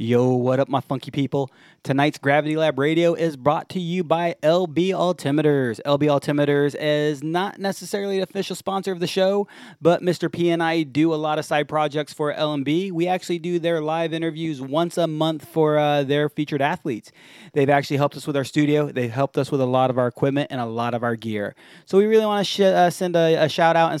Yo, what up, my funky people? Tonight's Gravity Lab Radio is brought to you by LB Altimeters. LB Altimeters is not necessarily the official sponsor of the show, but Mr. P and I do a lot of side projects for L&B. We actually do their live interviews once a month for uh, their featured athletes. They've actually helped us with our studio. They've helped us with a lot of our equipment and a lot of our gear. So we really want to sh- uh, send a, a shout out and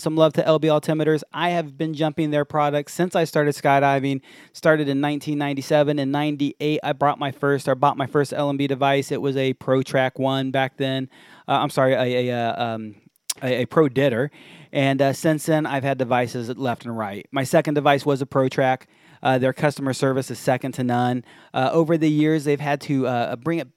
some love to LB Altimeters. I have been jumping their products since I started skydiving. Started in 1997 and 98. I brought my first, or bought my first L&B device. It was a Pro Track One back then. Uh, I'm sorry, a, a, uh, um, a, a Pro Dytter. And uh, since then, I've had devices left and right. My second device was a Pro Track. Uh, their customer service is second to none. Uh, over the years, they've had to uh, bring it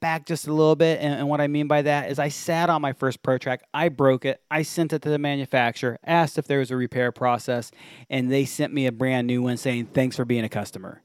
back just a little bit. And, and, what I mean by that is I sat on my first Pro Track, I broke it, I sent it to the manufacturer, asked if there was a repair process, and they sent me a brand new one saying, Thanks for being a customer.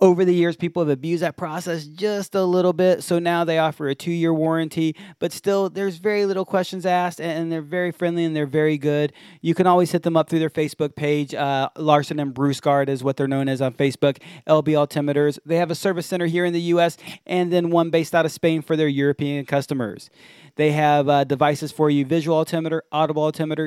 Over the years, people have abused that process just a little bit. So now they offer a two year warranty, but still, there's very little questions asked, and they're very friendly and they're very good. You can always hit them up through their Facebook page. Uh, Larsen and Brusgaard is what they're known as on Facebook. LB Altimeters. They have a service center here in the U.S. and then one based out of Spain for their European customers. They have uh, devices for you visual altimeter, audible altimeter,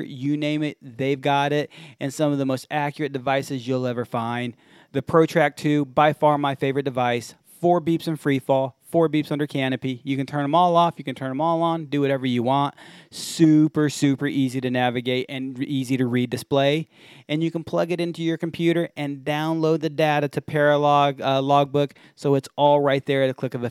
you name it, they've got it. And some of the most accurate devices you'll ever find. The ProTrack 2, by far my favorite device. Four beeps in free fall, four beeps under canopy. You can turn them all off, you can turn them all on, do whatever you want. Super, super easy to navigate and easy to read display. And you can plug it into your computer and download the data to Paralog uh, logbook so it's all right there at a click of a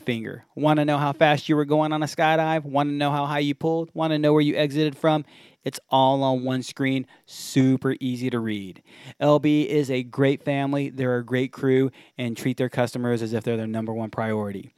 finger. Want to know how fast you were going on a skydive? Want to know how high you pulled? Want to know where you exited from? It's all on one screen, super easy to read. LB is a great family, they're a great crew, and treat their customers as if they're their number one priority.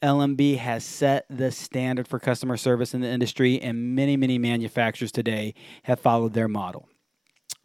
L&B has set the standard for customer service in the industry, and many, many manufacturers today have followed their model.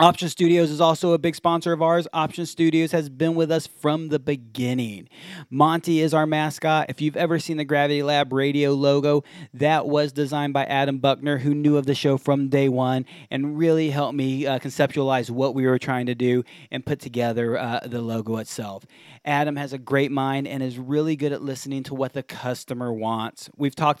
Option Studios is also a big sponsor of ours. Option Studios has been with us from the beginning. Monty is our mascot. If you've ever seen the Gravity Lab radio logo, that was designed by Adam Buckner, who knew of the show from day one and really helped me uh, conceptualize what we were trying to do and put together uh, the logo itself. Adam has a great mind and is really good at listening to what the customer wants. We've talked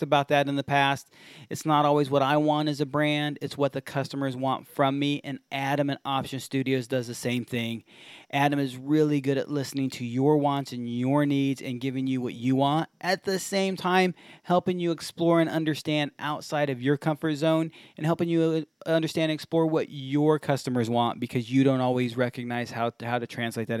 about that in the past. It's not always what I want as a brand, it's what the customers want from me. And Adam and Option Studios does the same thing. Adam is really good at listening to your wants and your needs and giving you what you want. At the same time, helping you explore and understand outside of your comfort zone and helping you Uh, understand and explore what your customers want because you don't always recognize how to, how to translate that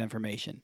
information.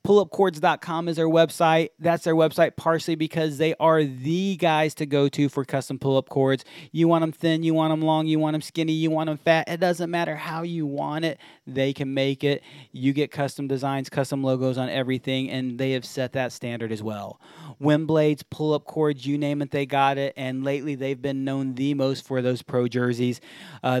Pullupcords.com is their website. That's their website partially because they are the guys to go to for custom pull up cords. You want them thin, you want them long, you want them skinny, you want them fat. It doesn't matter how you want it, they can make it. You get custom designs, custom logos on everything, and they have set that standard as well. Wind blades, pull up cords, you name it, they got it. And lately, they've been known the most for those pro jerseys. Uh,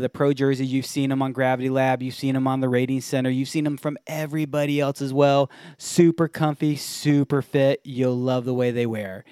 the pro jerseys, you've seen them on Gravity Lab, you've seen them on the Rating Center, you've seen them from everybody else as well. Super comfy, super fit. You'll love the way they wear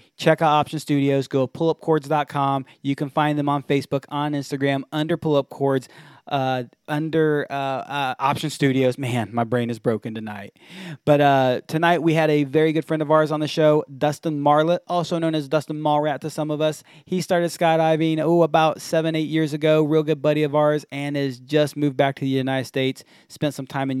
check out Option Studios. Go pullupcords.com. You can find them on Facebook, on Instagram under Pull Up Cords uh, under uh, uh, Option Studios. Man, my brain is broken tonight. But uh, tonight we had a very good friend of ours on the show, Dustin Marlett, also known as Dustin Mallrat to some of us. He started skydiving, oh, about seven, eight years ago. Real good buddy of ours and has just moved back to the United States, spent some time in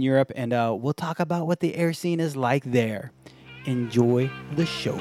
Europe, and uh, we'll talk about what the air scene is like there. Enjoy the show.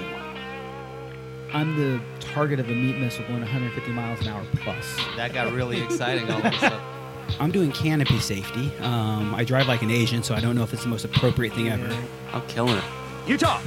I'm the target of a meat missile going 150 miles an hour plus. That got really exciting all of a sudden. I'm doing canopy safety. Um, I drive like an Asian, so I don't know if it's the most appropriate thing ever. I'm killing it. Utah,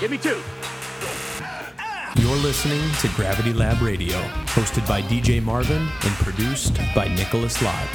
give me two. You're listening to Gravity Lab Radio, hosted by DJ Marvin and produced by Nicholas Live.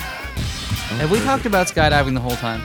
Have we talked about skydiving the whole time?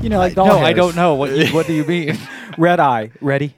You know, like doll no, hairs. I don't know. What you, what do you mean? Red eye. Ready?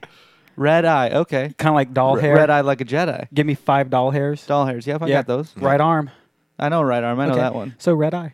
Red eye. Okay. Kind of like doll R- hair. Red eye like a Jedi. Give me five doll hairs. Doll hairs. Yep, I Yeah. got those. Right arm. I know right arm. I know Okay. that one. So red eye.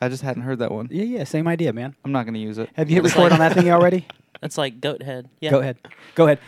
I just hadn't heard that one. Yeah, yeah, same idea, man. I'm not going to use it. Have you hit It's record like- on that thing already? That's like goat head. Yeah. Go ahead. Go ahead.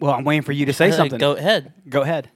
Well, I'm waiting for you to say Uh, something. Goat head. Go ahead.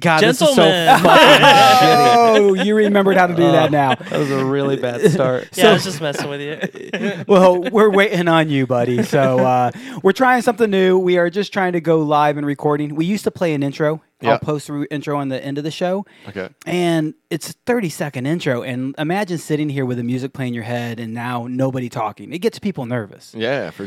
God, this is so Gentlemen. fucking shitty. Oh, you remembered how to do that now. That was a really bad start. Yeah, I was just messing with you. well, we're waiting on you, buddy. So uh, we're trying something new. We are just trying to go live and recording. We used to play an intro. Yeah. I'll post the intro on the end of the show. Okay. And it's a 30 second intro. And imagine sitting here with the music playing in your head and now nobody talking. It gets people nervous. Yeah, for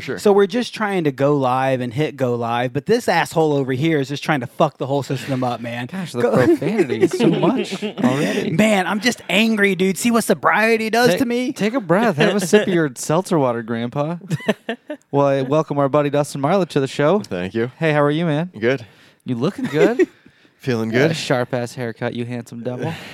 sure. So we're just trying to go live and hit go live, but this asshole over here is just trying to fuck the whole system up, man. Gosh, the Go- profanity is so much already. man, I'm just angry, dude. See what sobriety does Take- to me? Take a breath. Have a sip of your seltzer water, Grandpa. well, I welcome our buddy Dustin Marlett to the show. Thank you. Hey, how are you, man? Good. You looking good? Feeling Got a good. sharp ass haircut, you handsome devil.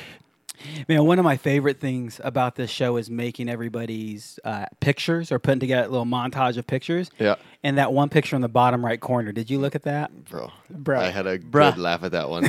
Man, one of my favorite things about this show is making everybody's uh, pictures or putting together a little montage of pictures. Yeah. And that one picture in the bottom right corner. Did you look at that? Bro. Bro. I had a Bruh. good laugh at that one.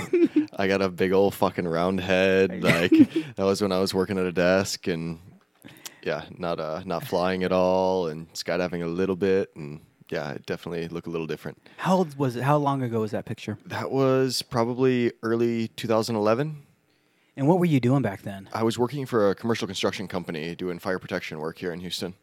I got a big old fucking round head. Like that was when I was working at a desk and yeah, not uh not flying at all and skydiving a little bit and yeah, it definitely look a little different. How old was it? How long ago was that picture? That was probably early 2011. And what were you doing back then? I was working for a commercial construction company doing fire protection work here in Houston.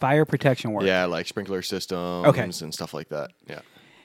Fire protection work. Yeah, like sprinkler systems okay. and stuff like that. Yeah.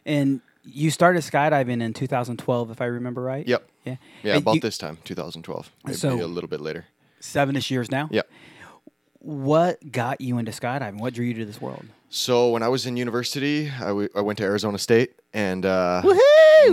And you started skydiving in 2012, if I remember right. Yep. Yeah. Yeah, And about you- this time, 2012. Maybe So- a little bit later. Seven-ish years now. Yep. What got you into skydiving? What drew you to this world? So when I was in university, I, w- I went to Arizona State, and uh,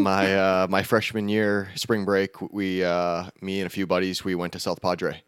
my uh, my freshman year, spring break, we uh, me and a few buddies, we went to South Padre,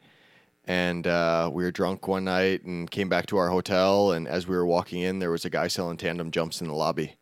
and uh, we were drunk one night and came back to our hotel. And as we were walking in, there was a guy selling tandem jumps in the lobby,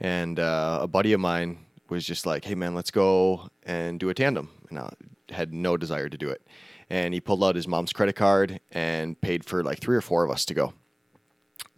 and uh, a buddy of mine was just like, "Hey man, let's go and do a tandem," and I had no desire to do it. And he pulled out his mom's credit card and paid for like three or four of us to go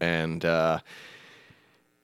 and uh,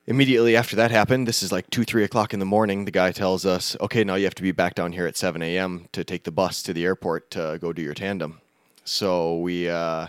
immediately after that happened, this is like two, three o'clock in the morning. The guy tells us, "Okay, now you have to be back down here at seven a.m. to take the bus to the airport to go do your tandem." So we uh,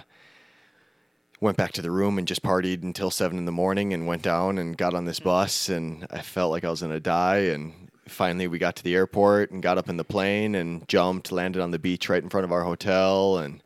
went back to the room and just partied until seven in the morning, and went down and got on this bus, and I felt like I was gonna die. And finally, we got to the airport and got up in the plane and jumped, landed on the beach right in front of our hotel, and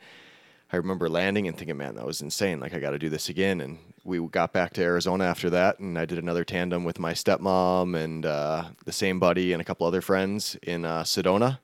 I remember landing and thinking, man, that was insane. Like, I got to do this again. And we got back to Arizona after that, and I did another tandem with my stepmom and uh, the same buddy and a couple other friends in uh, Sedona.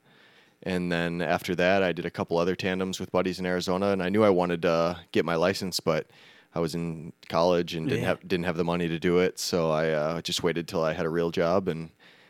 And then after that, I did a couple other tandems with buddies in Arizona, and I knew I wanted to get my license, but I was in college and didn't Yeah. have didn't have the money to do it. So I uh, just waited till I had a real job, and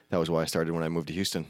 that was why I started when I moved to Houston.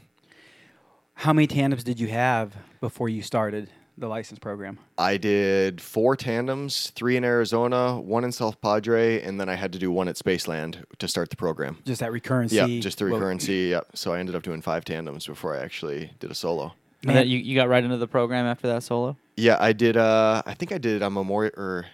How many tandems did you have before you started the license program? I did four tandems, three in Arizona, one in South Padre, and then I had to do one at Spaceland to start the program. Just that recurrency. Yeah, just the well, recurrency. Yeah, so I ended up doing five tandems before I actually did a solo. And then you, you got right into the program after that solo? Yeah, I did. Uh, I think I did it on Memorial or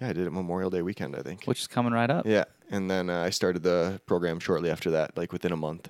yeah, I did it Memorial Day weekend. I think. Which is coming right up. yeah, and then uh, I started the program shortly after that, like within a month.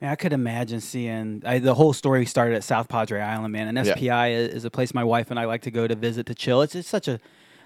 Man, I could imagine seeing I, the whole story started at South Padre Island, man. And Yeah. SPI i- is a place my wife and I like to go to visit to chill. It's, it's such a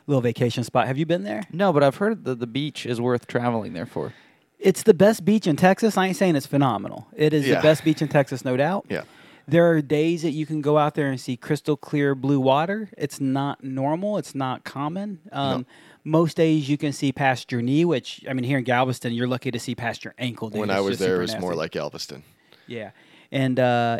little vacation spot. Have you been there? No, but I've heard that the beach is worth traveling there for. It's the best beach in Texas. I ain't saying it's phenomenal. It is Yeah. the best beach in Texas, no doubt. Yeah. There are days that you can go out there and see crystal clear blue water. It's not normal. It's not common. Um, Most days you can see past your knee, which I mean, here in Galveston, you're lucky to see past your ankle. Dude. when I was there, it was more like Galveston. Yeah. And uh,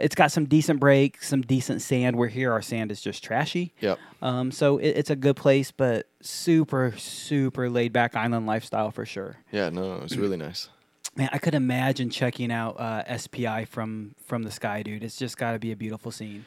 it's got some decent breaks, some decent sand. Where here, our sand is just trashy. Yep. Um, so it, it's a good place, but super, super laid back island lifestyle for sure. Yeah, no, it's really nice. Man, I could imagine checking out uh, SPI from from the sky, dude. It's just got to be a beautiful scene.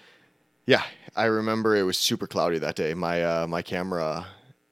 Yeah, I remember it was super cloudy that day. My uh, my camera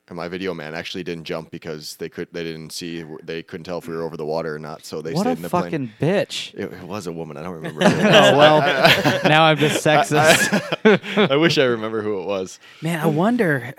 and my video man actually didn't jump because they could they didn't see they couldn't tell if we were over the water or not. So they what stayed in the plane. fucking bitch. It, it was a woman. I don't remember. oh, who it was. well, now I'm just sexist. I wish I remember who it was. Man, I wonder.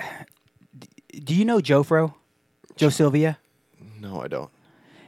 Do you know Joe Fro? Joe Sylvia? No, I don't.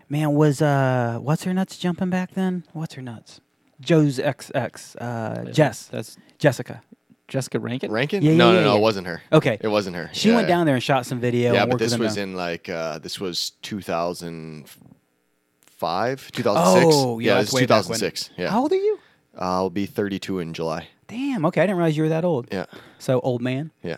Man, was uh, what's her nuts jumping back then? What's her nuts? Joe's XX, uh, Jess, That's Jessica. Jessica Rankin? Rankin? Yeah, no, yeah, no, no, yeah. it wasn't her. Okay. It wasn't her. She Yeah, went yeah. down there and shot some video. Yeah, and but this was down- in like uh, this was 2005, 2006. Oh, yeah, yeah, that's it's way back when. 2006. Yeah, How old are you? I'll be 32 in July. Damn. Okay, I didn't realize you were that old. Yeah, So old man. yeah,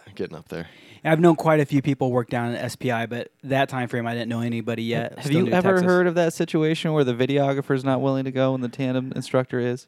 getting up there. I've known quite a few people work down at SPI, but that time frame I didn't know anybody yet. Have Still you ever Texas. heard of that situation where the videographer's not willing to go and the tandem instructor is?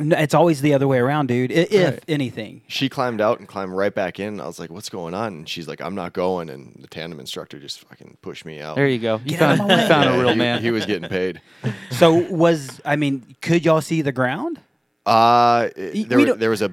No, it's always the other way around, dude. If Right. anything. She climbed out and climbed right back in. I was like, "What's going on?" And she's like, "I'm not going." And the tandem instructor just fucking pushed me out. There you go. You Get found, you found Yeah, a real he, man. He was getting paid. So was I mean, could y'all see the ground? Uh, it- there, we there was a,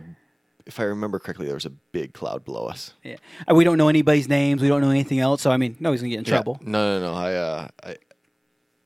if I remember correctly, there was a big cloud below us. Yeah. Uh, We don't know anybody's names. We don't know anything else. So I mean, no, he's gonna get in Yeah. trouble. No, no, no. I, uh, I,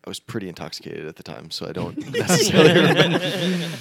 I was pretty intoxicated at the time, so I don't necessarily remember.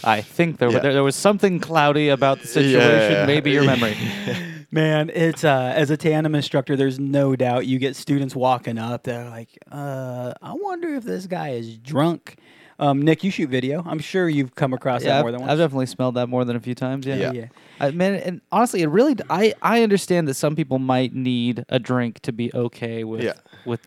I think there, Yeah. there, there was something cloudy about the situation. Yeah. Maybe your memory. Man, it's uh, as a tandem instructor, there's no doubt you get students walking up. They're like, uh, I wonder if this guy is drunk. Um, Nick, you shoot video. I'm sure you've come across yeah, that I've, more than once. I've definitely smelled that more than a few times. Yeah, Yeah. yeah. I mean, and honestly, it really. I I understand that some people might need a drink to be okay with Yeah. with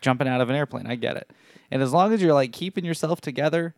jumping out of an airplane. I get it, and as long as you're like keeping yourself together,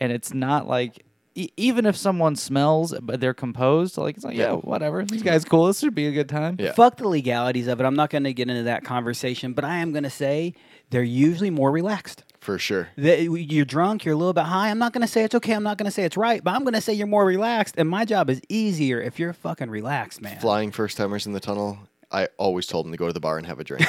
and it's not like. e- Even if someone smells, but they're composed, like it's like, yeah, Yeah. whatever. These guys cool. This should be a good time. Yeah. Fuck the legalities of it. I'm not going to get into that conversation, but I am going to say they're usually more relaxed. For sure. That you're drunk, you're a little bit high. I'm not going to say it's okay. I'm not going to say it's right, but I'm going to say you're more relaxed. And my job is easier if you're fucking relaxed, man. Flying first timers in the tunnel, I always told them to go to the bar and have a drink.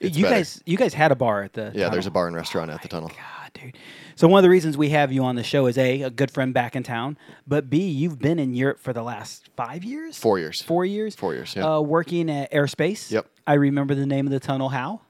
It's you better. guys, you guys had a bar at the yeah, there's a bar and restaurant at the tunnel. God, dude. So one of the reasons we have you on the show is a a good friend back in town, but b you've been in Europe for the last five years, Four years. four years, Four years, yeah. uh, working at airspace. Yep. I remember the name of the tunnel. How?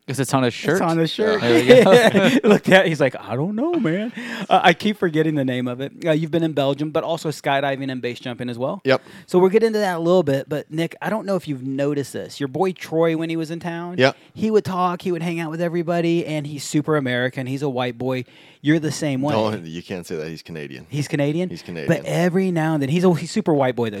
Because it's on his shirt. It's on his shirt. There we go. Looked at. He's like, I don't know, man. Uh, I keep forgetting the name of it. Uh, you've been in Belgium, but also skydiving and base jumping as well. Yep. So we'll get into that a little bit. But Nick, I don't know if you've noticed this. Your boy Troy, when he was in town, Yep. he would talk, he would hang out with everybody, and he's super American. He's a white boy. You're the same way. No, you can't say that. He's Canadian. He's Canadian. He's Canadian. But every now and then, he's a he's super white boy though,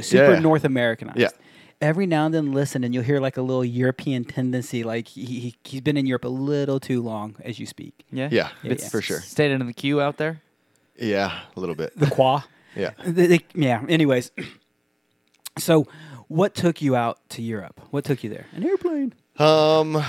super Yeah. North Americanized. Yeah. Every now and then, listen, and you'll hear like a little European tendency, like he, he he's been in Europe a little too long as you speak. Yeah. Yeah, Yeah, it's yeah. for sure. Stayed in the queue out there. Yeah, a little bit. The qua. Yeah. The- the- yeah. Anyways, so what took you out to Europe? What took you there? An airplane. Um,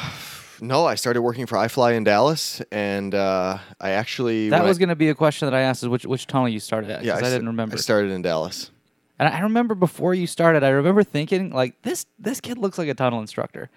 no, I started working for iFly in Dallas, and uh, I actually That was going to be a question that I asked: is which which tunnel you started at? yeah. Because I, didn't remember. I started in Dallas. And I remember before you started, I remember thinking like this this kid looks like a tunnel instructor,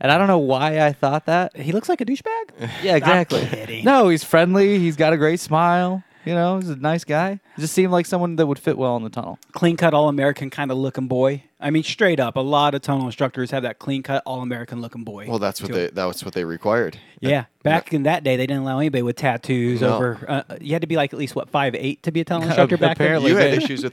and I don't know why I thought that. He looks like a douchebag. Yeah, exactly. No, he's friendly. He's got a great smile. You know, he's a nice guy. Just seemed like someone that would fit well in the tunnel. Clean cut, all American kind of looking boy. I mean, straight up, a lot of tunnel instructors have that clean cut, all American looking boy. Well, that's what they it. that was what they required. Yeah, back in that day, they didn't allow anybody with tattoos No. over. Uh, you had to be like at least what five eight to be a tunnel instructor back Apparently. You had issues with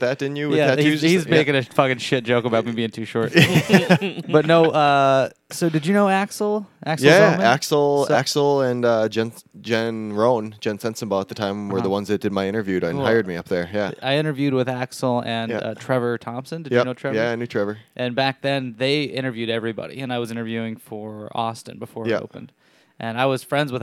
that, didn't you? With yeah, tattoos? he's, he's Yeah. making a fucking shit joke about me being too short. but no, uh, so did you know Axel? Axel Yeah, Zolman? Axel, So- Axel, and uh, Jen, Jen Roan, Jen Sensenbaugh at the time were the Uh-huh. ones that did my interview and Cool. hired me up there. Yeah, I interviewed with Axel and Yeah. uh, Trevor Thompson. Did Yep. you know Trevor? Yeah, I knew Trevor. And back then, they interviewed everybody, and I was interviewing for Austin before Yeah. it opened. And I was friends with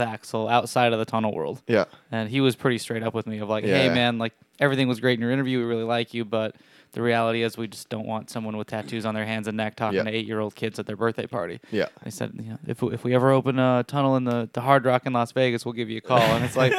Axel outside of the tunnel world. Yeah, And he was pretty straight up with me of like, hey, man, like everything was great in your interview. We really like you, but the reality is we just don't want someone with tattoos on their hands and neck talking Yeah. to eight year old kids at their birthday party. yeah. I said, you know, if, if we ever open a tunnel in the, the Hard Rock in Las Vegas, we'll give you a call. And it's like,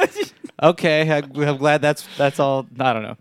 okay, I, I'm glad that's that's all. I don't know.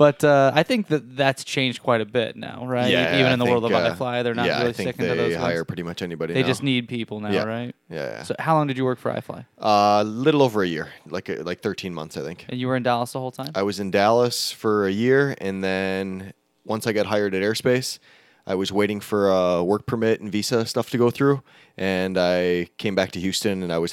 But uh, I think that that's changed quite a bit now, right? Yeah, Even I in the world of think, uh, iFly, they're not yeah, really I think sticking they to those. Yeah, they hire ones. pretty much anybody. They now. just need people now, Yeah. right? Yeah, yeah. So how long did you work for iFly? A little over a year, like uh, like 13 months, I think. And you were in Dallas the whole time? I was in Dallas for a year, and then once I got hired at Airspace, I was waiting for a work permit and visa stuff to go through, and I came back to Houston, and I was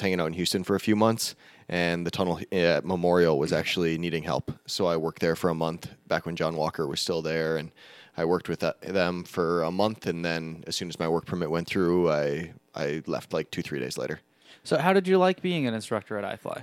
hanging out in Houston for a few months. And the tunnel eh, at Memorial was actually needing help, so I worked there for a month back when John Walker was still there, and I worked with that, them for a month, and then as soon as my work permit went through, I I left like two three days later. So how did you like being an instructor at iFly?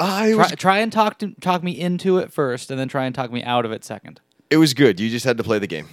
I Try, try and talk to talk me into it first, and then try and talk me out of it second. it was good. You just had to play the game.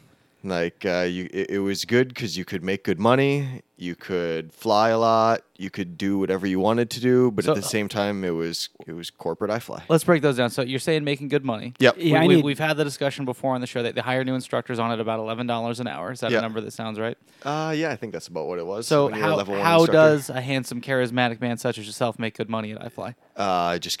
Like uh, you, it, it was good because you could make good money, you could fly a lot, you could do whatever you wanted to do, but So- at the same time, it was it was corporate iFly. Let's break those down. So you're saying making good money. Yep. Yeah, I we, need- we, have had the discussion before on the show that they hire new instructors on at about eleven dollars an hour. Is that Yeah. a number that sounds right? Uh, yeah, I think that's about what it was. So when you're a how, level one how instructor. does a handsome, charismatic man such as yourself make good money at iFly? uh, just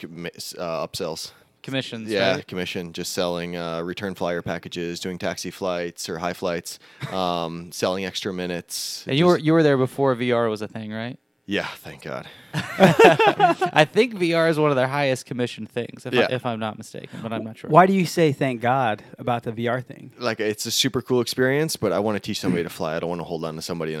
commi- uh, upsells? Commissions. Yeah, right? commission, just selling uh, return flyer packages, doing taxi flights or high flights, um, selling extra minutes. And you were you were there before VR was a thing, right? yeah, thank God. I think VR is one of their highest commission things, if, Yeah. I, if I'm not mistaken, but I'm not sure. Why do you say thank God about the VR thing? Like it's a super cool experience, but I want to teach somebody to fly. I don't want to hold on to somebody in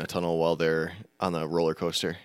a tunnel while they're on the roller coaster.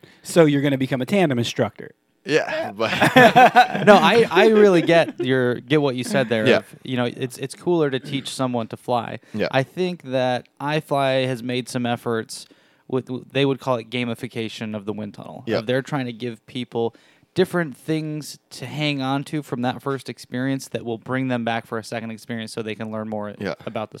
So you're going to become a tandem instructor. Yeah, but no, I, I really get your get what you said there. Yeah. Of, you know, it's it's cooler to teach someone to fly. Yeah. I think that iFly has made some efforts with they would call it gamification of the wind tunnel. Yeah. They're trying to give people different things to hang on to from that first experience that will bring them back for a second experience so they can learn more Yeah. about the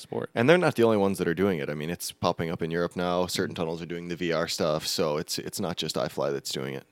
sport. and they're not the only ones that are doing it. I mean, it's popping up in Europe now. Certain tunnels are doing the VR stuff, so it's it's not just iFly that's doing it.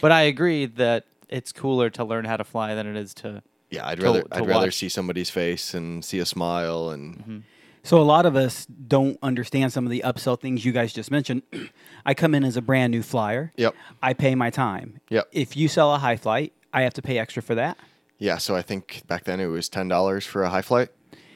But I agree that it's cooler to learn how to fly than it is to Yeah, I'd To- rather to I'd rather see somebody's face and see a smile and mm-hmm. So a lot of us don't understand some of the upsell things you guys just mentioned. I come in as a brand new flyer. Yep. I pay my time. Yep. If you sell a high flight, I have to pay extra for that. Yeah, so I think back then it was ten dollars for a high flight,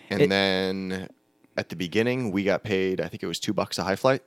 and It- then at the beginning we got paid. I think it was two bucks a high flight.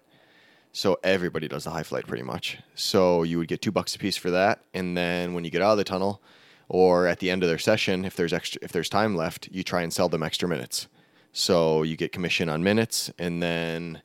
So everybody does the high flight pretty much. So you would get two bucks a piece for that, and then when you get out of the tunnel, or at the end of their session, if there's extra, if there's time left, you try and sell them extra minutes. So you get commission on minutes, and then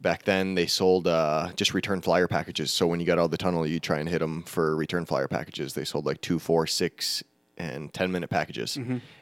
back then they sold uh, just return flyer packages. So when you got out of the tunnel, you try and hit them for return flyer packages. They sold like two, four, six, and ten minute packages,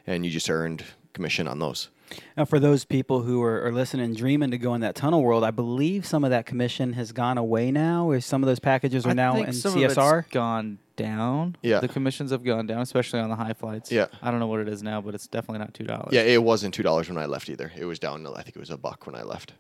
and you just earned commission on those. Now, for those people who are, are listening, dreaming to go in that tunnel world, I believe some of that commission has gone away now, or some of those packages are I now think in some of it's CSR. gone down. Yeah. the commissions have gone down, especially on the high flights. Yeah. I don't know what it is now, but it's definitely not two dollars. Yeah, it wasn't two dollars when I left either. It was down. I think it was a buck when I left.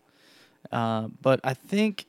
Uh, but I think,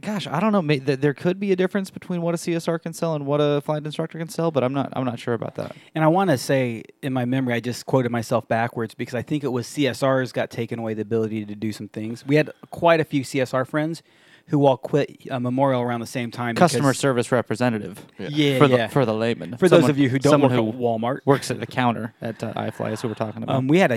gosh, I don't know. May, th- there could be a difference between what a CSR can sell and what a flight instructor can sell, but I'm not. I'm not sure about that. And I want to say, in my memory, I just quoted myself backwards because I think it was CSRs got taken away the ability to do some things. We had quite a few CSR friends who all quit uh, Memorial around the same time. Customer because- service representative. Yeah, for yeah. the for the layman. For those Someone- of you who don't someone work who at Walmart. works at the counter at uh, iFly is who we're talking about. Um, we had a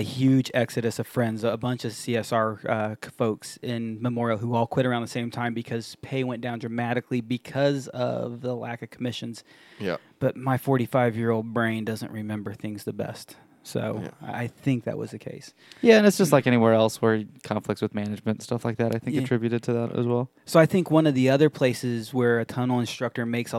huge exodus of friends, a bunch of CSR uh, c- folks in Memorial who all quit around the same time because pay went down dramatically because of the lack of commissions. Yeah. But my 45 year old brain doesn't remember things the best. So Yeah. I think that was the case. yeah, and it's just like anywhere else where conflicts with management stuff like that. I think Yeah. attributed to that as well. So I think one of the other places where a tunnel instructor makes a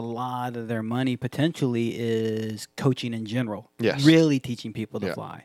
lot of their money potentially is coaching in general. Yes. Really teaching people to Yeah. fly.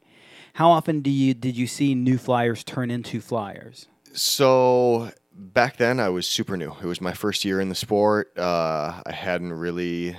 How often do you did you see new flyers turn into flyers? So back then I was super new. It was my first year in the sport. Uh, I hadn't really.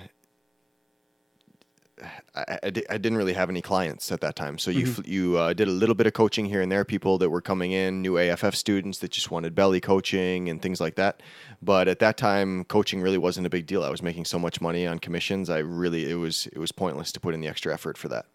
I, I, di- I didn't really have any clients at that time. So you Mm-hmm. you uh, did a little bit of coaching here and there. People that were coming in, new AFF students that just wanted belly coaching and things like that. But at that time, coaching really wasn't a big deal. I was making so much money on commissions. I really it was it was pointless to put in the extra effort for that.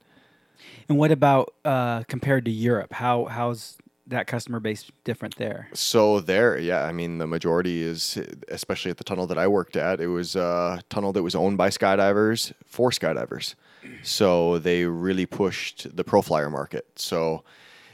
And what about uh, compared to Europe? How how's that customer base different there? So there, yeah, I mean the majority is, especially at the tunnel that I worked at, it was a tunnel that was owned by skydivers for skydivers. So they really pushed the pro flyer market. So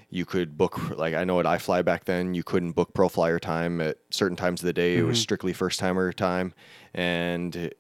you could book, like I know at iFly back then, you couldn't book pro flyer time at certain times of the day. It was strictly first timer time, and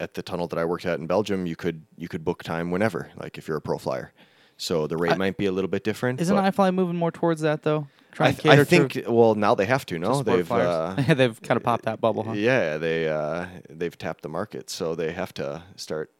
at the tunnel that I worked at in Belgium, you could you could book time whenever, like if you're a pro flyer. So the rate might be a little bit different. Isn't iFly moving more towards that though? Try I, th- I think to, well now they have to. to No, sport they've uh, they've kind of popped that bubble, huh? yeah, they uh, they've tapped the market, so they have to start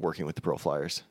working with the pro flyers.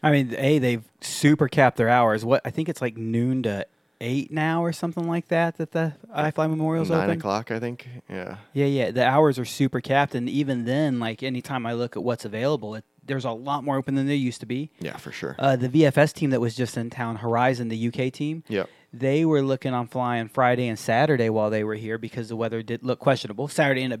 I mean, a they've super capped their hours. What I think it's like noon to eight now or something like that. That the iFly Memorial's Nine open. o'clock, I think. Yeah, Yeah, yeah. The hours are super capped, and even then, like anytime I look at what's available, it, there's a lot more open than there used to be. yeah, for sure. Uh, the VFS team that was just in town, Horizon, the UK team, yep. they were looking on flying Friday and Saturday while they were here because the weather did look questionable. Saturday ended up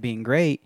being great,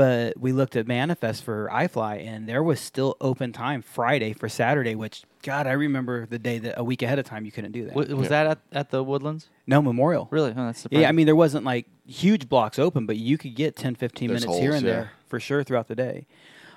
but we looked at manifest for iFly and there was still open time Friday for Saturday, which God, I remember the day that a week ahead of time you couldn't do that. W- was that at, at the Woodlands? no Memorial. Really? Oh, that's surprising. Yeah, I mean there wasn't like huge blocks open, but you could get 10 15 There's minutes here and yeah. there for sure throughout the day.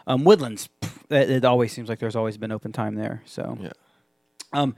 Um, Woodlands, pff, it, it always seems like there's always been open time there. So Yeah. um,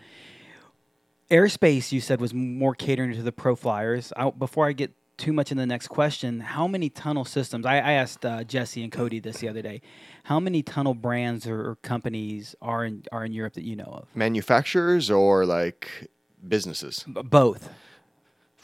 airspace you said was more catering to the pro flyers. I, before I get too much in the next question, how many tunnel systems? I, I asked uh, Jesse and Cody this the other day. How many tunnel brands or, or companies are in are in Europe that you know of? Manufacturers or like businesses? B- both.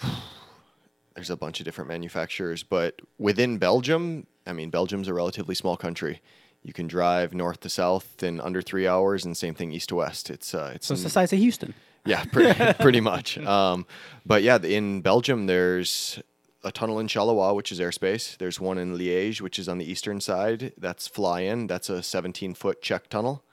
There's a bunch of different manufacturers, but within Belgium, I mean, Belgium's a relatively small country. You can drive north to south in under three hours, and same thing east to west. It's uh, it's So it's in- the size of Houston. Yeah, pretty, pretty much. Um, but yeah, in Belgium, there's a tunnel in Charleroi, which is airspace. There's one in Liège, which is on the eastern side. That's fly in. That's a 17 foot check tunnel.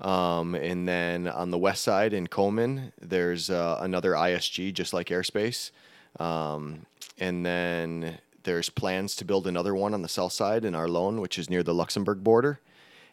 Um, and then on the west side in Komen, there's uh, another ISG, just like airspace. Um, and then there's plans to build another one on the south side in Arlon, which is near the Luxembourg border.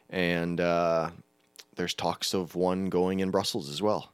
And uh, there's talks of one going in Brussels as well.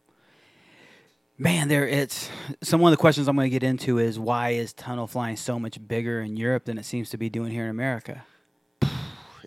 Man, there it's some of the questions I'm going to get into is why is tunnel flying so much bigger in Europe than it seems to be doing here in America?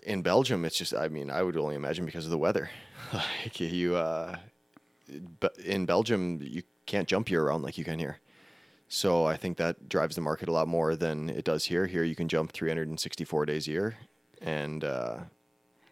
in Belgium, it's just, I mean, I would only imagine because of the weather. like you, uh, in Belgium, you can't jump year round like you can here. So I think that drives the market a lot more than it does here. Here, you can jump 364 days a year. And uh,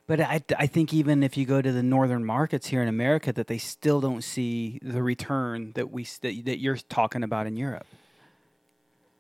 But I, I think even if you go to the northern markets here in America, that they still don't see the return that we that, that you're talking about in Europe.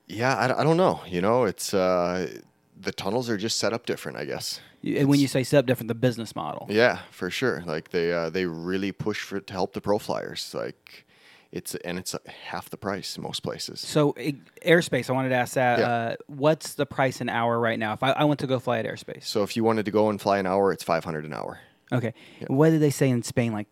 yeah, I, I don't know. You know, it's uh, the tunnels are just set up different, I guess. And when you say set up different, the business model. Yeah, for sure. Like they uh, they really push for to help the pro flyers. Like it's and it's uh, half the price in most places. So eh, airspace, I wanted to ask that. Yeah. Uh, what's the price an hour right now? If I, I want to go fly at airspace, So if you wanted to go and fly an hour, it's 500 an hour. okay. What did they say in Spain? Like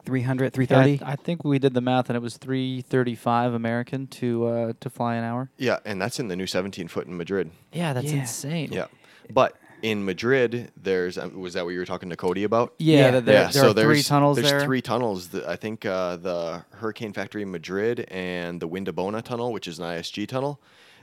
300, Yeah, I, 330? I think we did the math, and it was three thirty-five American to uh, to fly an hour. Yeah, and that's in the new 17 foot in Madrid. Yeah, that's Yeah. insane. Yeah, but in Madrid, there's um, was that what you were talking to Cody about? Yeah, Yeah. th- there, yeah, there so are there's three tunnels there's there. three tunnels. that I think uh, the Hurricane Factory in Madrid and the Windobona tunnel, which is an ISG tunnel,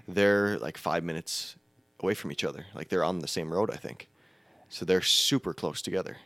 they're like five minutes away from each other. Like they're on the same road, I think. So they're super close together.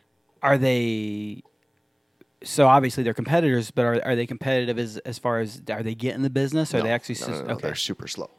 Are they? So obviously they're competitors, but are, are they competitive as as far as are they getting the business? Or are No, they actually no, no, no, okay? They're super slow.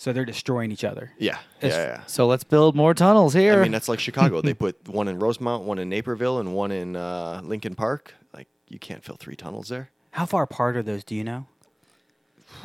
So they're destroying each other. Yeah, yeah, It's- yeah. So let's build more tunnels here. I mean, that's like Chicago. they put one in Rosemont, one in Naperville, and one in uh, Lincoln Park. Like, you can't fill three tunnels there. How far apart are those? Do you know?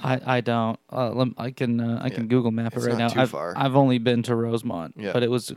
I, I don't. Uh, lem- I can uh, I can Yeah. Google map it It's right not now. too I've, far. I've only been to Rosemont, Yeah. but it was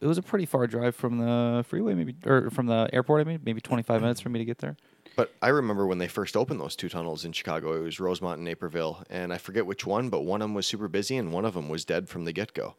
it was a pretty far drive from the freeway, maybe or from the airport. I mean, maybe twenty five minutes for me to get there. But I remember when they first opened those two tunnels in Chicago, it was Rosemont and Naperville. And I forget which one, but one of them was super busy and one of them was dead from the get go.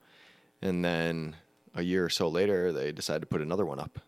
And then a year or so later, they decided to put another one up.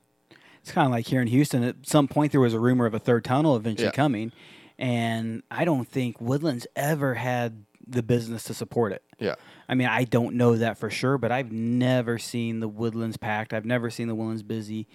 It's kind of like here in Houston. At some point, there was a rumor of a third tunnel eventually Yeah. coming, and I don't think Woodlands ever had the business to support it. Yeah. I mean, I don't know that for sure, but I've never seen the Woodlands packed. I've never seen the Woodlands busy.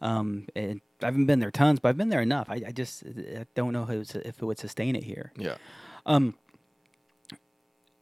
Um, and I haven't been there tons, but I've been there enough. I, I just I don't know if it, would, if it would sustain it here. Yeah.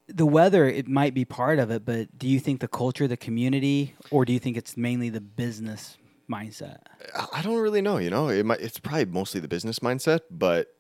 The weather, it might be part of it, but do you think the culture, the community, or do you think it's mainly the business mindset? I- I don't really know. You know, it might, it's probably mostly the business mindset, but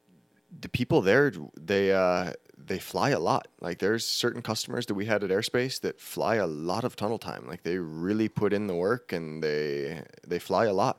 the people there, they uh, they fly a lot. Like there's certain customers that we had at Airspace that fly a lot of tunnel time. Like they really put in the work and they they fly a lot.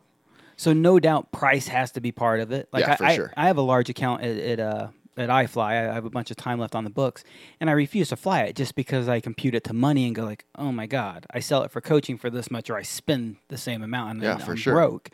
So no doubt price has to be part of it. Like Yeah, I, for I, sure. I have a large account at, at uh at iFly. I have a bunch of time left on the books, and I refuse to fly it just because I compute it to money and go like, oh my god, I sell it for coaching for this much, or I spend the same amount, and Yeah, for I'm sure. broke.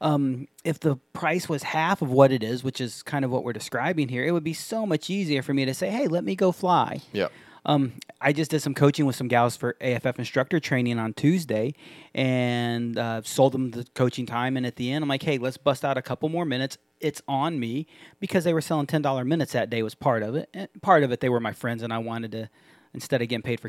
Um, if the price was half of what it is, which is kind of what we're describing here, it would be so much easier for me to say, hey, let me go fly. Yeah. Um, I just did some coaching with some gals for AFF instructor training on Tuesday, and uh, sold them the coaching time. And at the end, I'm like, "Hey, let's bust out a couple more minutes. it's on me because they were selling ten dollar minutes that day was part of it. And part of it they were my friends and I wanted to instead of getting paid for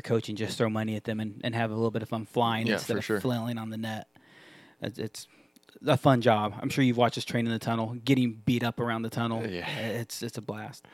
coaching, just throw money at them and, and have a little bit of fun flying Yeah, instead of sure. flailing on the net. It's, it's a fun job. I'm sure you've watched us train in the tunnel, getting beat up around the tunnel. Yeah. It's it's a blast.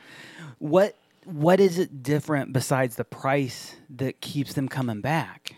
What what is it different besides the price that keeps them coming back?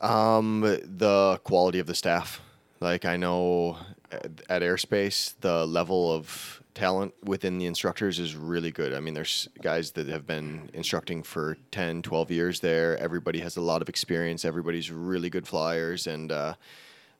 Um, the quality of the staff. Like I know at, at Airspace, the level of talent within the instructors is really good. I mean, there's guys that have been instructing for 10, 12 years there. Everybody has a lot of experience. Everybody's really good flyers and uh,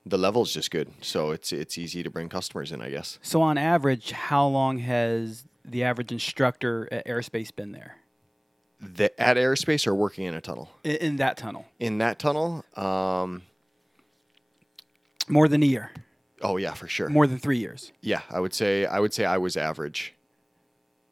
the level's just good. So it's it's easy to bring customers in, I guess. So on average, how long has the average instructor at Airspace been there? The, at Airspace or working in a tunnel. In, in that tunnel? In that tunnel, um, More than a year. oh yeah, for sure. More than three years. Yeah, I would say I would say I was average.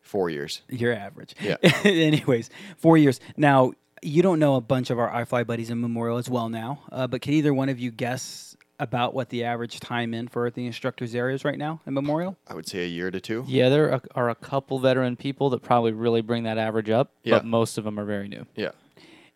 Four years. You're average. Yeah. Anyways, four years. Now, you don't know a bunch of our iFly buddies in Memorial as well now, uh, but can either one of you guess about what the average time in for the instructors area is right now in Memorial? I would say a year to two. Yeah, there are, are a couple veteran people that probably really bring that average up, Yeah. but most of them are very new. Yeah.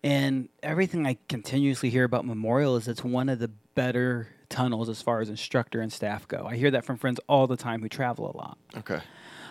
And everything I continuously hear about Memorial is it's one of the better tunnels as far as instructor and staff go. I hear that from friends all the time who travel a lot. Okay.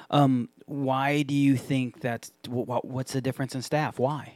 Um, why do you think that's wh- wh- what's the difference in staff? Why?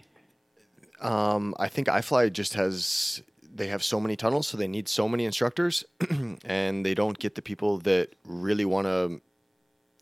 Um, I think iFly just has they have so many tunnels, so they need so many instructors, and they don't get the people that really want to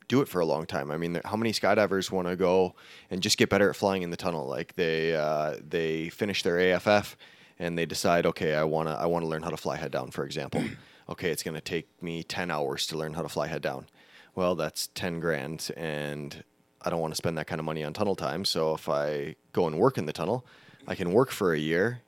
do it for a long time. I mean, how many skydivers want to go and just get better at flying in the tunnel? Like they uh, they finish their AFF and they decide, okay, I wanna I want to learn how to fly head down, for example. okay, it's to take me ten hours to learn how to fly head down. Well, that's ten grand, and I don't want to spend that kind of money on tunnel time. So if I go and work in the tunnel, I can work for a year,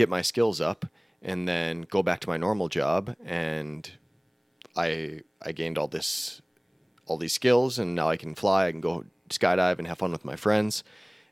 get my skills up, and then go back to my normal job. And I I gained all this all these skills, and now I can fly. I can go skydive and have fun with my friends.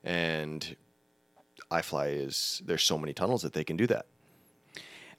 And iFly is there's so many tunnels that they can do that.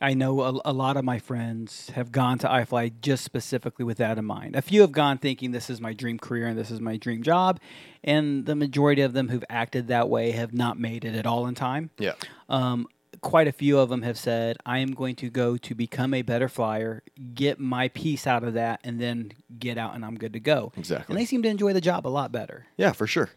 I know a, a lot of my friends have gone to iFly just specifically with that in mind. A few have gone thinking this is my dream career and this is my dream job, and the majority of them who've acted that way have not made it at all in time. Yeah. Um, quite a few of them have said, I am going to go to become a better flyer, get my piece out of that, and then get out and I'm good to go. Exactly. And they seem to enjoy the job a lot better. Yeah, for sure.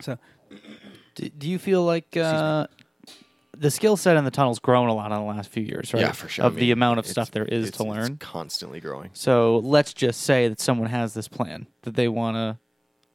So, Do, do you feel like uh, the skill set in the tunnel's grown a lot in the last few years, right? Yeah, for sure. Of I the amount of stuff there is it's- to it's learn. constantly growing. So let's just say that someone has this plan that they wanna,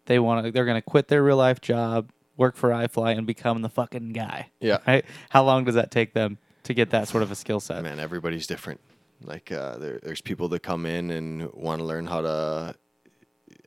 they wanna, they're gonna quit their real life job, work for iFly, and become the fucking guy. Yeah. Right? How long does that take them to get that sort of a skill set? Man, everybody's different. Like uh, there, there's people that come in and want to learn how to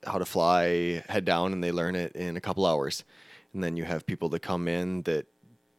how to fly head down, and they learn it in a couple hours. And then you have people that come in that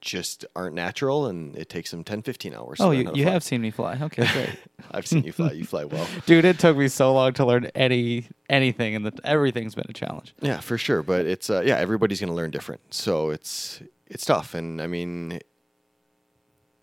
just aren't natural, and it takes them 10, 15 hours. Oh, you, you have seen me fly. Okay, great. I've seen you fly. You fly well. Dude, it took me so long to learn any anything, and the, everything's been a challenge. Yeah, for sure. But it's uh, yeah, everybody's going to learn different, so it's it's tough. And I mean,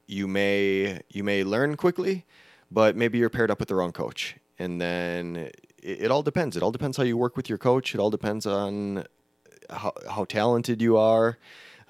you may you may learn quickly, but maybe you're paired up with the wrong coach, and then it, it all depends. It all depends how you work with your coach. It all depends on how how talented you are.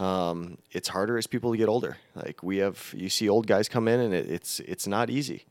Um, it's harder as people get older. Like we have, you see old guys come in, and it, it's it's not easy.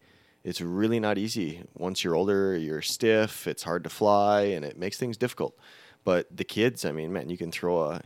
It's really not easy. Once you're older, you're stiff. It's hard to fly, and it makes things difficult. But the kids, I mean, man, you can throw a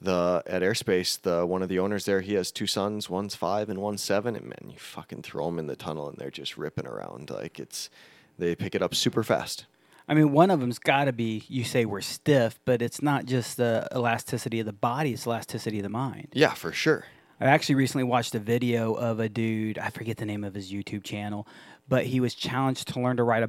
the at airspace. The one of the owners there, he has two sons. One's five and one's seven. And man, you fucking throw them in the tunnel, and they're just ripping around. Like it's they pick it up super fast. I mean, one of them's got to be, you say we're stiff, but it's not just the elasticity of the body, it's elasticity of the mind. Yeah, for sure. I actually recently watched a video of a dude, I forget the name of his YouTube channel, but he was challenged to learn to ride a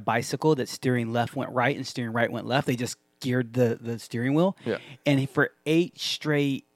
bicycle that steering left went right and steering right went left. They just geared the, the steering wheel. Yeah. And for eight straight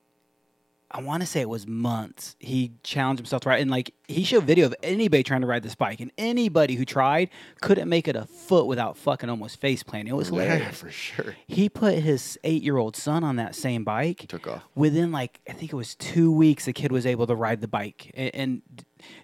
I want to say it was months. He challenged himself to ride, and like he showed video of anybody trying to ride this bike, and anybody who tried couldn't make it a foot without fucking almost face planting. It was Yeah, for sure. He put his eight-year-old son on that same bike. Took off. Within like I think it was two weeks, the kid was able to ride the bike, and, and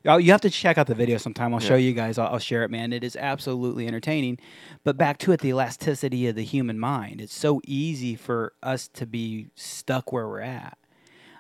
you have to check out the video sometime. I'll show you guys. I'll, I'll share it, man. It is absolutely entertaining. But back to it, the elasticity of the human mind. It's so easy for us to be stuck where we're at.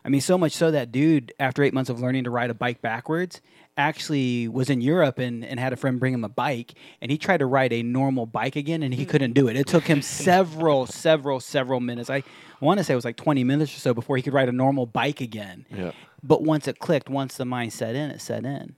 I mean, so much so that dude, after eight months of learning to ride a bike backwards, actually was in Europe and, and had a friend bring him a bike, and he tried to ride a normal bike again, and he mm. couldn't do it. It took him several, several, several minutes. I want to say it was like 20 minutes or so before he could ride a normal bike again. Yeah. But once it clicked, once the mind set in, it set in.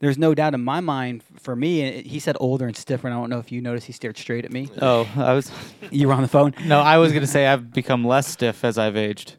There's no doubt in my mind, for me, eh, he said older and stiffer. And I don't know if you noticed he stared straight at me. Oh, I was. You were on the phone. No, I was gonna say I've become less stiff as I've aged.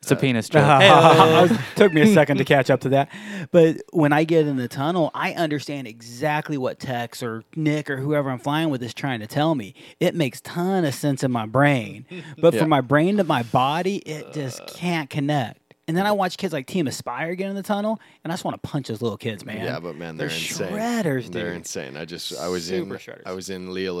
It's a uh, penis joke. I was- took me a second to catch up to that. But when I get in the tunnel, I understand exactly what Tex or Nick or whoever I'm flying with is trying to tell me. It makes ton of sense in my brain. But Yeah. from my brain to my body, it just uh. can't connect. And then I watch kids like Team Aspire get in the tunnel, and I just want to punch those little kids, man. Yeah, but man, they're, they're insane. shredders, dude. They're insane. I just I was Super in shredders. I was in Lille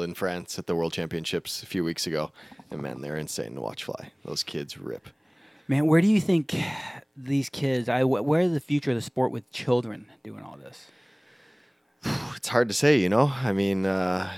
in France at the World Championships a few weeks ago, and man, they're insane to watch fly. Those kids rip. Man, where do you think these kids? I wh- where is the future of the sport with children doing all this? It's hard to say, you know. I mean, uh,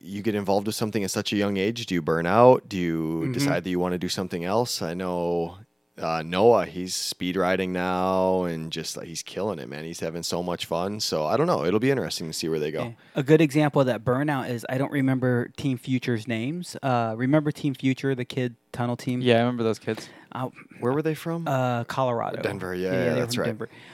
you get involved with something at such a young age. Do you burn out? Do you Mm-hmm. decide that you want to do something else? I know uh, Noah. He's speed riding now, and just like he's killing it, man. He's having so much fun. So I don't know. It'll be interesting to see where they go. Yeah. A good example of that burnout is I don't remember Team Future's names. Uh, remember Team Future, the kid tunnel team? Yeah, I remember those kids. Uh, Where were they from? uh, Colorado. Denver, yeah, yeah, were that's right. Denver.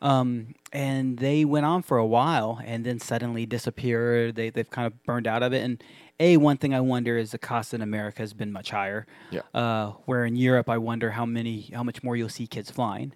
Um, and they went on for a while and then suddenly disappeared. They, they've kind of burned out of it. And A, one thing I wonder is the cost in America has been much higher. Yeah. Uh, where in Europe, I wonder how many, how much more you'll see kids flying.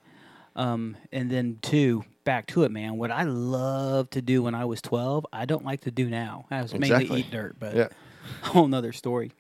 Um, and then two, back to it, man. What I love to do when I was 12, I don't like to do now. I was mainly eat dirt, but Yeah. whole nother story.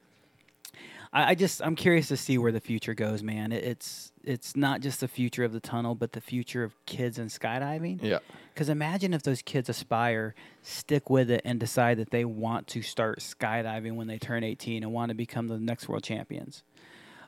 I, I just I'm curious to see where the future goes, man. It, it's it's not just the future of the tunnel, but the future of kids and skydiving. yeah. Because imagine if those kids aspire, stick with it, and decide that they want to start skydiving when they turn 18 and want to become the next world champions.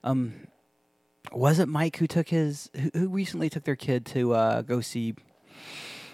Um, was it Mike who took his who, who recently took their kid to uh, go see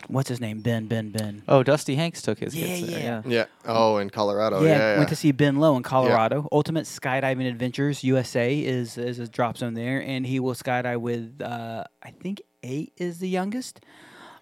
what's his name Ben Ben Ben Oh, Dusty Hanks took his Yeah, kids there. yeah. Yeah. Yeah. Oh, in Colorado. yeah, Yeah. yeah, went to see Ben Lowe in Colorado. Ultimate Skydiving Adventures USA is is a drop zone there, and he will skydive with uh, I think eight is the youngest.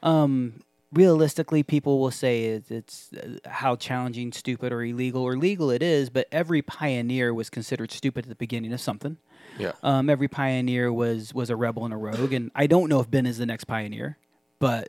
Um, realistically, people will say it's, it's uh, how challenging, stupid, or illegal or legal it is. But every pioneer was considered stupid at the beginning of something. Yeah. Um, every pioneer was was a rebel and a rogue, and I don't know if Ben is the next pioneer, but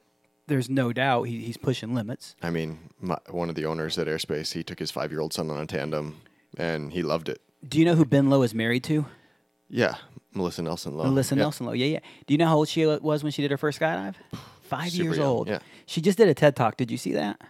there's no doubt he, he's pushing limits. I mean, my, one of the owners at Airspace, he took his five-year-old son on a tandem, and he loved it. Do you know who Ben Lowe is married to? Yeah, Melissa Nelson Lowe. Melissa Yeah. Nelson Lowe. Yeah, yeah. Do you know how old she was when she did her first skydive? Five Super years young, old. yeah. She just did a TED talk. Did you see that?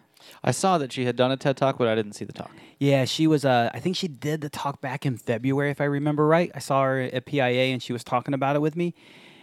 I saw that she had done a TED talk, but I didn't see the talk. Yeah, she was. Uh, I think she did the talk back in February, if I remember right. I saw her at PIA, and she was talking about it with me.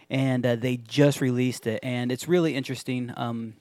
And uh, they just released it, and it's really interesting. Um,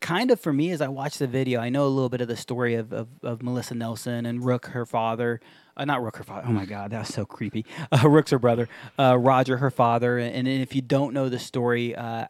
kind of for me, as I watch the video, I know a little bit of the story of, of, of Melissa Nelson and Rook, her father. Uh, not Rook, her father. Oh my God, that was so creepy. Uh, Rook's her brother. Uh, Roger, her father. And, and if you don't know the story, uh,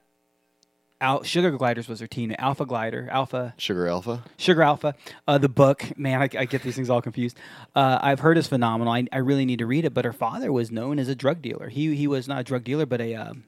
Al- Sugar Gliders was her team. Alpha Glider, Alpha Sugar Alpha. Sugar Alpha, uh, the book. Man, I, I get these things all confused. Uh, I've heard is phenomenal. I, I really need to read it. But her father was known as a drug dealer. He he was not a drug dealer, but a um,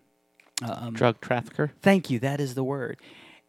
um, Drug trafficker. Thank you. That is the word.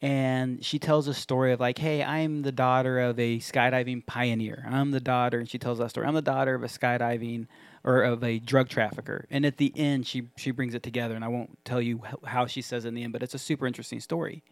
And she tells a story of like, hey, I'm the daughter of a skydiving pioneer. I'm the daughter, and she tells that story. I'm the daughter of a skydiving or of a drug trafficker. And at the end, she she brings it together. And I won't tell you how she says it in the end, but it's a super interesting story.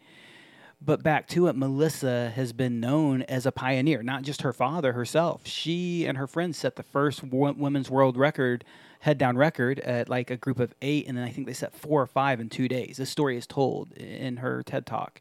But back to it, Melissa has been known as a pioneer, not just her father herself. She and her friends set the first wo- women's world record, head down record, at like a group of eight, and then I think they set four or five in two days. This story is told in her TED talk.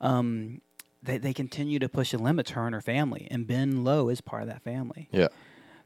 Um, they, they continue to push the limits, her and her family, and Ben Lowe is part of that family. Yeah.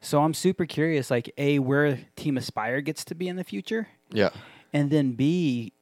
So I'm super curious, like, A, where Team Aspire gets to be in the future, Yeah. And then B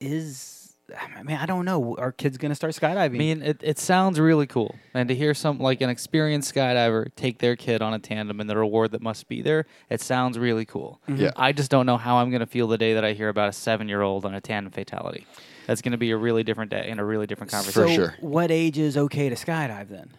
is I mean, I don't know. Are kids going to start skydiving? I mean, it, it sounds really cool. And to hear some like an experienced skydiver take their kid on a tandem and the reward that must be there, it sounds really cool. Mm-hmm. Yeah. I just don't know how I'm going to feel the day that I hear about a seven year old on a tandem fatality. That's going to be a really different day and a really different For conversation. so sure. what age is okay to skydive then?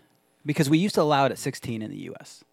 Because we used to allow it at 16 in the U.S.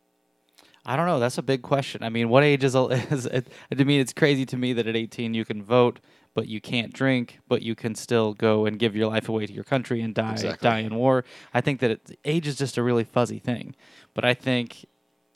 I don't know. That's a big question. I mean, what age is, is it? I mean, it's crazy to me that at 18 you can vote, but you can't drink, but you can still go and give your life away to your country and die Exactly. die in war. I think that it, age is just a really fuzzy thing. But I think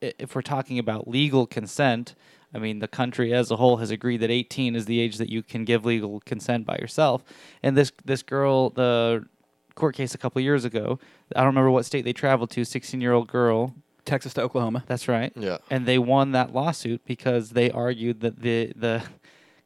if we're talking about legal consent, I mean, the country as a whole has agreed that 18 is the age that you can give legal consent by yourself. And this this girl, the court case a couple years ago, I don't remember what state they traveled to. 16 year old girl. Texas to Oklahoma. That's right Yeah. and they won that lawsuit because they argued that the the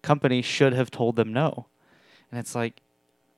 company should have told them no. And it's like,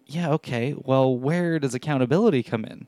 yeah, okay. Well, where does accountability come in?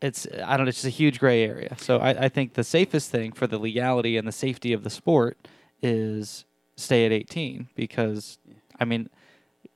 It's I don't know. It's just a huge gray area. So I, I think the safest thing for the legality and the safety of the sport is stay at 18 because I mean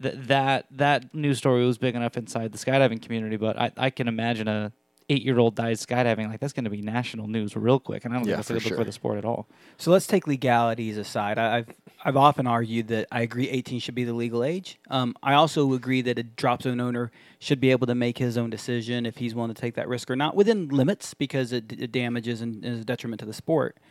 th- that that news story was big enough inside the skydiving community, but I, I can imagine a eight year old dies skydiving like that's going to be national news real quick, and I don't Yeah, think that's for a good look sure. for the sport at all. So let's take legalities aside. I, I've I've often argued that I agree 18 should be the legal age. Um, I also agree that a drop zone owner should be able to make his own decision if he's willing to take that risk or not within limits because it, it damages and is a detriment to the sport.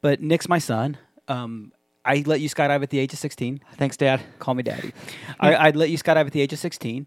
But Nick's my son. Um, I let you skydive at the age of 16. Thanks, Dad. Call me daddy. I, I'd let you skydive at the age of 16.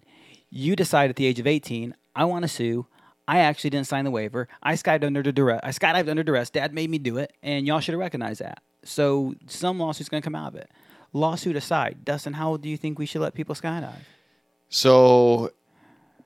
You decide at the age of 18, I want to sue. I actually didn't sign the waiver. I skydived under duress. I skydived under duress. Dad made me do it, and y'all should have recognized that. So some lawsuit's going to come out of it. Lawsuit aside, Dustin, how old do you think we should let people skydive? So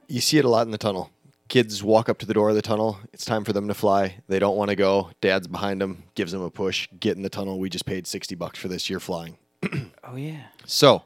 you see it a lot in the tunnel. Kids walk up to the door of the tunnel. It's time for them to fly. They don't want to go. Dad's behind them, gives them a push. Get in the tunnel. We just paid 60 bucks for this. You're flying. Oh yeah. So,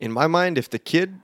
in my mind, if the kid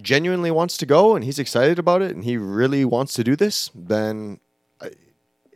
genuinely wants to go and he's excited about it and he really wants to do this, then uh,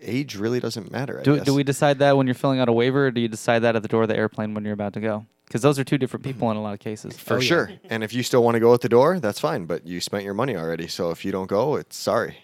age really doesn't matter. I Do, guess. do we decide that when you're filling out a waiver, or do you decide that at the door of the airplane when you're about to go? Because those are two different people in a lot of cases. For sure. And if you still want to go at the door, that's fine. But you spent your money already. So if you don't go, it's sorry.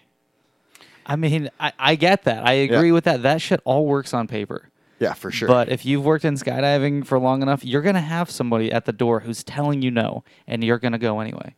I mean, I, I get that. I agree Yeah. with that. That shit all works on paper. Yeah, for sure. But if you've worked in skydiving for long enough, you're going to have somebody at the door who's telling you no, and you're going to go anyway.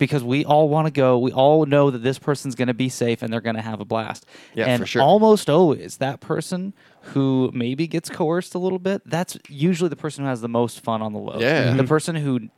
Because we all want to go. We all know that this person's going to be safe and they're going to have a blast. Yeah, and for sure. almost always, that person who maybe gets coerced a little bit, that's usually the person who has the most fun on the low. Yeah. Mm-hmm. The person who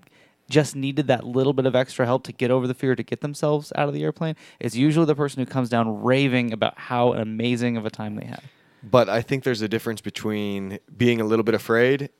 just needed that little bit of extra help to get over the fear to get themselves out of the airplane is usually the person who comes down raving about how amazing of a time they had. But I think there's a difference between being a little bit afraid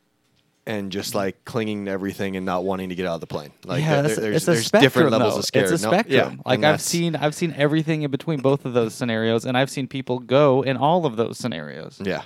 and just like clinging to everything and not wanting to get out of the plane. Like yeah, there- there's, a there's spectrum, different levels though. of scare. It's a No- spectrum. yeah, like I've seen, I've seen everything in between both of those scenarios, and I've seen people go in all of those scenarios. Yeah.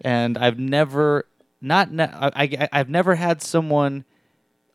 And I've never, not, ne- I, I, I've never had someone,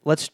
let's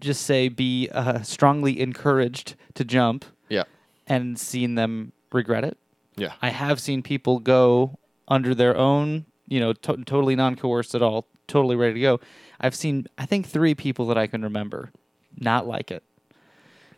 just say, be uh, strongly encouraged to jump Yeah. and seen them regret it. Yeah. I have seen people go under their own, you know, to- totally non-coerced at all, totally ready to go. I've seen, I think, three people that I can remember not like it.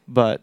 But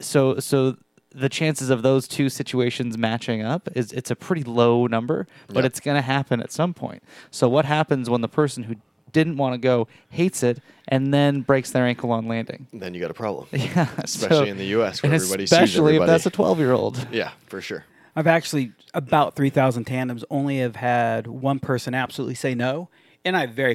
so so the chances of those two situations matching up is it's a pretty low number, but Yeah. it's going to happen at some point. So what happens when the person who didn't want to go hates it and then breaks their ankle on landing? Then you got a problem. Yeah, Especially so- in the U.S. where and everybody sees especially if that's a twelve-year-old. yeah, for sure. I've actually about 3,000 tandems only have had one person absolutely say no, and I very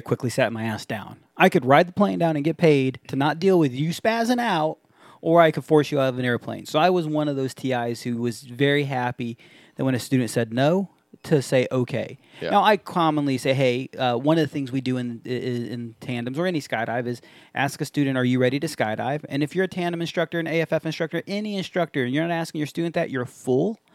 quickly sat my ass down. I could ride the plane down and get paid to not deal with you spazzing out, or I could force you out of an airplane. So I was one of those TIs who was very happy that when a student said no, to say okay. Yeah. Now I commonly say, hey, uh, one of the things we do in, in in tandems or any skydive is ask a student, are you ready to skydive? And if you're a tandem instructor, an AFF instructor, any instructor, and you're not asking your student that, you're a fool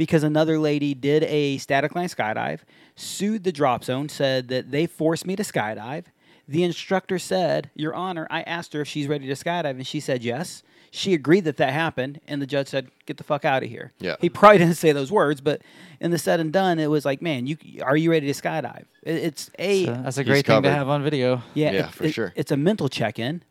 because another lady did a static line skydive, sued the drop zone, said that they forced me to skydive. The instructor said, Your Honor, I asked her if she's ready to skydive, and she said yes. She agreed that that happened, and the judge said, "Get the fuck out of here." Yeah. He probably didn't say those words, but in the said and done, it was like, "Man, you are you ready to skydive?" It, it's a So that's a great thing to have on video. yeah, Yeah, it- for it- sure. It's a mental check-in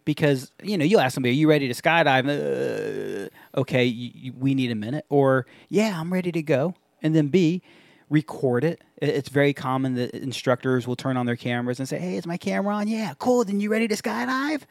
because you know you ask somebody, "Are you ready to skydive?" Uh, okay, you, you- we need a minute, or yeah, I'm ready to go, and then B, record it. It's very common that instructors will turn on their cameras and say, "Hey, is my camera on? Yeah, cool. Then you ready to skydive?"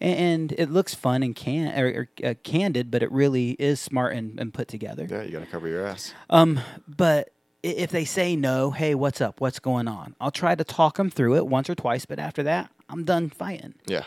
And it looks fun and can or, or uh, candid, but it really is smart and, and put together. Yeah, you got to cover your ass. Um, but if they say no, hey, what's up? What's going on? I'll try to talk them through it once or twice, but after that, I'm done fighting. Yeah.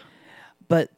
But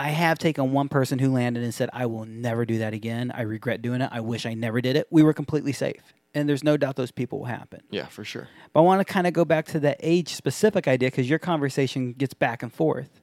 I have taken one person who landed and said, I will never do that again. I regret doing it. I wish I never did it. We were completely safe. And there's no doubt those people will happen. Yeah, for sure. But I want to kind of go back to that age specific idea because your conversation gets back and forth.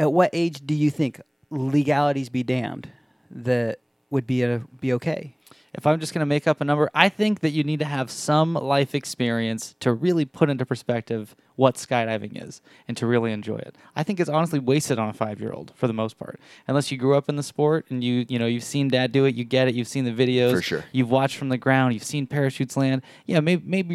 At what age do you think legalities be damned that would be a, be okay? If I'm just going to make up a number, I think that you need to have some life experience to really put into perspective what skydiving is and to really enjoy it. I think it's honestly wasted on a 5-year-old for the most part. Unless you grew up in the sport and you, you know, you've seen dad do it, you get it, you've seen the videos, For sure. you've watched from the ground, you've seen parachutes land. Yeah, maybe maybe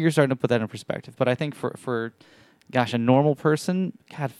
you're starting to put that in perspective. But I think for for gosh, a normal person, god,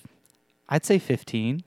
I'd say 15.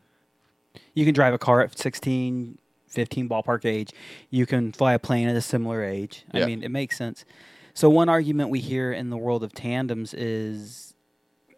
You can drive a car at 16, 15 ballpark age. You can fly a plane at a similar age. I Yeah. mean, it makes sense. So one argument we hear in the world of tandems is,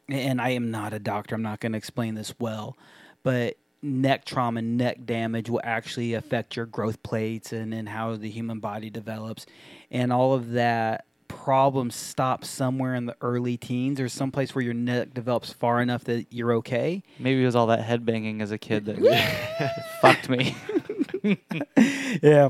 and I am not a doctor, I'm not going to explain this well, but neck trauma, neck damage will actually affect your growth plates and, and how the human body develops. And all of that problems stops somewhere in the early teens or someplace where your neck develops far enough that you're okay. Maybe it was all that head banging as a kid that fucked me. yeah.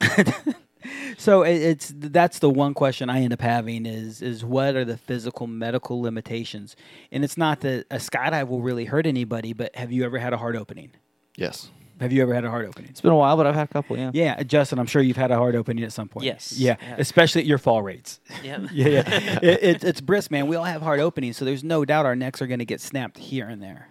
so it, it's that's the one question I end up having is is what are the physical medical limitations? And it's not that a skydive will really hurt anybody, but have you ever had a heart opening? Yes. Have you ever had a heart opening? It's been a while, but I've had a couple, yeah. Yeah, Justin, I'm sure you've had a heart opening at some point. Yes. Yeah, Yeah. especially at your fall rates. Yeah. yeah, yeah. it, it, it's brisk, man. We all have heart openings, so there's no doubt our necks are going to get snapped here and there.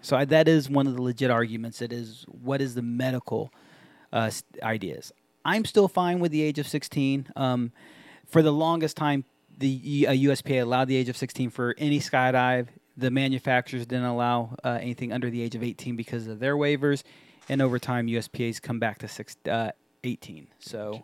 So I, that is one of the legit arguments. It is what is the medical uh, ideas. I'm still fine with the age of 16. Um, for the longest time, the uh, USPA allowed the age of 16 for any skydive. The manufacturers didn't allow uh, anything under the age of 18 because of their waivers, and over time, USPA's come back to six, uh, 18. So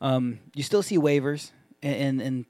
um, you still see waivers, and, and, and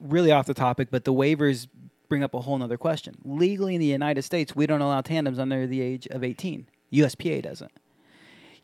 really off the topic, but the waivers bring up a whole nother question. Legally in the United States, we don't allow tandems under the age of 18. USPA doesn't.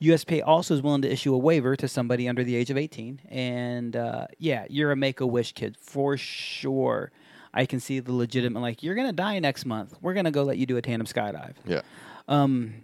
USPA also is willing to issue a waiver to somebody under the age of 18. And uh, yeah, you're a make a wish kid for sure. I can see the legitimate, like, you're going to die next month. We're going to go let you do a tandem skydive. Yeah. Um,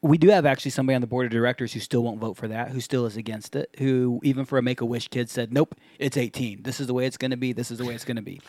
we do have actually somebody on the board of directors who still won't vote for that, who still is against it, who even for a Make a Wish kid said, "Nope, it's 18. This is the way it's going to be. This is the way it's going to be."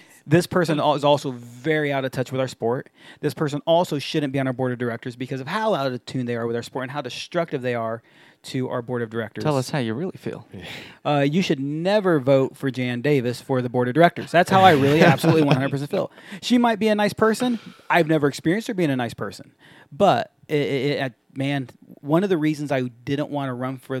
This person is also very out of touch with our sport. This person also shouldn't be on our board of directors because of how out of tune they are with our sport and how destructive they are to our board of directors. Tell us how you really feel. Uh, you should never vote for Jan Davis for the board of directors. That's how I really absolutely 100% feel. She might be a nice person. I've never experienced her being a nice person. But, it, it, man, one of the reasons I didn't want to run for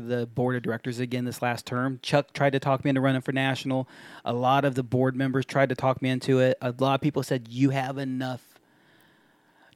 the board of directors again this last term, Chuck tried to talk me into running for national. A lot of the board members tried to talk me into it. A lot of people said, you have enough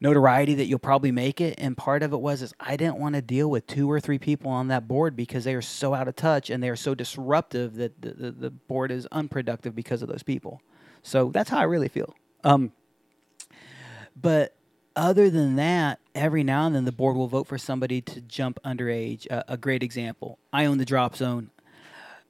notoriety that you'll probably make it and part of it was is i didn't want to deal with two or three people on that board because they are so out of touch and they are so disruptive that the, the, the board is unproductive because of those people so that's how i really feel um, but other than that every now and then the board will vote for somebody to jump underage uh, a great example i own the drop zone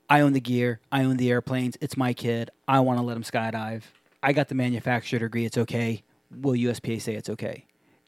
I own the gear. I own the airplanes. It's my kid. I want to let him skydive. I got the manufacturer to agree it's okay. Will USPA say it's okay?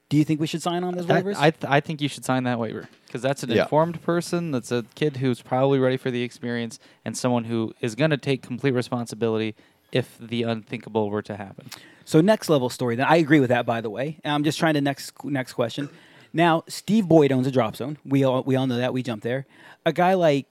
Do you think we should sign on those I, waivers? I, th- I think you should sign that waiver because that's an Yeah. informed person. That's a kid who's probably ready for the experience and someone who is going to take complete responsibility if the unthinkable were to happen. so next level story. Then I agree with that. By the way, I'm just trying to next next question. Now Steve Boyd owns a drop zone. We all we all know that. We jump there. A guy like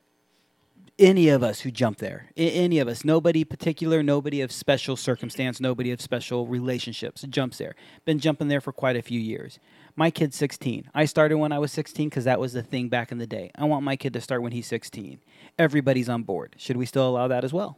any of us who jump there, a- any of us, nobody particular, nobody of special circumstance, nobody of special relationships jumps there. Been jumping there for quite a few years. My kid's 16. I started when I was 16 because that was the thing back in the day. I want my kid to start when he's 16. Everybody's on board. Should we still allow that as well?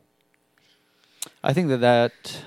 I think that that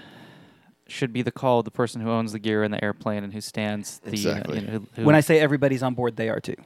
should be the call of the person who owns the gear in the airplane and who stands the. uh, Exactly. you know, who, who- When I say everybody's on board, they are too.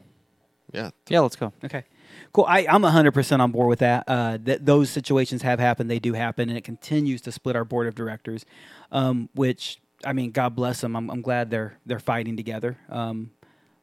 Yeah. yeah, let's go. Okay. Cool. I, I'm 100% on board with that. Uh, th- those situations have happened. They do happen, and it continues to split our board of directors, um, which, I mean, God bless them. I'm, I'm glad they're, they're fighting together. Um,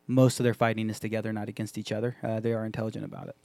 most of their fighting is together, not against each other. Uh, they are intelligent about it.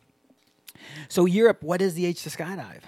So, Europe, what is the age to skydive?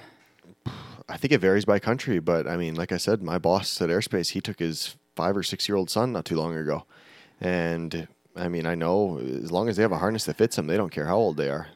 I think it varies by country, but I mean, like I said, my boss at Airspace, he took his five or six year old son not too long ago. And I mean, I know as long as they have a harness that fits them, they don't care how old they are.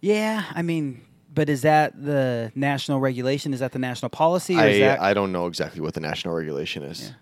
Yeah, I mean, but is that the national regulation? Is that the national policy? Or is I, that, I don't know exactly what the national regulation is. Yeah.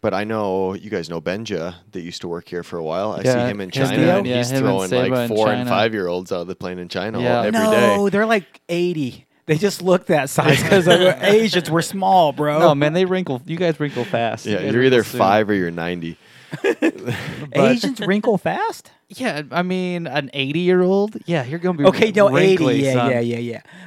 But I know you guys know Benja that used to work here for a while. I see him in his China. And Yeah, he's him and throwing like four and five year olds out of the plane in China Yeah. every day. no, they're like 80. They just look that size because Asians were small, bro. No, man, they wrinkle. You guys wrinkle fast. Yeah, You guys you're either soon. five or you're 90. Asians wrinkle fast? Yeah, I mean, an 80 year old. Yeah, you're gonna be Okay, no, 80. Yeah, son. yeah, yeah, yeah.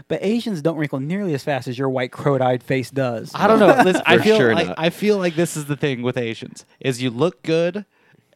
But Asians don't wrinkle nearly as fast as your white crowed-eyed face does. I don't know. Listen, I feel sure like, not. I feel like this is the thing with Asians is you look good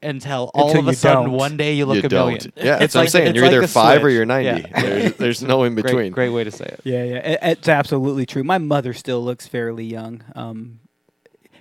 until all Until of a you sudden don't. one day you look you a don't. million. Yeah, that's It's what I'm like- saying. it's You're like either a five or switch. you're 90. Yeah. There's, there's no in between. Great, great way to say it. Yeah, yeah. It- it's absolutely true. My mother still looks fairly young, um,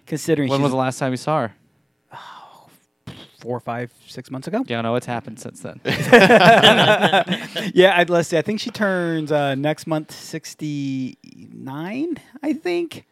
considering When she's was the last time you saw her? four, five, six months ago. Yeah, no, what's happened since then. yeah, I'd, let's see. I think she turns uh, next month 69, I think.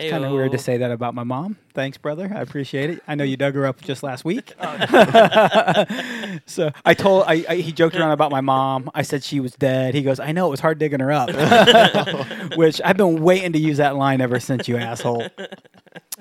It's kind of weird to say that about my mom. Thanks, brother. I appreciate it. I know you dug her up just last week. so I told I, I he joked around about my mom. I said she was dead. He goes, "I know it was hard digging her up," which I've been waiting to use that line ever since you asshole.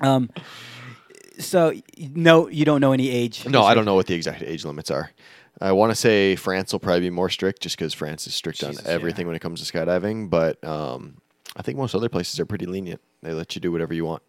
Um, so no, you don't know any age. No, I don't know what the exact age limits are. I want to say France will probably be more strict just because France is strict Jesus, on yeah. everything when it comes to skydiving. But um, I think most other places are pretty lenient. They let you do whatever you want.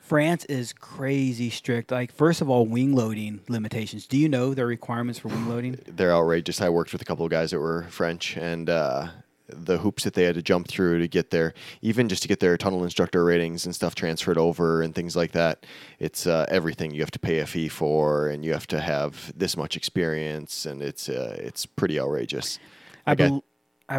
France is crazy strict. Like, first of all, wing loading limitations. Do you know the requirements for wing loading? They're outrageous. I worked with a couple of guys that were French, and uh, the hoops that they had to jump through to get their, even just to get their tunnel instructor ratings and stuff transferred over and things like that. It's uh, everything you have to pay a fee for, and you have to have this much experience, and it's uh, it's pretty outrageous. I, Like, I- bel I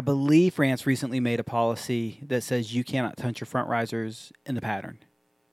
believe France recently made a policy that says you cannot touch your front risers in the pattern.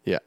yeah,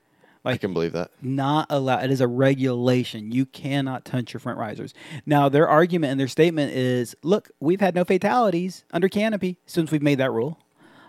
I can believe that. Not allowed. It is a regulation. You cannot touch your front risers. Now, their argument and their statement is look, we've had no fatalities under canopy since we've made that rule.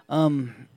Um,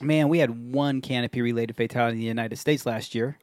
man, we had one canopy related fatality in the United States last year.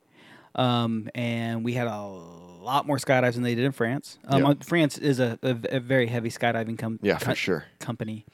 Um, and we had a lot more skydives than they did in France. Um, Yeah. uh, France is a, a, a very heavy skydiving com- Yeah, for co- sure. company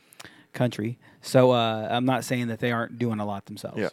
country. So uh, I'm not saying that they aren't doing a lot themselves. Yeah.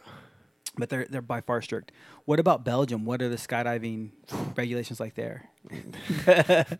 But they're they're by far strict. What about Belgium? What are the skydiving regulations like there? Get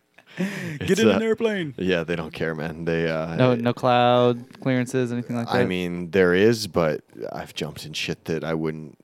It's, in uh, an airplane. Yeah, they don't care, man. They uh, No, no cloud clearances, anything like that. I mean, there is, but I've jumped in shit that I wouldn't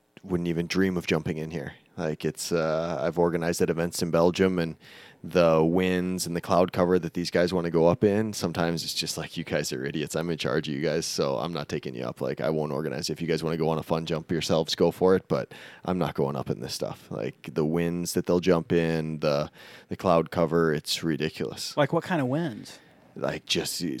wouldn't even dream of jumping in here. Like it's, uh, I've organized at events in Belgium, and the winds and the cloud cover that these guys want to go up in. Sometimes it's just like you guys are idiots. I'm in charge of you guys, so I'm not taking you up. Like I won't organize. If you guys want to go on a fun jump yourselves, go for it. But I'm not going up in this stuff. Like the winds that they'll jump in, the the cloud cover, it's ridiculous Like what kind of winds? Like just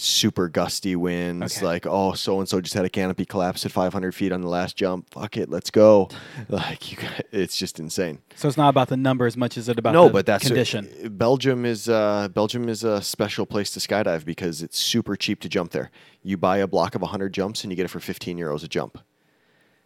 super gusty winds. Okay. Like, oh, so and so just had a canopy collapse at 500 feet on the last jump. Fuck it, let's go. Like, you, got- it's just insane. So it's not about the number as much as it about no, the but that's condition. Belgium is uh, Belgium is a special place to skydive because it's super cheap to jump there. You buy a block of 100 jumps and you get it for 15 euros a jump.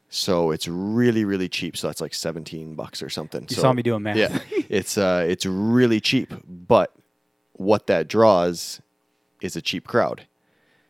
So it's really, really cheap. So that's like 17 bucks or something. You so, saw me doing math. Yeah, it's uh, it's really cheap, but what that draws is a cheap crowd.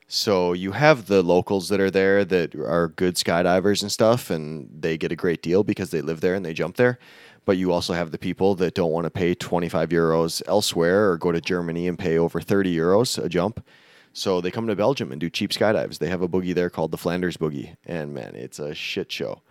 So you have the locals that are there that are good skydivers and stuff, and they get a great deal because they live there and they jump there. But you also have the people that don't want to pay 25 euros elsewhere or go to Germany and pay over 30 euros a jump. So they come to Belgium and do cheap skydives. They have a boogie there called the Flanders Boogie, and man, it's a shit show.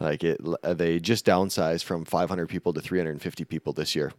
Like it, they just downsized from 500 people to 350 people this year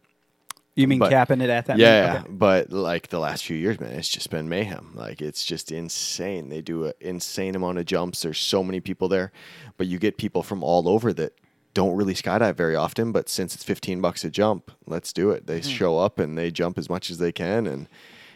You mean But- capping it at that? yeah, yeah. but like the last few years, man, it's just been mayhem. Like it's just insane. They do an insane amount of jumps. There's so many people there, but you get people from all over that don't really skydive very often. But since it's 15 bucks a jump, let's do it. They show up and they jump as much as they can, and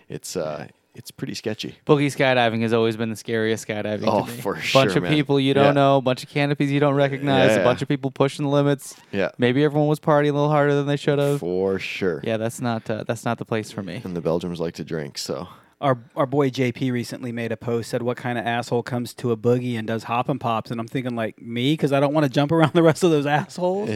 it's uh, it's pretty sketchy. Boogie skydiving has always been the scariest skydiving. Oh, to me. for bunch sure, of man. people you don't Yeah. know, bunch of canopies you don't recognize, Yeah, a bunch of people pushing the limits. Yeah, Maybe everyone was partying a little harder than they should have. for sure. Yeah, that's not uh, that's not the place for me. And the Belgians like to drink, so Our our boy JP recently made a post said, "What kind of asshole comes to a boogie and does hop and pops?" And I'm thinking like me because I don't want to jump around the rest of those assholes. Yeah.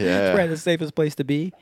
it's probably the safest place to be.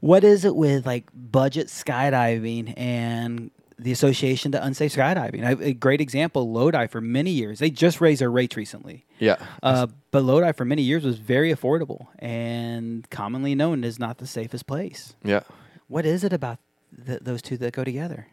What is it with like budget skydiving and the association to unsafe skydiving? I, a great example, Lodi for many years. They just raised their rates recently. yeah. Uh, but Lodi for many years was very affordable and commonly known as not the safest place. yeah. What is it about th- those two that go together?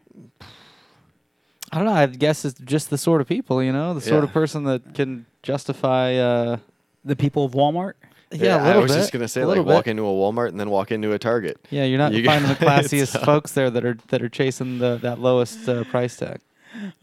I don't know. I guess it's just the sort of people, you know, the sort Yeah. of person that can justify. Uh, The people of Walmart. Yeah, a I little was bit. just gonna say, a like, little walk bit. into a Walmart and then walk into a Target. Yeah, you're not You finding the classiest uh, folks there that are that are chasing the that lowest uh, price tag.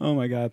Oh my god.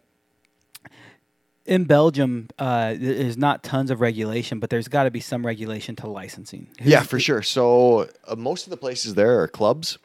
In Belgium, uh, there's not tons of regulation, but there's got to be some regulation to licensing. Yeah, for sure. So uh, most of the places there are clubs.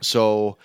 So,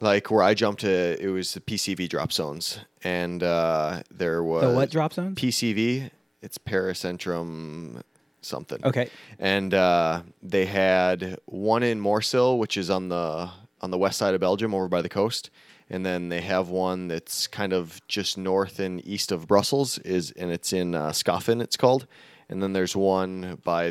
like where I jumped to, it was the PCV drop zones, and uh, there was The what drop zones? PCV. It's Paracentrum something. Okay. And uh, they had one in Moorsele, which is on the on the west side of Belgium, over by the coast. And then they have one that's kind of just north and east of Brussels, is and it's in uh, it's called. And then there's one by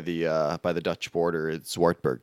the uh, by the Dutch border, it's Zwartberg.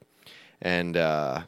And uh,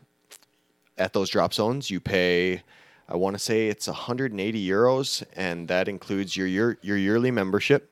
at those drop zones, you pay, I want to say it's 180 euros, and that includes your year, your yearly membership,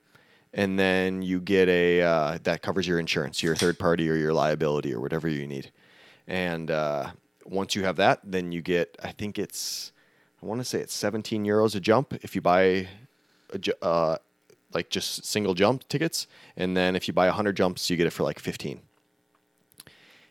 and then you get a uh, that covers your insurance, your third party or your liability or whatever you need. And uh, once you have that, then you get, I think it's, I want to say it's 17 euros a jump if you buy, a, uh, like just single jump tickets, and then if you buy 100 jumps, you get it for like 15.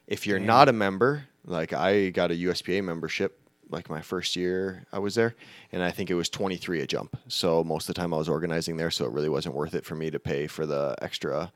If you're not a member, like I got a USPA membership like my first year I was there, and I think it was 23 a jump. So most of the time I was organizing there, so it really wasn't worth it for me to pay for the extra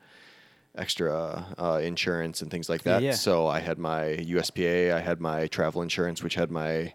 extra uh, insurance and things like that. Yeah. So I had my USPA, I had my travel insurance, which had my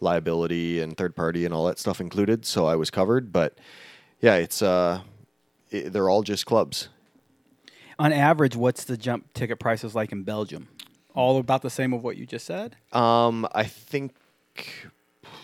liability and third party and all that stuff included. So I was covered. But yeah, it's uh, it, they're all just clubs. On average, what's the jump ticket prices like in Belgium? All about the same of what you just said. Um, I think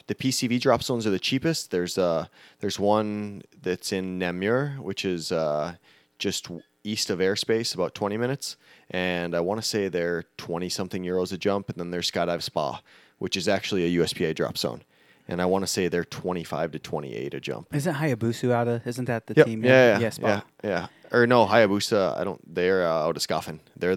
the PCV drop zones are the cheapest. There's uh there's one that's in Namur, which is uh, just east of airspace, about 20 minutes, and I want to say they're 20 something euros a jump. And then there's Skydive Spa, which is actually a USPA drop zone, and I want to say they're 25 to 28 a jump. Isn't Hayabusa out of? Isn't that the Yep. team? Yeah, yeah, yeah, yeah, yeah. Or no, Hayabusa. I don't. They're uh, out of Schaffen. They're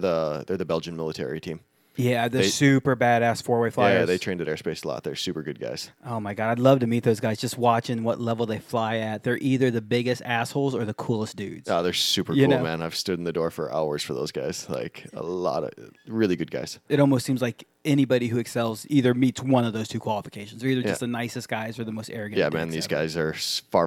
the they're the Belgian military team. Yeah, the They- super badass four way flyers. Yeah, they trained at airspace a lot. They're super good guys. Oh my god, I'd love to meet those guys. Just watching what level they fly at. They're either the biggest assholes or the coolest dudes. Oh, they're super You cool, know. man. I've stood in the door for hours for those guys. Like a lot of really good guys. It almost seems like anybody who excels either meets one of those two qualifications. They're either just the nicest guys or the most arrogant. Yeah, man. dicks These ever. guys are s- far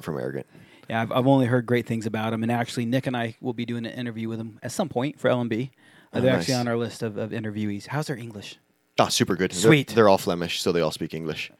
from arrogant. Yeah, I've, I've only heard great things about them, and actually, Nick and I will be doing an interview with them at some point for L&B. Oh, they're actually on our list of, of interviewees. How's their English? Oh, super good. They're- Sweet. They're, all Flemish, so they all speak English.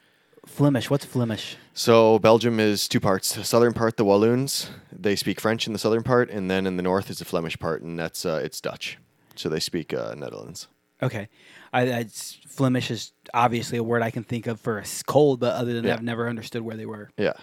Flemish. What's Flemish? So Belgium is two parts. The southern part, the Walloons, they speak French in the southern part, and then in the north is the Flemish part, and that's uh, it's Dutch. So they speak uh, Netherlands. Okay, I, I, Flemish is obviously a word I can think of for a cold, but other than that, I've never understood where they were. Yeah.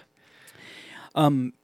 Um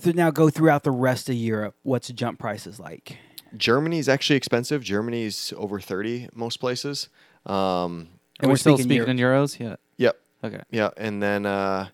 so now go throughout the rest of Europe. What's jump prices like? Germany's actually expensive. Germany's over thirty most places. Um, And And we're we're still speaking speaking in euros. Yeah. yep. Okay. Yeah, and then uh,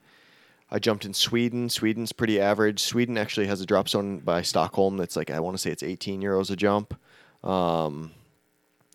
I jumped in Sweden. Sweden's pretty average. Sweden actually has a drop zone by Stockholm that's like I want to say it's 18 euros a jump. Um,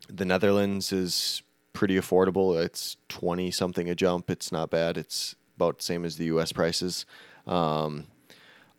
the Netherlands is pretty affordable. It's 20 something a jump. It's not bad. It's about the same as the U.S. prices. Um,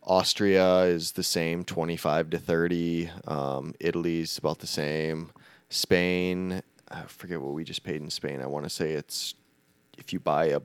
Austria is the same, 25 to 30. Um, Italy's about the same. Spain, I forget what we just paid in Spain. I want to say it's if you buy a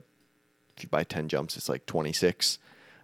if you buy ten jumps, it's like twenty six.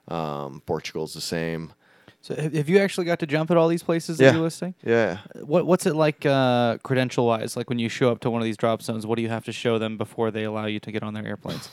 Um, Portugal's the same. So have have you actually got to jump at all these places that Yeah. you're listing? Yeah. What What's it like uh, credential wise? Like when you show up to one of these drop zones, what do you have to show them before they allow you to get on their airplanes?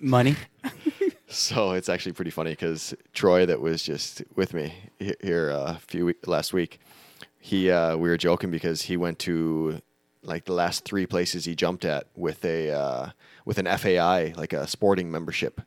Money. So it's actually pretty funny because Troy, that was just with me here uh, a few week, last week, he uh, we were joking because he went to like the last three places he jumped at with a uh, with an FAI like a sporting membership,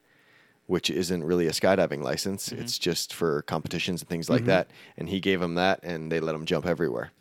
which isn't really a skydiving license. It's just for competitions and things like that. And he gave him that, and they let him jump everywhere.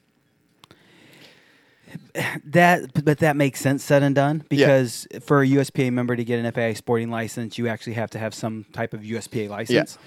That, but that makes sense said and done because for a USPA member to get an FAA sporting license, you actually have to have some type of USPA license.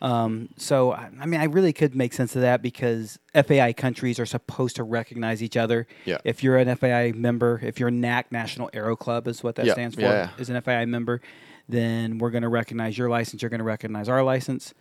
Um, so, I I mean, I really could make sense of that because FAI countries are supposed to recognize each other. Yeah. If you're an FAI member, if you're NAC National Aero Club is what that Yeah, stands for, yeah, yeah. is an FAI member, then we're going to recognize your license. You're going to recognize our license.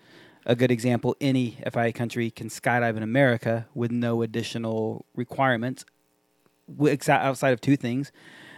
A good example: any FIA country can skydive in America with no additional requirements outside of two things.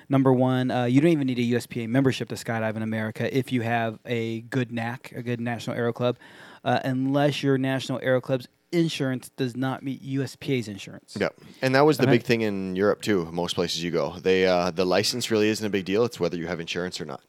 Number one, uh, you don't even need a USPA membership to skydive in America if you have a good NAC, a good National Aero Club, uh, unless your National Aero Club's insurance does not meet USPA's insurance. Yeah, and that was the big thing in Europe too. Most places you go, they uh, the license really isn't a big deal. It's whether you have insurance or not,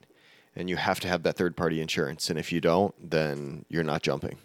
and you have to have that third party insurance. And if you don't, then you're not jumping.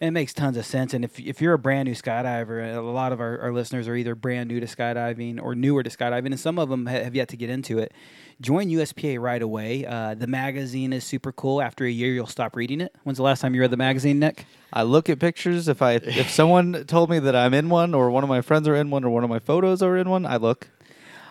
And it makes tons of sense. And if, if you're a brand new skydiver, a lot of our, our listeners are either brand new to skydiving or newer to skydiving, and some of them have yet to get into it, join USPA right away. Uh, the magazine is super cool. After a year, you'll stop reading it. When's the last time you read the magazine, Nick? I look at pictures. If I if someone told me that I'm in one, or one of my friends are in one, or one of my photos are in one, I look.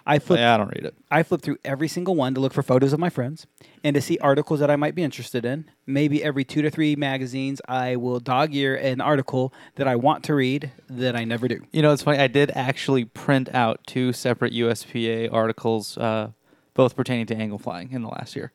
I flip Yeah, I don't read it. I flip through every single one to look for photos of my friends and to see articles that I might be interested in. Maybe every two to three magazines, I will dog ear an article that I want to read that I never do. You know, it's funny. I did actually print out two separate USPA articles, uh, both pertaining to angle flying, in the last year.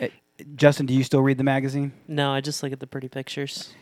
Uh, Justin, do you still read the magazine? No, I just look at the pretty pictures.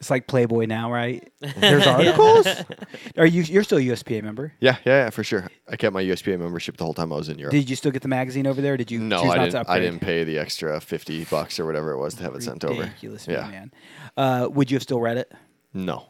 It's like Playboy now, right? There's articles. Are you? You're still a USPA member? Yeah, yeah, yeah, for sure. I kept my USPA membership the whole time I was in Europe. Did you still get the magazine over there? Did you? no, choose I not didn't. I upgrade? didn't pay the extra fifty bucks or whatever it was to have it sent over. Ridiculous, Yeah. man. Uh, would you have still read it? No.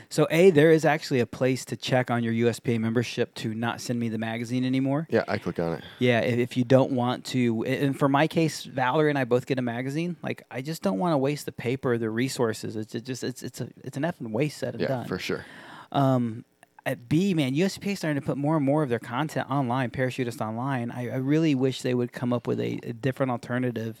So, a there is actually a place to check on your USPA membership to not send me the magazine anymore. Yeah, I click on it. Yeah, if, if you don't want to, and for my case, Valerie and I both get a magazine. Like, I just don't want to waste the paper, the resources. It's it just it's it's a it's an effing waste said and Yeah, done. Yeah, for sure. Um, at B, man, USPA is starting to put more and more of their content online, Parachutist Online. I, I really wish they would come up with a, a different alternative.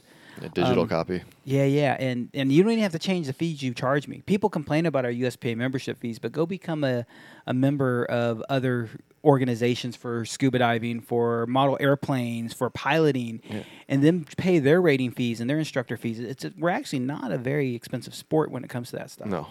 A digital Um, copy. Yeah, yeah, and and you don't even have to change the fees you charge me. People complain about our USPA membership fees, but go become a, a member of other organizations for scuba diving, for model airplanes, for piloting, and then pay their rating fees and their instructor fees. It's a, we're actually not a very expensive sport when it comes to that stuff. No.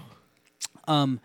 Um,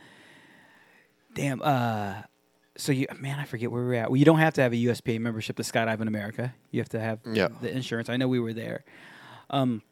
damn. Uh, so you, man, I forget where we're at. Well, you don't have to have a USPA membership to skydive in America. You have to have Yeah. the insurance. I know we were there. Um,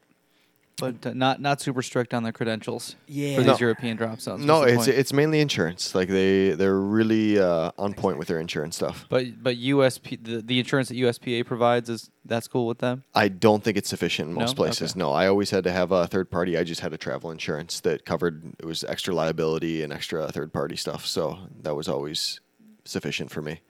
But uh, not not super strict on their credentials Yeah. for these No. European drop zones. No, it's point. it's mainly insurance. Like they they're really uh, on point with their insurance stuff. But but USP the, the insurance that USPA provides is that's cool with them. I don't think it's sufficient in most No? places. Okay. No, I always had to have a third party. I just had a travel insurance that covered it was extra liability and extra third party stuff. So that was always sufficient for me.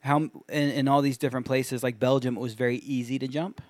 how in, in all these different places like Belgium, it was very easy to jump.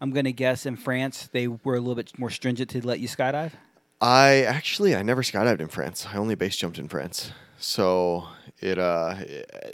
I'm gonna guess in France they were a little bit more stringent to let you skydive. I actually I never skydived in France. I only base jumped in France. So it uh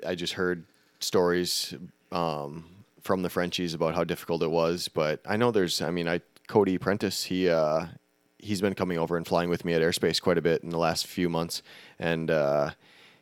I just heard stories um, from the Frenchies about how difficult it was, but I know there's I mean I Cody Prentice he uh he's been coming over and flying with me at airspace quite a bit in the last few months and uh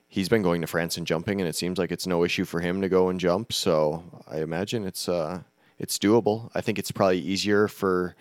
he's been going to France and jumping and it seems like it's no issue for him to go and jump, so I imagine it's uh it's doable. I think it's probably easier for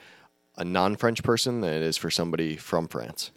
a non-French person than it is for somebody from France.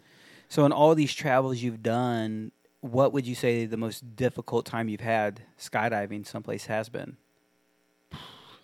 So in all these travels you've done, what would you say the most difficult time you've had skydiving someplace has been?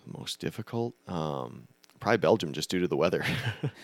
Most difficult, um, probably Belgium, just due to the weather.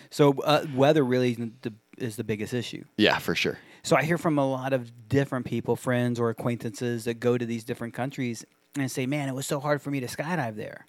So uh, weather really isn't the is the biggest issue. Yeah, for sure. So I hear from a lot of different people, friends or acquaintances that go to these different countries and say, "Man, it was so hard for me to skydive there."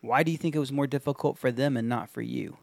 Why do you think it was more difficult for them and not for you?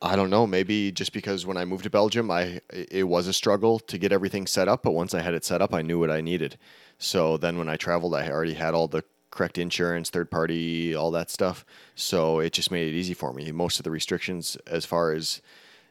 I don't know. Maybe just because when I moved to Belgium, I it was a struggle to get everything set up. But once I had it set up, I knew what I needed. So then when I traveled, I already had all the correct insurance, third party, all that stuff. So it just made it easy for me. Most of the restrictions, as far as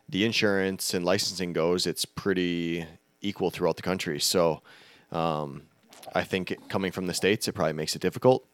the insurance and licensing goes, it's pretty equal throughout the country. So um, I think coming from the states, it probably makes it difficult.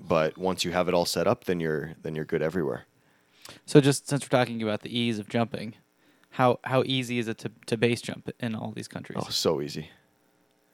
But once you have it all set up, then you're then you're good everywhere. So just since we're talking about the ease of jumping, how how easy is it to, to base jump in all these countries? Oh, so easy.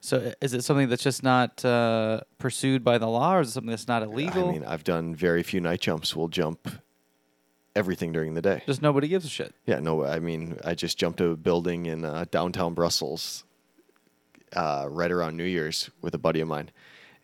So is it something that's just not uh, pursued by the law, or is it something that's not illegal? I mean, I've done very few night jumps. We'll jump everything during the day. just nobody gives a shit. Yeah, no, I mean, I just jumped a building in uh, downtown Brussels uh, right around New Year's with a buddy of mine,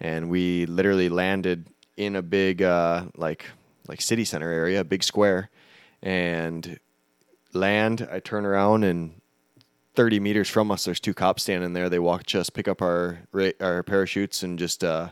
and we literally landed in a big uh, like like city center area, a big square, and land. I turn around and. 30 meters from us, there's two cops standing there. They watch us pick up our our parachutes and just, uh,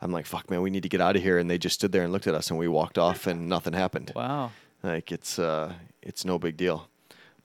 I'm like, fuck, man, we need to get out of here. And they just stood there and looked at us and we walked off and nothing happened. Wow. Like it's uh it's no big deal.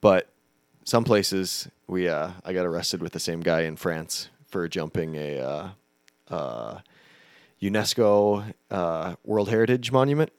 But some places we uh I got arrested with the same guy in France for jumping a uh uh UNESCO uh World Heritage Monument.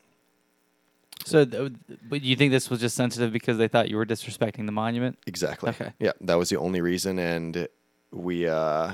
So, th- but you think this was just sensitive because they thought you were disrespecting the monument? Exactly. Okay. Yeah, that was the only reason and we uh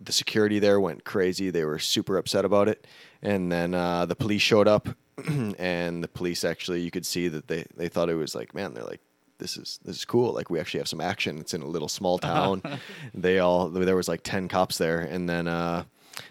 the security there went crazy. They were super upset about it. And then uh the police showed up and the police actually you could see that they they thought it was like, man, they're like this is this is cool. Like we actually have some action. It's in a little small town. they all there was like 10 cops there and then uh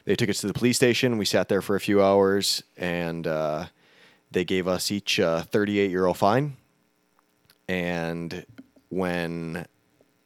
they took us to the police station. We sat there for a few hours and uh they gave us each a 38 euro fine. And when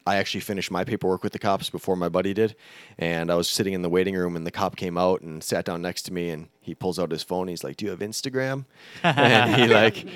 I actually finished my paperwork with the cops before my buddy did, and I was sitting in the waiting room, and the cop came out and sat down next to me, and he pulls out his phone. He's like, "Do you have Instagram?" and he like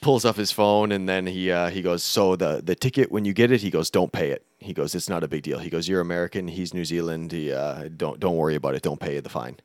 pulls off his phone, and then he uh, he goes, "So the the ticket when you get it, he goes, don't pay it. He goes, it's not a big deal. He goes, you're American, he's New Zealand. He uh, don't don't worry about it. Don't pay the fine."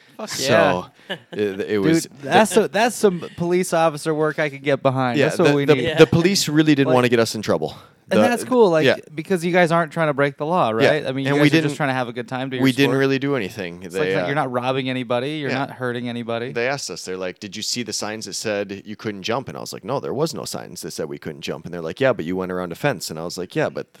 So it, it was Dude, that's so, that's some police officer work I could get behind. yeah, that's what the, we the, need. the police really didn't Like- want to get us in trouble. and that's cool, like yeah. because you guys aren't trying to break the law, right? I mean, you and guys we didn't- just trying to have a good time. We didn't really do anything. It's They, like, uh, you're not robbing anybody. You're yeah. not hurting anybody. They asked us, they're like, Did you see the signs that said you couldn't jump? And I was like, No, there was no signs that said we couldn't jump. And they're like, Yeah, but you went around a fence. And I was like, Yeah, but the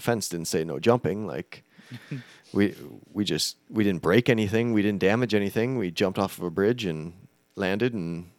fence didn't say no jumping. Like, we we just we didn't break anything. We didn't damage anything. We jumped off of a bridge and landed, and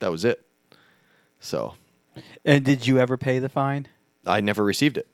that was it. So And did you ever pay the fine? I never received it.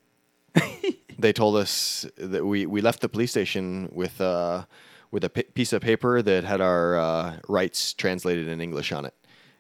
they told us that we, we left the police station with uh, with a p- piece of paper that had our uh, rights translated in English on it,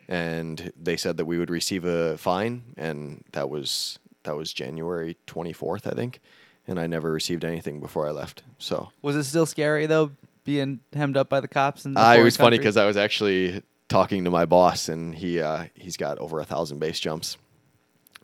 and they said that we would receive a fine, and that was that was January twenty fourth, I think, and I never received anything before I left. So Was it still scary though, being hemmed up by the cops? And uh, it was funny because I was actually talking to my boss, and he uh, he's got over a thousand base jumps,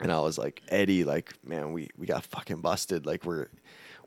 and I was like, Eddie, like, man, we we got fucking busted. Like we're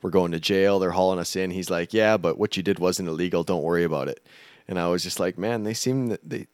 we're going to jail. They're hauling us in. He's like, yeah, but what you did wasn't illegal. Don't worry about it. And I was just like, man, they seem they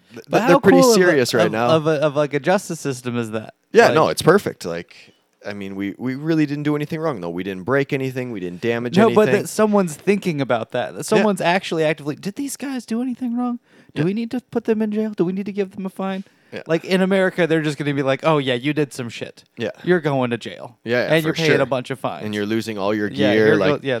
But they're pretty cool of serious right of- now. Of a, of like a justice system is that? yeah, Like- no, it's perfect. Like. I mean, we, we really didn't do anything wrong, though. We didn't break anything. We didn't damage anything. no, anything. but that someone's thinking about that. That someone's actually actively. Did these guys do anything wrong? Do Yeah. we need to put them in jail? Do we need to give them a fine? Yeah. Like in America, they're just going to be like, "Oh yeah, you did some shit. Yeah. you're going to jail. Yeah, yeah, and you're paying sure. a bunch of fines, and you're losing all your gear. you're like go- yeah,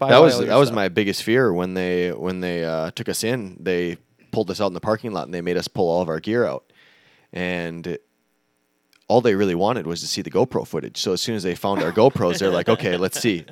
that was that was my biggest fear when they when they uh, took us in. They pulled us out in the parking lot and they made us pull all of our gear out, and all they really wanted was to see the GoPro footage. So as soon as they found our GoPros, they're like, "Okay, let's see,"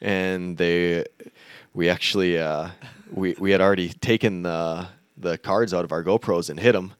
and they we actually uh, we we had already taken the the cards out of our GoPros and hid them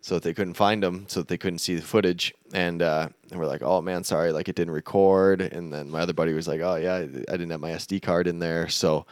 so that they couldn't find them, so that they couldn't see the footage. And, uh, and we're like, oh man, sorry, like it didn't record. And then my other buddy was like, oh yeah, I I didn't have my SD card in there, so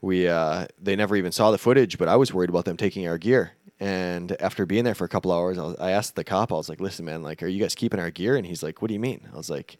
we uh, they never even saw the footage. But I was worried about them taking our gear. And after being there for a couple hours, I, was, I asked the cop, I was like, listen, man, like, are you guys keeping our gear? And he's like, what do you mean? I was like,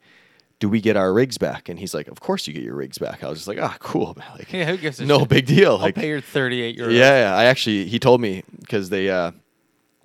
do we get our rigs back? And he's like, of course you get your rigs back. I was just like, ah, cool. man. Like, Yeah, who gives a no shit? big deal. I'll Like, pay your 38 euros. yeah, yeah. I actually he told me because they uh,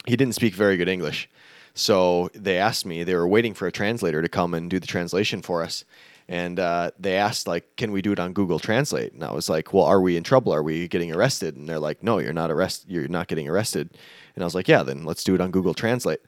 he didn't speak very good English, so they asked me. They were waiting for a translator to come and do the translation for us, and uh, they asked like, "Can we do it on Google Translate?" And I was like, "Well, are we in trouble? Are we getting arrested?" And they're like, "No, you're not arrested. You're not getting arrested." And I was like, "Yeah, then let's do it on Google Translate."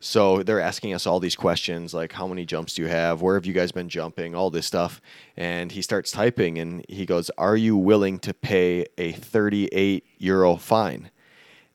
So they're asking us all these questions like how many jumps do you have? Where have you guys been jumping? All this stuff. And he starts typing and he goes, Are you willing to pay a 38 euro fine?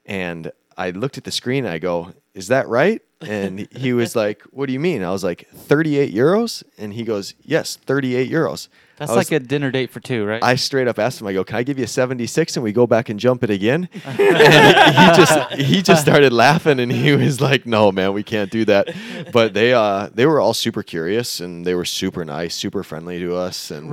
And I looked at the screen I go, Is that right? And he was like, What do you mean? I was like, 38 euros? And he goes, Yes, 38 euros. That's was- like a dinner date for two, right? I straight up asked him, I go, Can I give you a 76 and we go back and jump it again? and he just he just started laughing and he was like, No, man, we can't do that. But they uh they were all super curious and they were super nice, super friendly to us. And uh,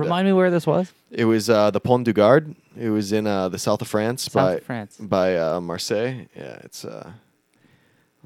Remind me where this was. it was uh, the Pont du Gard. It was in uh, the south of France South by of France. by uh, Marseille. Yeah, it's uh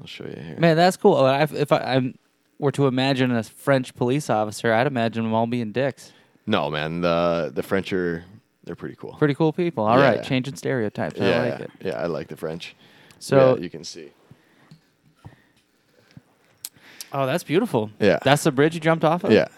I'll show you here. Man, that's cool. I, if I I'm, were to imagine a French police officer, I'd imagine them all being dicks. No, man, the the French are they're pretty cool. Pretty cool people. All right, Yeah. changing stereotypes. yeah, I like it. yeah, I like the French. So, yeah, you can see. oh, that's beautiful. Yeah. That's the bridge you jumped off of. Yeah.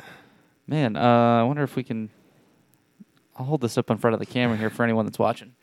Man, uh, I wonder if we can. I'll hold this up in front of the camera here for anyone that's watching.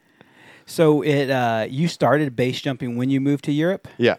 So it uh, you started base jumping when you moved to Europe, Yeah.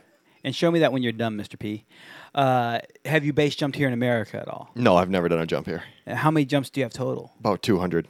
And show me that when you're done, Mr. P. Uh, have you base jumped here in America at all? No, I've never done a jump here. And How many jumps do you have total? About 200.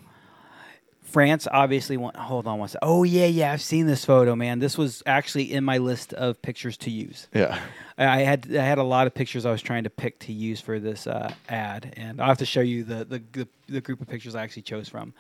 France obviously want. Hold on one second. Oh yeah, yeah. I've seen this photo, man. This was actually in my list of pictures to use. Yeah. I had I had a lot of pictures I was trying to pick to use for this uh, ad, and I'll have to show you the, the the the group of pictures I actually chose from.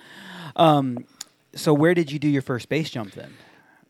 Um, so where did you do your first base jump then?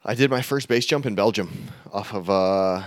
I did my first base jump in Belgium off of a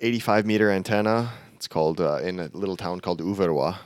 85 meter antenna. It's called uh, in a little town called Ouverois.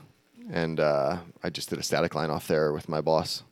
And uh, I just did a static line off there with my boss.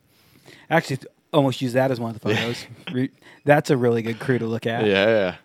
Actually, almost use that as one of the photos. Re- That's a really good crew to look at. Yeah, yeah.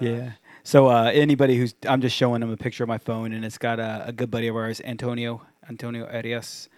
Yeah. So uh, anybody who's, I'm just showing them a picture of my phone, and it's got a, a good buddy of ours, Antonio, Antonio Arias.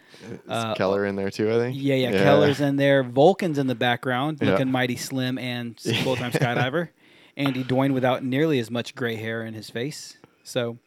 Uh, Keller in there too, I think? Yeah, yeah, Keller's in there. Vulcan's in the background, Yeah. looking mighty slim and full time skydiver. Andy Doyne without nearly as much gray hair in his face. So,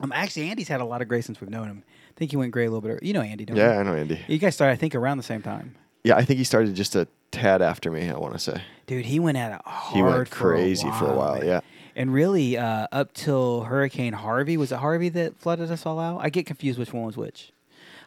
um, actually, Andy's had a lot of gray since we've known him. I think he went gray a little bit. ear- You know Andy, don't Yeah, you? I know Andy. You guys started, I think, around the same time. Yeah, I think he started just a tad after me, I want to say. Dude, he went at it hard He went for a crazy for a while, yeah. And really, uh, up till Hurricane Harvey, was it Harvey that flooded us all out? I get confused which one was which.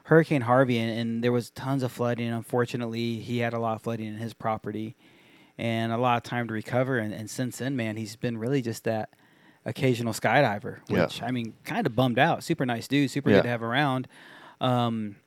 Hurricane Harvey, and, and there was tons of flooding. Unfortunately, he had a lot of flooding in his property and a lot of time to recover. And, and since then, man, he's been really just that occasional skydiver, Yeah. which, I mean, kind of bummed out. Super nice dude, super Yeah. good to have around. Um,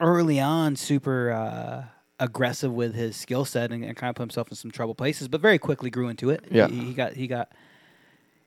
early on, super uh, aggressive with his skill set and, and kind of put himself in some trouble places, but very quickly grew into it. Yeah. He, he got he got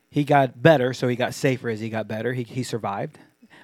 he got better, so he got safer as he got better. He he survived.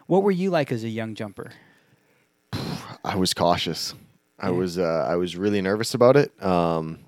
What were you like as a young jumper? I was cautious. I was uh, I was really nervous about it. Um,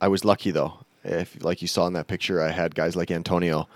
I was lucky though. If like you saw in that picture, I had guys like Antonio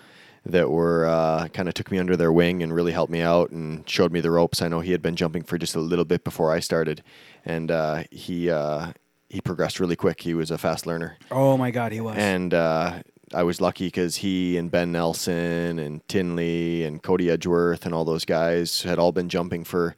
that were uh, kind of took me under their wing and really helped me out and showed me the ropes. I know he had been jumping for just a little bit before I started, and uh, he uh, he progressed really quick. He was a fast learner, Oh my God, he was. and uh, I was lucky because he and Ben Nelson and Tinley and Cody Edgeworth and all those guys had all been jumping for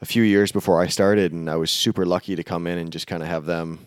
a few years before I started, and I was super lucky to come in and just kind of have them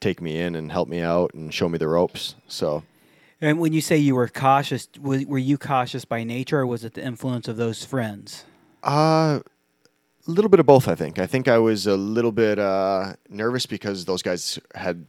take me in and help me out and show me the ropes. So And when you say you were cautious, were you cautious by nature, or was it the influence of those friends? Uh, a little bit of both, I think. I think I was a little bit uh, nervous because those guys had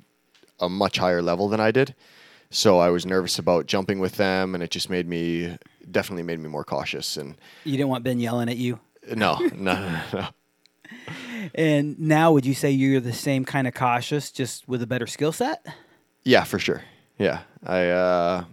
a much higher level than I did. So I was nervous about jumping with them, and it just made me definitely made me more cautious. And You didn't want Ben yelling at you. no, no, no, no. And now, would you say you're the same kind of cautious, just with a better skill set? Yeah, for sure. Yeah, I uh,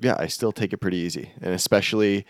yeah, I still take it pretty easy, and especially.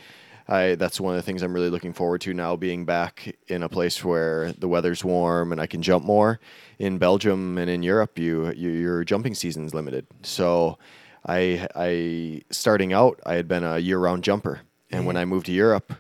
I, that's one of the things I'm really looking forward to now being back in a place where the weather's warm and I can jump more. In Belgium and in Europe, you, you your jumping season's limited. So, I I starting out, I had been a year-round jumper, and when I moved to Europe,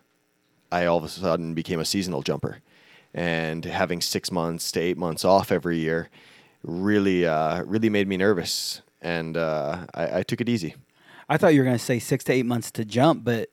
I all of a sudden became a seasonal jumper. And having six months to eight months off every year really uh, really made me nervous, and uh, I, I took it easy. I thought you were going to say six to eight months to jump, but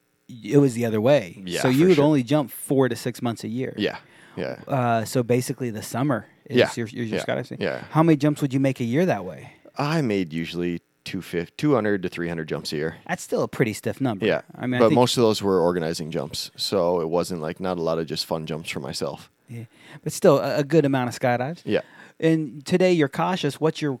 it was the other way. Yeah, so you would sure. only jump four to six months a year. Yeah, yeah. Uh, so basically, the summer is Yeah, your, your, your yeah, skydiving. yeah. How many jumps would you make a year that way? I made usually 250, 200 to 300 jumps a year. That's still a pretty stiff number. Yeah. I mean, I but think, most of those were organizing jumps. So it wasn't like not a lot of just fun jumps for myself. Yeah. but still a, a good amount of skydives. Yeah. And today you're cautious. What's your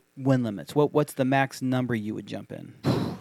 wind limits? What What's the max number you would jump in?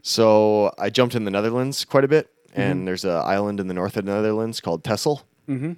So I jumped in the Netherlands quite a bit. Mm-hmm. And there's an island in the north of the Netherlands called Texel. Mm-hmm.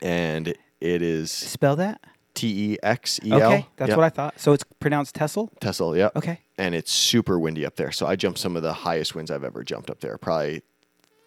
And it is Spell that. T E X E L. Okay, that's what I thought. So it's pronounced Tessel. Texel, yeah. Okay. And it's super windy up there. So I jumped some of the highest winds I've ever jumped up there, probably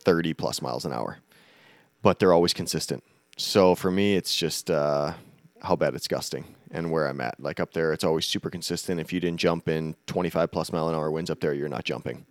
30 plus miles an hour. But they're always consistent. So for me, it's just uh, how bad it's gusting and where I'm at. Like up there, it's always super consistent. If you didn't jump in 25 plus mile an hour winds up there, you're not jumping.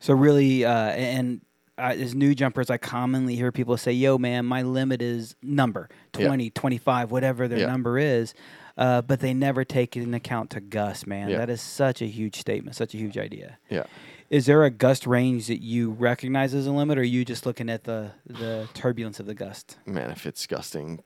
So really, uh, and uh, as new jumpers, I commonly hear people say, "Yo, man, my limit is number Yeah. 20, 25, whatever their Yeah. number is," uh, but they never take into account to gust. Man, Yeah. that is such a huge statement, such a huge idea. Yeah. Is there a gust range that you recognize as a limit, or are you just looking at the the turbulence of the gust? Man, if it's gusting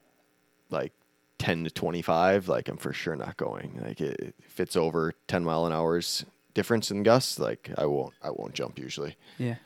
like 10 to 25, like I'm for sure not going. Like it, if it's over 10 mile an hour's difference in gusts, like I won't, I won't jump usually. Yeah.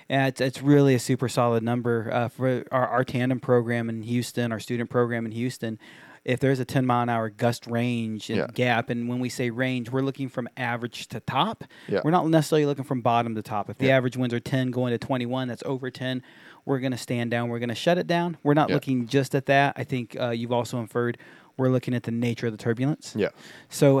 Yeah, it's, it's really a super solid number uh, for our, our tandem program in Houston, our student program in Houston. If there's a 10 mile an hour gust range and Yeah. gap, and when we say range, we're looking from average to top. Yeah. We're not necessarily looking from bottom to top. If the Yeah. average winds are 10 going to 21, that's over 10, we're going to stand down. We're going to shut it down. We're not looking just at that. I think uh, you've also inferred we're looking at the nature of the turbulence. Yeah. So,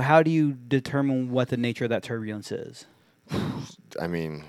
how do you determine what the nature of that turbulence is? I mean,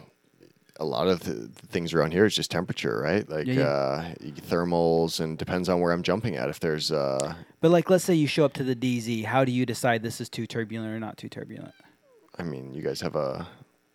a lot of the things around here is just temperature, right? Like Yeah, yeah. Uh, thermals, and depends on where I'm jumping at. If there's, uh, But like, let's say you show up to the DZ. How do you decide this is too turbulent or not too turbulent? I mean, you guys have a,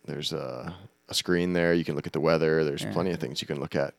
there's a, a screen there. You can look at the weather. There's Yeah. plenty of things you can look at.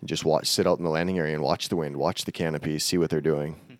And just watch, sit out in the landing area and watch the wind, watch the canopy, see what they're doing.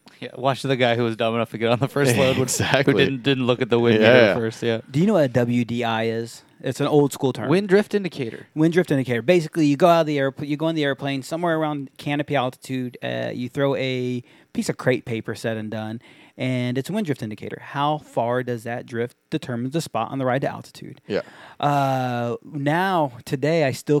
Yeah, watch the guy who was dumb enough to get on the first load, when- Exactly. who didn't didn't look at the wind Yeah. first. Yeah, Do you know what a WDI is? It's an old school term. wind drift indicator. Wind drift indicator. Basically, you go out of the airplane, you go in the airplane somewhere around canopy altitude. Uh, you throw a piece of crate paper, said and done, and it's a wind drift indicator. How far does that drift determines the spot on the ride to altitude. Yeah. Uh, now, today, I still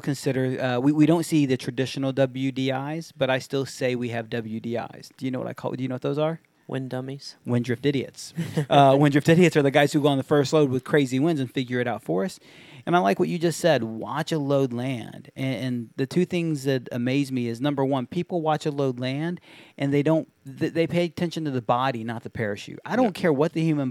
consider uh, we, we don't see the traditional WDIs, but I still say we have WDIs. Do you know what I call? Do you know what those are? Wind dummies. Wind drift idiots. uh, wind drift idiots are the guys who go on the first load with crazy winds and figure it out for us. And I like what you just said. Watch a load land. And, and the two things that amaze me is number one, people watch a load land and they don't. th- They pay attention to the body, not the parachute. I don't care what the human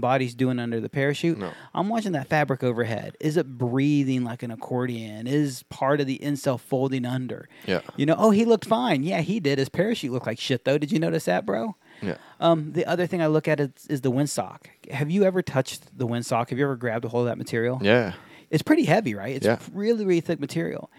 body's doing under the parachute. No. I'm watching that fabric overhead. Is it breathing like an accordion? Is part of the end cell folding under? Yeah. You know, oh, he looked fine. Yeah, he did. His parachute looked like shit, though. Did you notice that, bro? Yeah. Um, the other thing I look at is, is the windsock. Have you ever touched the windsock? Have you ever grabbed a hold of that material? Yeah. It's pretty heavy, right? It's Yeah. really, really thick material.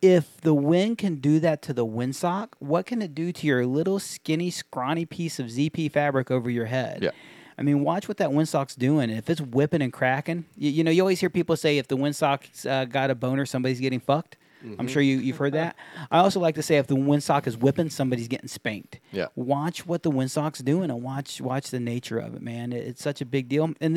If the wind can do that to the windsock, what can it do to your little skinny, scrawny piece of ZP fabric over your head? Yeah. I mean, watch what that windsock's doing. If it's whipping and cracking, you, you know, you always hear people say if the windsock's uh, got a boner, somebody's getting fucked. I'm Mm-hmm. sure you, you've heard that. I also like to say if the windsock is whipping, somebody's getting spanked. Yeah. Watch what the windsock's doing and watch watch the nature of it, man. It- it's such a big deal. And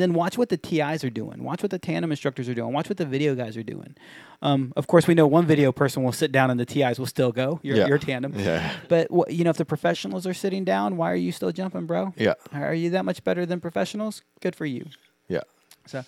then watch what the TIs are doing. Watch what the tandem instructors are doing. Watch what the video guys are doing. Um, of course, we know one video person will sit down and the TIs will still go. Your, Yeah. your tandem. Yeah. But you know, if the professionals are sitting down, why are you still jumping, bro? Yeah. Are you that much better than professionals? Good for you. Yeah. So,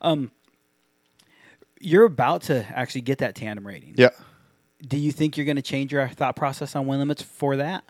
um, you're about to actually get that tandem rating. Yeah. Do you think you're going to change your thought process on wind limits for that?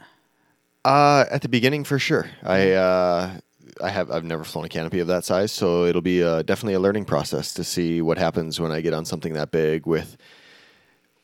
Uh, at the beginning, for sure. I uh, I have I've never flown a canopy of that size, so it'll be uh, definitely a learning process to see what happens when I get on something that big with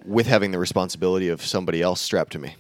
with having the responsibility of somebody else strapped to me.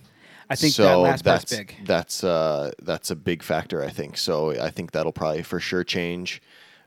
I think so that last that's big. that's uh, that's a big factor. I think so. I think that'll probably for sure change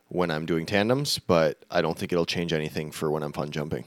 when I'm doing tandems, but I don't think it'll change anything for when I'm fun jumping.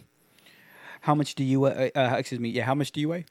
How much do you weigh? Uh, excuse me. Yeah, how much do you weigh?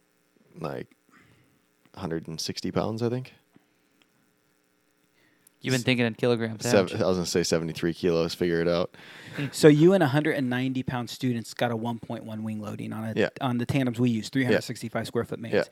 Like 160 pounds, I think. You've been thinking in kilograms. Seven, haven't you? I was gonna say 73 kilos. Figure it out. So you and 190 pound students got a 1.1 wing loading on a, Yeah. on the tandems we use, 365 square foot mains. Yeah.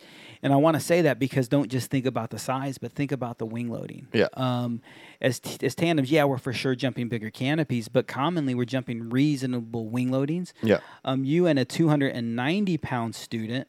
And I want to say that because don't just think about the size, but think about the wing loading. Yeah. Um, as t- as tandems, yeah, we're for sure jumping bigger canopies, but commonly we're jumping reasonable wing loadings. Yeah. Um, you and a 290 pound student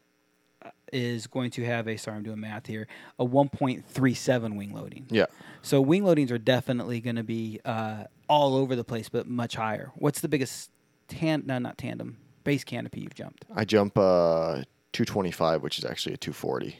is going to have a sorry, I'm doing math here, a 1.37 wing loading. Yeah. So wing loadings are definitely going to be uh, all over the place, but much higher. What's the biggest tan? No, not tandem. Base canopy you've jumped. I jump uh 225, which is actually a 240.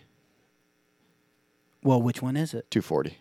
Well, which one is it? 240.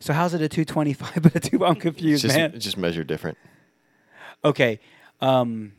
So how's it a 225 but a two? I'm It's confused, just, man. it's just measured different. Okay. Um,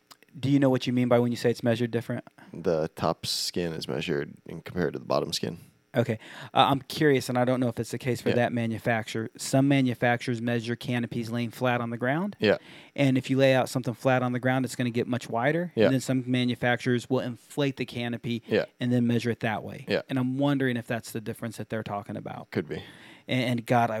do you know what you mean by when you say it's measured different? The top skin is measured and compared to the bottom skin. Okay. Uh, I'm curious, and I don't know if it's the case for Yeah. that manufacturer. Some manufacturers measure canopies laying flat on the ground. Yeah. And if you lay out something flat on the ground, it's going to get much wider. Yeah. And then some manufacturers will inflate the canopy Yeah. and then measure it that way. Yeah. And I'm wondering if that's the difference that they're talking about. Could be. And, and God, I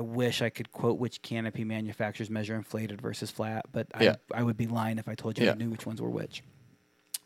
wish I could quote which canopy manufacturers measure inflated versus flat, but Yeah. I, I would be lying if I told you I knew which ones were which.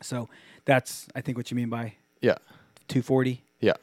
So that's, I think, what you mean by Yeah. 240. Yeah.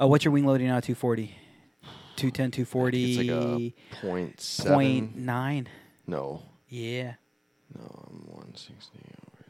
Uh, what's your wing loading now? 240? 210, 240. It's like a point seven. point nine. No. Yeah. No, I'm 160 over.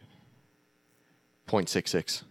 Point six six.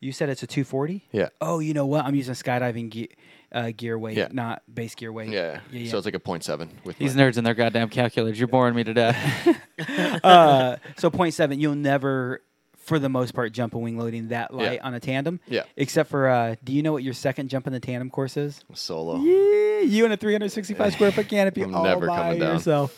You said it's a 240? Yeah. Oh, you know what? I'm using skydiving gear, uh, gear weight, Yeah. not base gear weight. Yeah. Yeah. yeah. So it's like a point seven with These my- nerds and their goddamn calculators. You're boring me to death. uh, so 0.7, you'll never, for the most part, jump and wing loading that light on a tandem. Yeah. Except for, uh, do you know what your second jump in the tandem course is? solo. Yeah, you and a 365 square foot canopy I'm all never by coming down. yourself.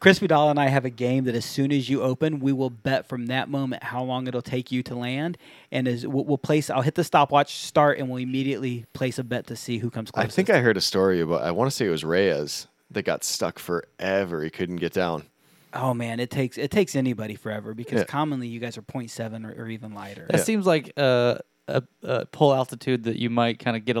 Chris Vidal and I have a game that as soon as you open, we will bet from that moment how long it'll take you to land, and as we'll, we'll place. I'll hit the stopwatch start, and we'll immediately place a bet to see who comes closest. I think I heard a story about. I want to say it was Reyes that got stuck forever. He couldn't get down. Oh man, it takes it takes anybody forever because Yeah. commonly you guys are 0.7 or, or even lighter. That seems like uh, a, a pull altitude that you might kind of get a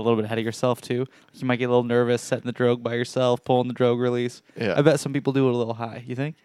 little bit ahead of yourself too. You might get a little nervous setting the drogue by yourself, pulling the drogue release. Yeah. I bet some people do it a little high. You think?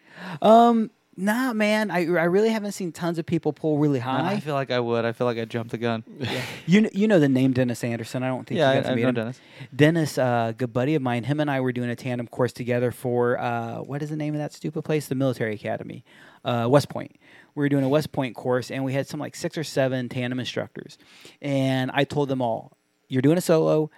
Um, nah, man, I I really haven't seen tons of people pull really high. I feel like I would. I feel like I jumped the gun. You kn- you know the name Dennis Anderson. I don't think Yeah, you I- to I meet know him. Dennis. Dennis, uh, good buddy of mine. Him and I were doing a tandem course together for uh, what is the name of that stupid place? The military academy, uh, West Point. We were doing a West Point course, and we had some like six or seven tandem instructors. And I told them all, "You're doing a solo.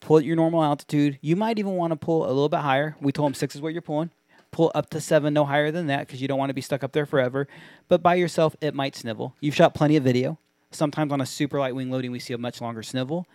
Pull at your normal altitude. You might even want to pull a little bit higher." We told them six is what you're pulling. Pull up to seven, no higher than that, because you don't want to be stuck up there forever. But by yourself, it might snivel. You've shot plenty of video. Sometimes on a super light wing loading, we see a much longer snivel.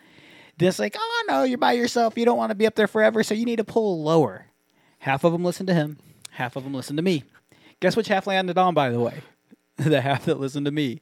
This, like, oh no, you're by yourself. You don't want to be up there forever, so you need to pull lower. Half of them listen to him. Half of them listen to me. Guess which half landed on, by the way? the half that listened to me.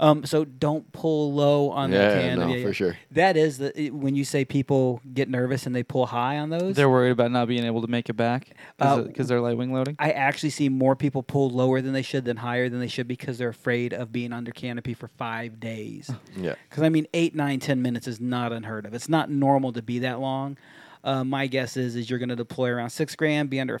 Um, so don't pull low on the Yeah, can. no, for sure. That is the it- when you say people get nervous and they pull high on those. They're worried about not being able to make it back Uh, because they're light wing loading. I actually see more people pull lower than they should than higher than they should because they're afraid of being under canopy for five days. Yeah. Because I mean, eight, nine, ten minutes is not unheard of. It's not normal to be that long. Uh, my guess is is you're going to deploy around six grand, be under a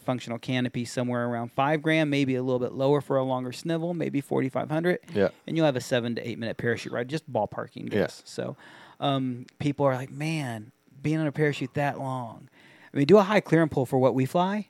functional canopy somewhere around five grand, maybe a little bit lower for a longer snivel, maybe 4,500. Yeah. And you'll have a seven to eight minute parachute ride, just ballparking Yeah. guess. So um, people are like, man, being on a parachute that long. I mean, do a high clear and pull for what we fly,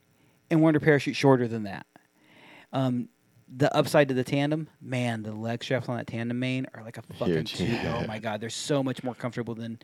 and we're under parachute shorter than that. Um, the upside to the tandem, man, the leg straps on that tandem main are like a fucking Huge. two. Oh my god, they're so much more comfortable than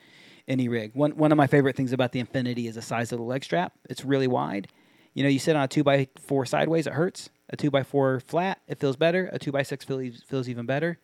any rig. One one of my favorite things about the Infinity is the size of the leg strap. It's really wide. You know, you sit on a two by four sideways, it hurts. A two by four flat, it feels better. A two by six feels feels even better.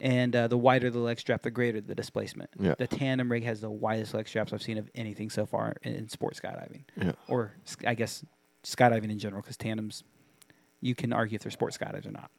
And uh, the wider the leg strap, the greater the displacement. Yeah. The tandem rig has the widest leg straps I've seen of anything so far in, in sports skydiving, Yeah. or I guess skydiving in general, because tandems, you can argue if they're sports skydives or not.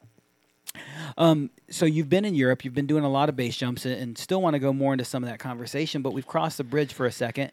Um, so you've been in Europe, you've been doing a lot of base jumps, and- still want to go more into some of that conversation. But we've crossed the bridge for a second.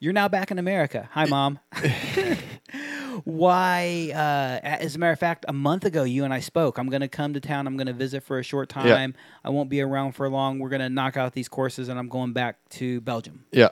You're now back in America. Hi, mom. Why? Uh, as a matter of fact, a month ago, you and I spoke. I'm going to come to town. I'm going to visit for a short time. I won't be around for long. We're going to knock out these courses, and I'm going back to Belgium. Yeah.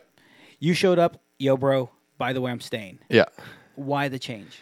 You showed up, yo, bro. By the way, I'm staying. Yeah. Why the change?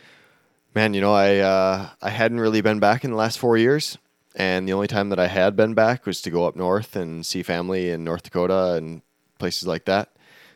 Man, you know, I uh, I hadn't really been back in the last four years, and the only time that I had been back was to go up north and see family in North Dakota and places like that.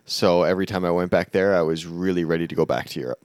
So every time I went back there, I was really ready to go back to Europe.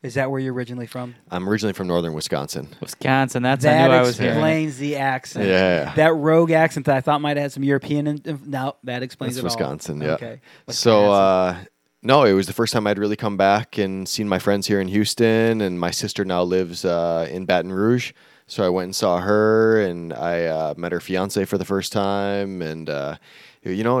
Is that where you're originally from? I'm originally from northern Wisconsin. Wisconsin. That's I that knew I was here. explains the accent. Yeah. That rogue accent that I thought might have had some European. In, in- no, that explains That's it Wisconsin, all. yeah. Okay. So uh, no, it was the first time I'd really come back and seen my friends here in Houston, and my sister now lives uh, in Baton Rouge. So I went and saw her, and I uh, met her fiance for the first time, and uh, you know,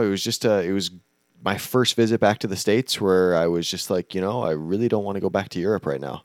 it was just uh, it was my first visit back to the states where I was just like, you know, I really don't want to go back to Europe right now.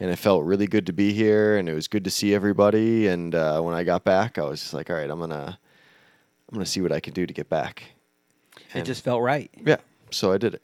And it felt really good to be here, and it was good to see everybody. And uh, when I got back, I was just like, all right, I'm gonna, I'm gonna see what I can do to get back. it just felt right. Yeah, so I did it.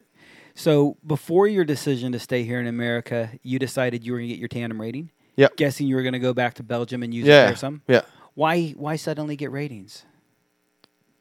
So before your decision to stay here in America, you decided you were going to get your tandem rating. Yep. Guessing you were going to go back to Belgium and use it Yeah. there some. Yeah. Why? Why suddenly get ratings?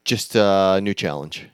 Just a new challenge.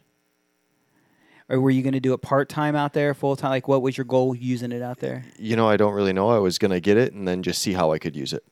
Or were you going to do it part time out there, full time? Like, what was your goal using it out there? You know, I don't really know. I was gonna get it and then just see how I could use it.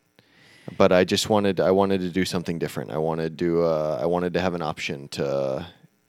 But I just wanted I wanted to do something different. I wanted to uh, I wanted to have an option to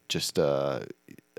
just uh,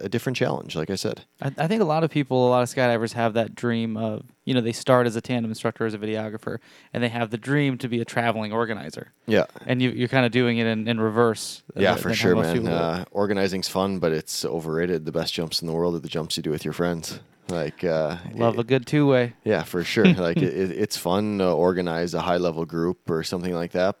a different challenge, like I said. I, I think a lot of people, a lot of skydivers have that dream of, you know, they start as a tandem instructor, as a videographer, and they have the dream to be a traveling organizer. Yeah. And you, you're kind of doing it in, in reverse. uh, Yeah, for sure, man. people do it. Uh, organizing's fun, but it's overrated. The best jumps in the world are the jumps you do with your friends. Like, uh, Love it- a good two way. Yeah, for sure. like it, it's fun to organize a high level group or something like that,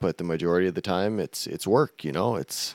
but the majority of the time, it's it's work. You know, it's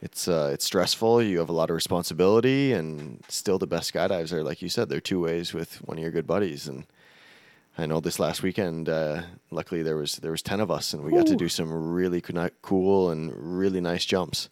it's uh, it's stressful. You have a lot of responsibility, and still the best skydives are like you said. They're two ways with one of your good buddies. And I know this last weekend, uh, luckily there was there was ten of us, and we got to do some really coo- cool and really nice jumps.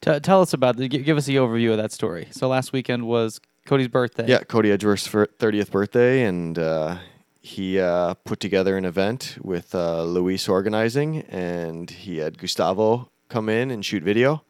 T- tell us about, the, give us the overview of that story. So last weekend was Cody's birthday. Yeah, Cody Edgeworth's 30th birthday, and uh, he uh, put together an event with uh, Luis organizing, and he had Gustavo come in and shoot video,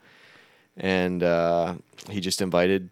and uh, he just invited.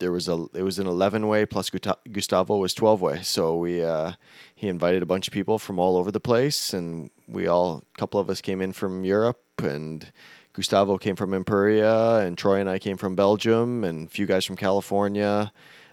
There was a it was an 11 way plus Gustavo was 12 way, so we uh, he invited a bunch of people from all over the place, and we all a couple of us came in from Europe and. Gustavo came from Imperia, and Troy and I came from Belgium, and a few guys from California.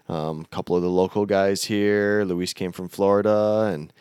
Um, a couple of the local guys here. Luis came from Florida, and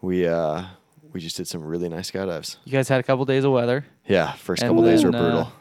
we uh, we just did some really nice skydives. You guys had a couple days of weather. Yeah, first And couple days were then, uh, brutal.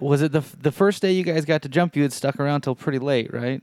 Was it the f- the first day you guys got to jump? You had stuck around till pretty late, right?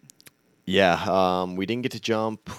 Yeah, um, we didn't get to jump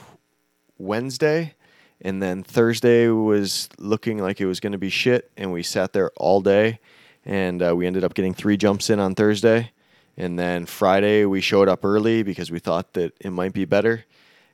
Wednesday, and then Thursday was looking like it was going to be shit, and we sat there all day, and uh, we ended up getting three jumps in on Thursday, and then Friday we showed up early because we thought that it might be better,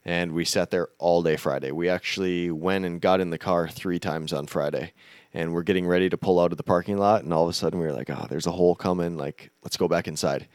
and we sat there all day Friday. We actually went and got in the car three times on Friday. And we're getting ready to pull out of the parking lot, and all of a sudden we were like, "Oh, there's a hole coming! Like, let's go back inside."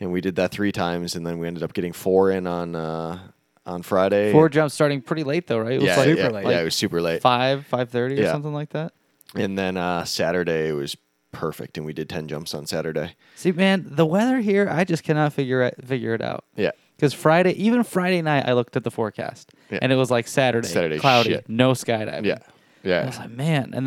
And we did that three times, and then we ended up getting four in on uh, on Friday. Four jumps starting pretty late though, right? It was yeah, like yeah, late. yeah, it was super late. five, five thirty or something like that. And then uh, Saturday it was perfect, and we did ten jumps on Saturday. See, man, the weather here, I just cannot figure it figure it out. Yeah, Because Friday, even Friday night, I looked at the forecast, Yeah. and it was like Saturday, Saturday, cloudy, shit. no skydiving. yeah, I was yeah. like, man. And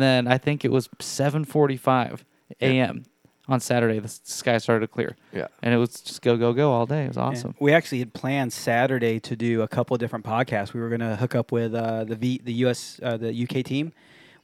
then I think it was 7:45 a.m. on Saturday. The sky started to clear, Yeah. and it was just go go go all day. It was awesome. We actually had planned Saturday to do a couple of different podcasts. We were going to hook up with uh, the v, the US uh, the UK team.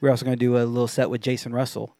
We were also going to do a little set with Jason Russell,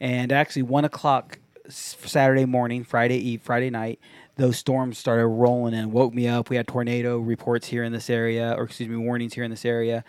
and actually one o'clock Saturday morning, Friday eve, Friday night, those storms started rolling and woke me up. We had tornado reports here in this area, or excuse me, warnings here in this area,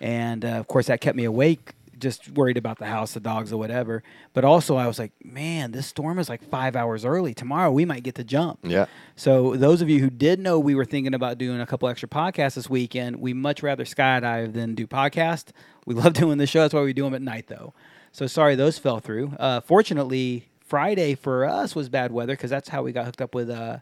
and uh, of course that kept me awake. Just worried about the house, the dogs, or whatever. But also, I was like, "Man, this storm is like five hours early. Tomorrow we might get to jump." Yeah. So those of you who did know we were thinking about doing a couple extra podcasts this weekend, we much rather skydive than do podcast. We love doing the show. That's why we do them at night, though. So sorry those fell through. Uh, fortunately, Friday for us was bad weather because that's how we got hooked up with uh,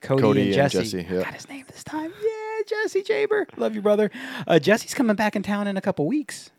Cody, Cody and and Jesse. Jesse, yeah. Got his name this time. Yeah, Jesse Jaber. Love you, brother. Uh, Jesse's coming back in town in a couple weeks.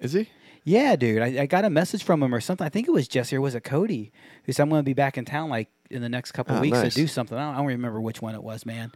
Is he? Yeah, dude. I, I got a message from him or something. I think it was Jesse or was it Cody who said I'm going to be back in town like in the next couple Oh, weeks nice. to do something. I don't, I don't remember which one it was, man.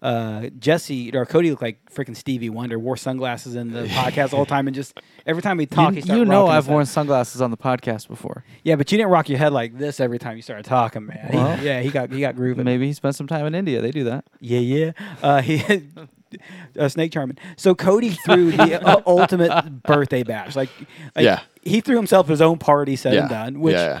Uh, Jesse or Cody looked like freaking Stevie Wonder. Wore sunglasses in the podcast all the time, and just every time he talked, You, he you know I've his head. worn sunglasses on the podcast before. Yeah, but you didn't rock your head like this every time you started talking, man. He- yeah, he got he got grooving. Maybe he spent some time in India. They do that. Yeah, yeah. Uh, he uh, snake charming. So Cody threw the uh, ultimate birthday bash. Like, like, Yeah. he threw himself his own party, said and done. Which, Yeah, yeah.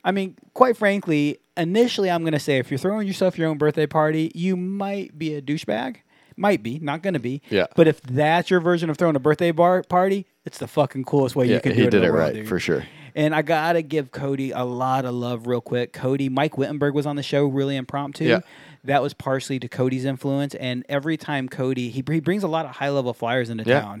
I mean, quite frankly, initially, I'm gonna say if you're throwing yourself your own birthday party, you might be a douchebag. Might be, not gonna be. Yeah. But if that's your version of throwing a birthday bar party, it's the fucking coolest way you can do he it. in did the it world, right dude. for sure. And I gotta give Cody a lot of love, real quick. Cody, Mike Wittenberg was on the show, really impromptu. Yeah. That was partially to Cody's influence, and every time Cody, he, he brings a lot of high level flyers into Yeah. town.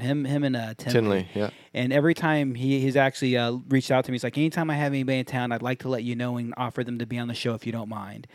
Him, him, and uh, Tinley. Tinley, yeah. And every time he he's actually uh, reached out to me, he's like, anytime I have anybody in town, I'd like to let you know and offer them to be on the show if you don't mind.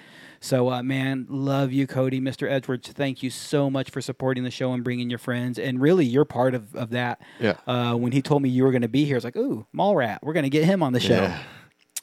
So, uh, man, love you, Cody, Mr. Edwards. Thank you so much for supporting the show and bringing your friends, and really, you're part of of that. Yeah. Uh, when he told me you were going to be here, I was like, ooh, Mall Rat, we're going to get him on the show. Yeah.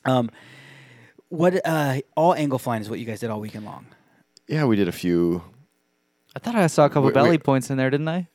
Um, what uh, all angle flying is what you guys did all weekend long. Yeah, we did a few. I thought I saw a couple We- we- belly points in there, didn't I?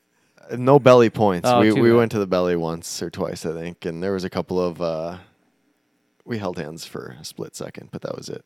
uh, No belly points. Oh, we too we bad. went to the belly once or twice, I think, and there was a couple of. Uh, we held hands for a split second, but that was it.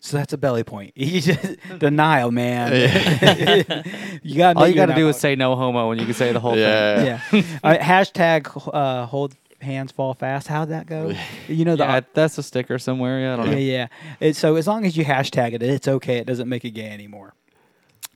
So that's a belly point. You just denial, man. you got All you got to do is say no homo, and you can say the whole thing. Yeah. yeah. uh, hashtag uh, hold hands fall fast. How'd that go? You know the Yeah, that's a sticker somewhere. Yeah, I don't know. yeah yeah. It, so as long as you hashtag it, it's okay. It doesn't make it gay anymore.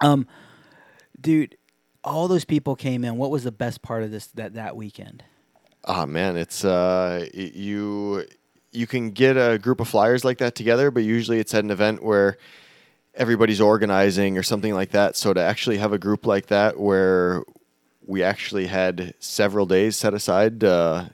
Um, dude, all those people came in. What was the best part of this that that weekend? Ah man, it's uh y- you you can get a group of flyers like that together, but usually it's at an event where everybody's organizing or something like that. So to actually have a group like that where we actually had several days set aside uh,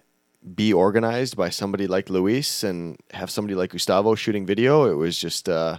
be organized by somebody like Luis and have somebody like Gustavo shooting video, it was just uh,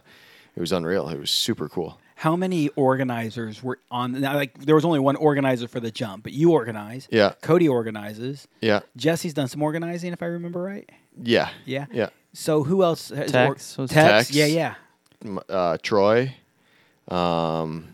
it was unreal. It was super cool. How many organizers were on? Now, like there was only one organizer for the jump, but you organize. Yeah. Cody organizes. Yeah. Jesse's done some organizing, if I remember right. Yeah. Yeah. Yeah. So who else? Has Tex was- Tex. Tex. Yeah, yeah. Uh, Troy. Um,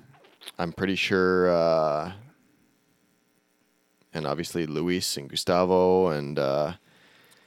I'm pretty sure, uh, and obviously Luis and Gustavo and uh,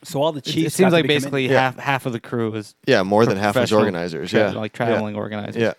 So all the It, chiefs. it seems like basically Yeah. half half of the crew is yeah, more than half as professional organizers. tra- yeah, like Yeah. traveling organizers. Yeah,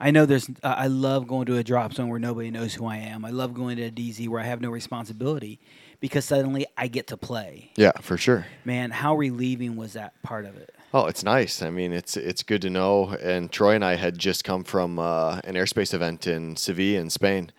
I know there's. Uh, I love going to a drop zone where nobody knows who I am. I love going to a DZ where I have no responsibility because suddenly I get to play. yeah, for sure. Man, how relieving was that part of it? Oh, it's nice. I mean, it's it's good to know. And Troy and I had just come from uh, an airspace event in Seville in Spain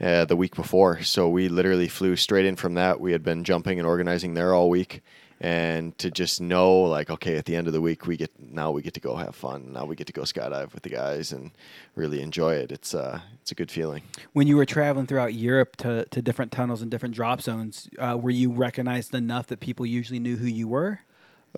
uh, the week before, so we literally flew straight in from that. We had been jumping and organizing there all week, and to just know, like, okay, at the end of the week, we get now we get to go have fun. Now we get to go skydive with the guys and really enjoy it. It's uh, it's a good feeling. When you were traveling throughout Europe to, to different tunnels and different drop zones, uh, were you recognized enough that people usually knew who you were?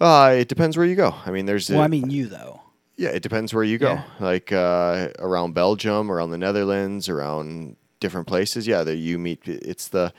Uh, it depends where you go. I mean, there's Well, a- I mean you though. Yeah, it depends where you go. Yeah. Like uh, around Belgium, around the Netherlands, around different places. Yeah, that you meet. It's the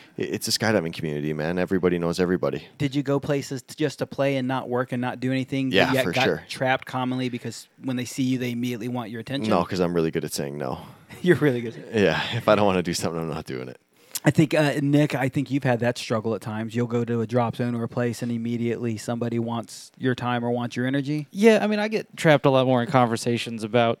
it's a skydiving community, man. Everybody knows everybody. Did you go places t- just to play and not work and not do anything? Yeah, yet for got sure. Trapped commonly because when they see you, they immediately want your attention. No, because I'm really good at saying no. you're really good. Yeah, if I don't want to do something, I'm not doing it. I think uh, Nick, I think you've had that struggle at times. You'll go to a drop zone or a place, and immediately somebody wants your time or wants your energy. Yeah, I mean, I get trapped a lot more in conversations about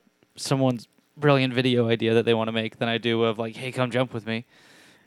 someone's brilliant video idea that they want to make than I do of like, "Hey, come jump with me."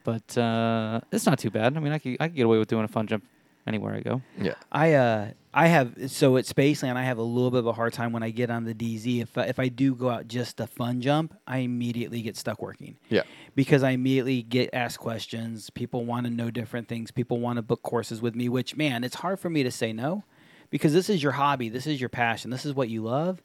But uh, it's not too bad. I mean, I could I could get away with doing a fun jump anywhere I go. Yeah, I uh I have so at Spaceland I have a little bit of a hard time when I get on the DZ. If I, if I do go out just a fun jump, I immediately get stuck working. yeah, because I immediately get asked questions. People want to know different things. People want to book courses with me, which man, it's hard for me to say no because this is your hobby, this is your passion, this is what you love,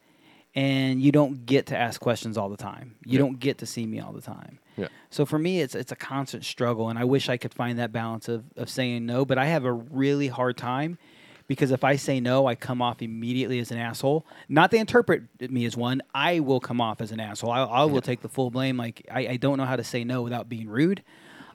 and you don't get to ask questions all the time. You Yeah. don't get to see me all the time. yeah. So for me, it's it's a constant struggle, and I wish I could find that balance of of saying no, but I have a really hard time. Because if I say no, I come off immediately as an asshole. Not they interpret me as one. I will come off as an asshole. I, I will take the full blame. Like I, I don't know how to say no without being rude.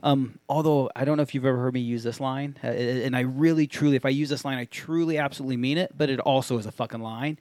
Um, although I don't know if you've ever heard me use this line, uh, and I really, truly, if I use this line, I truly, absolutely mean it. But it also is a fucking line.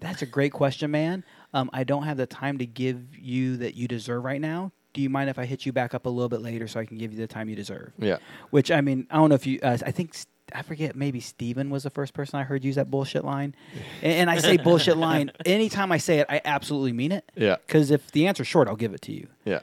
That's a great question, man. Um, I don't have the time to give you that you deserve right now. Do you mind if I hit you back up a little bit later so I can give you the time you deserve? Yeah. Which I mean, I don't know if you. Uh, I think I forget. Maybe Steven was the first person I heard use that bullshit line. And, and I say bullshit line anytime I say it. I absolutely mean it. Yeah. Because if the answer's short, I'll give it to you. Yeah.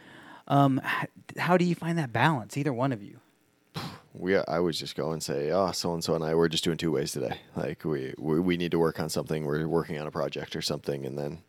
Um, h- how do you find that balance? Either one of you. We, I would just go and say, oh, so and so and I, we're just doing two ways today. Like we, we, we need to work on something. We're working on a project or something, and then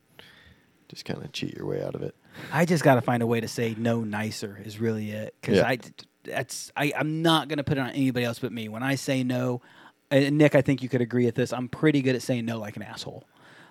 just kind of cheat your way out of it. I just got to find a way to say no nicer is really it. Because Yeah. I, that's I, I'm not gonna put it on anybody else but me. When I say no, and Nick, I think you could agree with this. I'm pretty good at saying no like an asshole.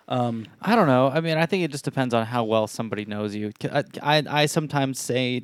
Um, I don't know. I mean, I think it just depends on how well somebody knows you. I, I sometimes say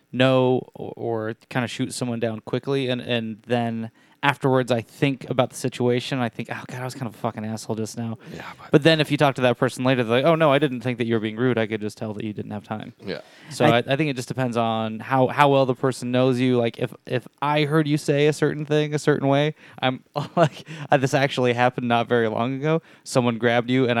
no or, or kind of shoot someone down quickly, and, and then afterwards I think about the situation. I think, oh god, I was kind of a fucking asshole just now. Yeah, But then if you talk to that person later, they're like, oh no, I didn't think that you were being rude. I could just tell that you didn't have time. Yeah. So I- I, I think it just depends on how, how well the person knows you. Like if if I heard you say a certain thing a certain way, I'm like uh, this actually happened not very long ago. Someone grabbed you and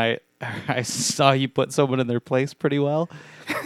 I I saw you put someone in their place pretty well.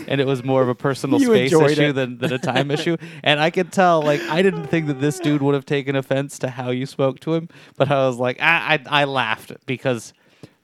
And it was more of a personal space issue it. than, than a time issue. And I could tell, like, I didn't think that this dude would have taken offense to how you spoke to him, but I was like, I, I, I laughed because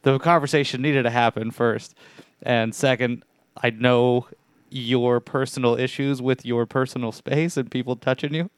the conversation needed to happen first. And second, I know your personal issues with your personal space and people touching you.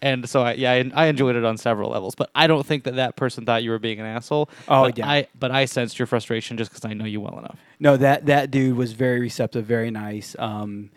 And so I, yeah, I, I enjoyed it on several levels, but I don't think that that person thought you were being an asshole. Oh, but yeah. I, but I sensed your frustration just because I know you well enough. No, that that dude was very receptive, very nice. Um,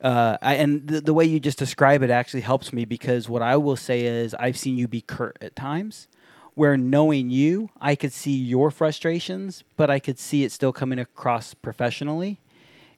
uh, I, and the, the way you just describe it actually helps me because what I will say is I've seen you be curt at times, where knowing you, I could see your frustrations, but I could see it still coming across professionally.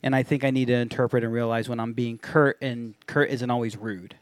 And I think I need to interpret and realize when I'm being curt, and curt isn't always rude.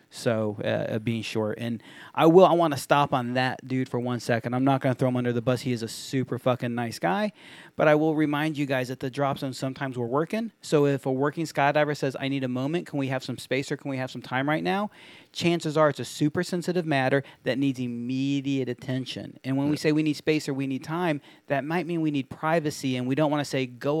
So uh, being short, and I will. I want to stop on that dude for one second. I'm not going to throw him under the bus. He is a super fucking nice guy, but I will remind you guys that the drop zone sometimes we're working. So if a working skydiver says, "I need a moment. Can we have some space or can we have some time right now?" Chances are it's a super sensitive matter that needs immediate attention. And when we say we need space or we need time, that might mean we need privacy, and we don't want to say go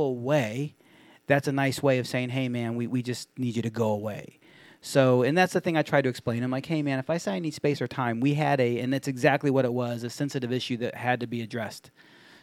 away. That's a nice way of saying, "Hey, man, we, we just need you to go away." So, and that's the thing I tried to explain. I'm like, hey, man, if I say I need space or time, we had a, and that's exactly what it was, a sensitive issue that had to be addressed.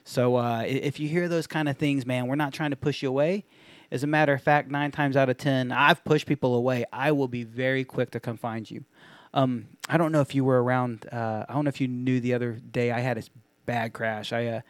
So, uh, if you hear those kind of things, man, we're not trying to push you away. As a matter of fact, nine times out of 10, I've pushed people away. I will be very quick to come find you. Um, I don't know if you were around, uh, I don't know if you knew the other day I had a bad crash. I, uh,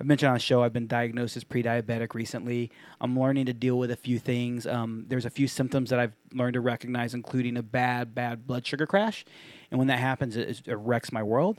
I've mentioned on the show I've been diagnosed as pre-diabetic recently. I'm learning to deal with a few things. Um, there's a few symptoms that I've learned to recognize, including a bad, bad blood sugar crash. And when that happens, it, it wrecks my world.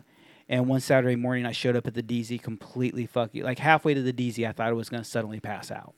And one Saturday morning, I showed up at the DZ completely fucky. Like halfway to the DZ, I thought I was going to suddenly pass out.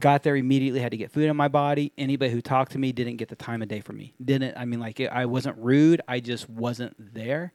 Got there immediately, had to get food in my body. Anybody who talked to me didn't get the time of day for me. Didn't, I mean, like, it, I wasn't rude, I just wasn't there.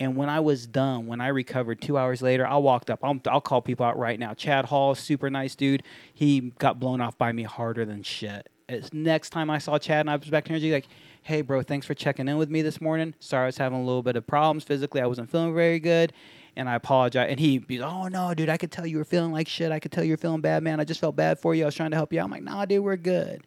And when I was done, when I recovered two hours later, I walked up. I'll, I'll call people out right now. Chad Hall, super nice dude. He got blown off by me harder than shit. It's next time I saw Chad and I was back to energy, like, hey, bro, thanks for checking in with me this morning. Sorry I was having a little bit of problems physically. I wasn't feeling very good. And I apologize. And he, he's, oh, no, dude, I could tell you were feeling like shit. I could tell you were feeling bad, man. I just felt bad for you. I was trying to help you. I'm like, nah, dude, we're good.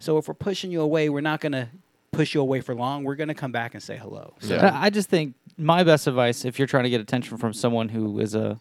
So if we're pushing you away, we're not to push you away for long. We're going to come back and say hello. So, Yeah. I I just think my best advice, if you're trying to get attention from someone who is a,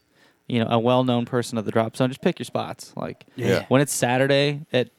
you know, a well-known person of the drop zone, just pick your spots. Like Yeah. when it's Saturday at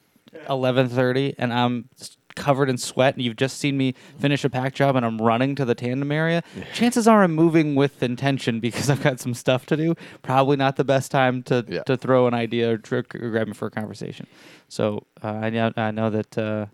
11:30 and I'm covered in sweat and you've just seen me finish a pack job and I'm running to the tandem area, chances are I'm moving with intention because I've got some stuff to do. Probably not the best time to Yeah. to throw an idea or trick or grab me for a conversation. So uh, I know I know that. Uh,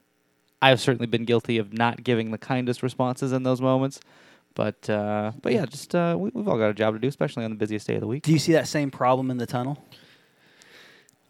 I've certainly been guilty of not giving the kindest responses in those moments. But uh, but yeah, just uh, we, we've all got a job to do, especially on the busiest day of the week. do you see that same problem in the tunnel?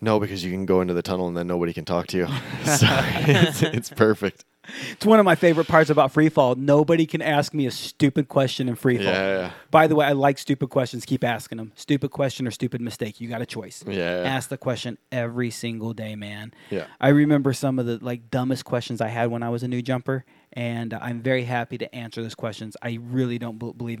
No, because you can go into the tunnel and then nobody can talk to you. so it's, it's perfect. It's one of my favorite parts about free fall. Nobody can ask me a stupid question in free fall. Yeah, yeah. By the way, I like stupid questions. Keep asking them. Stupid question or stupid mistake. You got a choice. Yeah, yeah. Ask the question every single day, man. Yeah. I remember some of the like dumbest questions I had when I was a new jumper, and I'm very happy to answer those questions. I really don't b- believe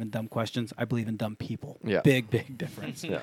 in dumb questions. I believe in dumb people. Yeah. Big, big difference. Yeah.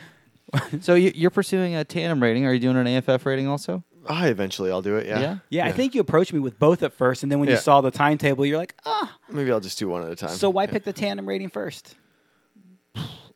So you- you're pursuing a tandem rating. Are you doing an AFF rating also? Ah, eventually I'll do it. Yeah. Yeah? Yeah, I think you approached me with both at first, and then when you Yeah. saw the timetable, you're like, ah. Maybe I'll just do one at a time. So why Yeah. pick the tandem rating first?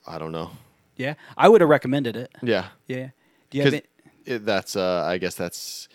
I don't know. Yeah, I would have recommended it. Yeah. Yeah. Do you have 'Cause it? it, that's uh, I guess that's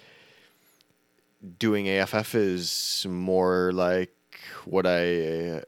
doing AFF is more like what I.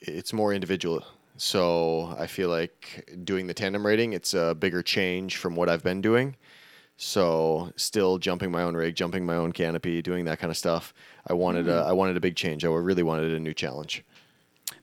It's more individual, so I feel like doing the tandem rating. It's a bigger change from what I've been doing. So still jumping my own rig, jumping my own canopy, doing that kind of stuff. I wanted a, I wanted a big change. I really wanted a new challenge.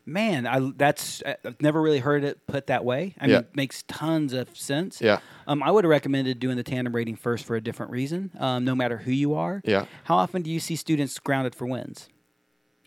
Man, I that's I've never really heard it put that way. I Yeah. mean, it makes tons of sense. Yeah. Um, I would have recommended doing the tandem rating first for a different reason. Um, no matter who you are. Yeah. How often do you see students grounded for wins?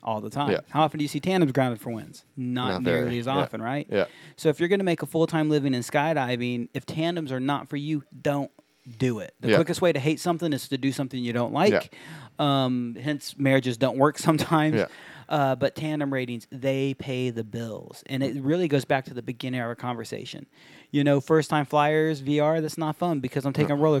All the time. Yeah. How often do you see tandems grounded for wins? Not, Not nearly as Yeah. often, right? Yeah. So if you're going to make a full time living in skydiving, if tandems are not for you, don't do it. The Yeah. quickest way to hate something is to do something you don't like. Um, hence, marriages don't work sometimes. Yeah. Uh, but tandem ratings, they pay the bills. And it really goes back to the beginning of our conversation. You know, first time flyers, VR, that's not fun because I'm taking roller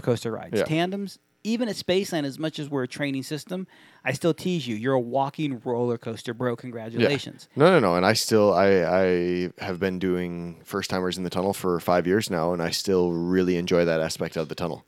coaster rides. Yeah. Tandems, even at Spaceland, as much as we're a training system, I still tease you. You're a walking roller coaster, bro. Congratulations. Yeah. No, no, no. And I still, I, I have been doing first timers in the tunnel for five years now, and I still really enjoy that aspect of the tunnel.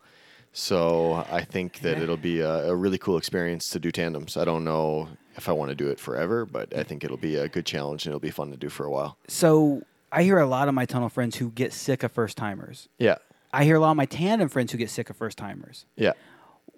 So I think that it'll be a, a really cool experience to do tandems. I don't know if I want to do it forever, but I think it'll be a good challenge and it'll be fun to do for a while. So I hear a lot of my tunnel friends who get sick of first timers. Yeah, I hear a lot of my tandem friends who get sick of first timers. yeah.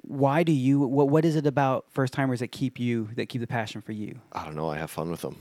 Why do you? What What is it about first timers that keep you that keep the passion for you? I don't know. I have fun with them.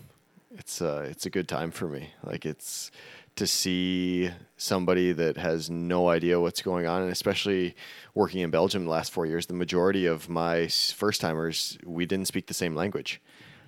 It's uh, it's a good time for me. Like it's to see somebody that has no idea what's going on, and especially working in Belgium the last four years, the majority of my first timers we didn't speak the same language.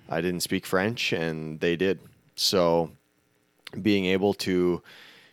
I didn't speak French, and they did. So being able to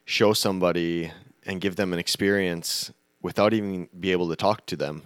show somebody and give them an experience without even be able to talk to them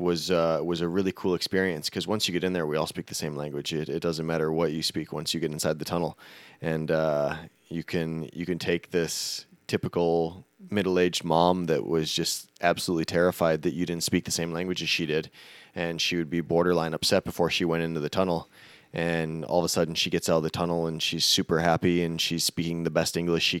was uh, was a really cool experience because once you get in there, we all speak the same language. It, it doesn't matter what you speak once you get inside the tunnel, and uh, you can you can take this typical middle aged mom that was just absolutely terrified that you didn't speak the same language as she did, and she would be borderline upset before she went into the tunnel. And all of a sudden, she gets out of the tunnel and she's super happy and she's speaking the best English she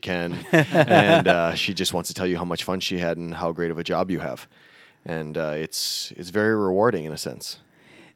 can. and uh, she just wants to tell you how much fun she had and how great of a job you have and uh, it's it's very rewarding in a sense.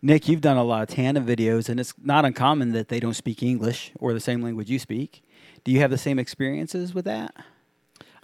Nick, you've done a lot of Tana videos, and it's not uncommon that they don't speak English or the same language you speak. Do you have the same experiences with that?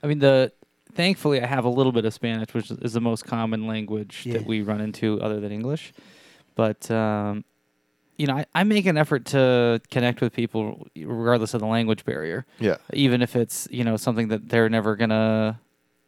I mean, the thankfully I have a little bit of Spanish, which is the most common language Yeah. that we run into other than English. But um, you know, I, I make an effort to connect with people regardless of the language barrier. Yeah, even if it's you know something that they're never gonna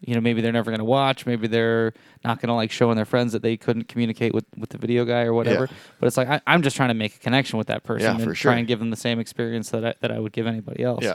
you know maybe they're never gonna watch maybe they're not gonna like showing their friends that they couldn't communicate with with the video guy or whatever Yeah. but it's like I, i'm just trying to make a connection with that person Yeah, and try sure. and give them the same experience that I, that I would give anybody else yeah,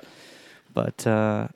but uh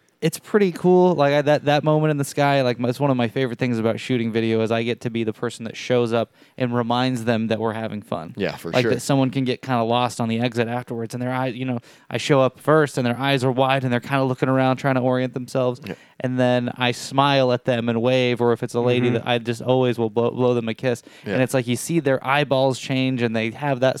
it's pretty cool like I, that that moment in the sky like it's one of my favorite things about shooting video is i get to be the person that shows up and reminds them that we're having fun yeah, for like sure. Like that someone can get kind of lost on the exit afterwards and their eyes you know i show up first and their eyes are wide and they're kind of looking around trying to orient themselves Yeah. and then i smile at them and wave or if it's a lady that i just always will blow, blow them a kiss Mm-hmm. Yeah. and it's like you see their eyeballs change and they have that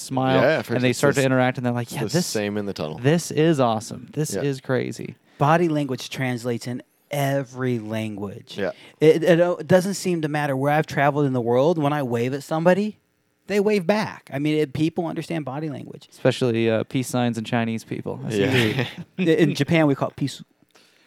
smile Yeah, and they start to interact and they're like yeah the this same in the tunnel. this is awesome this is crazy Body language translates in every language. Yeah. It, it, it doesn't seem to matter where I've traveled in the world. When I wave at somebody, they wave back. I mean, it, people understand body language. especially uh, peace signs and chinese people yeah, in Japan, we call it pisu.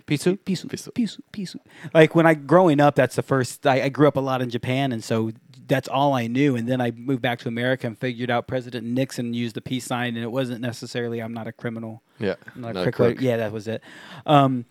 Pisu? Pisu, Pisu. pisu, pisu. Like when I growing up, that's the first. I, I grew up a lot in Japan, and so that's all I knew. And then I moved back to America and figured out President Nixon used the peace sign, and it wasn't necessarily "I'm not a criminal." yeah. I'm not Not a crook. Yeah, that was it. Um,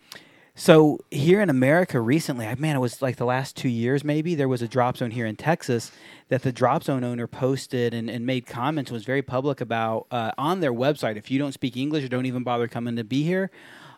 So here in America recently, I man, it was like the last two years maybe. There was a drop zone here in Texas that the drop zone owner posted and, and made comments. Was very public about uh, on their website. If you don't speak English or don't even bother coming to be here.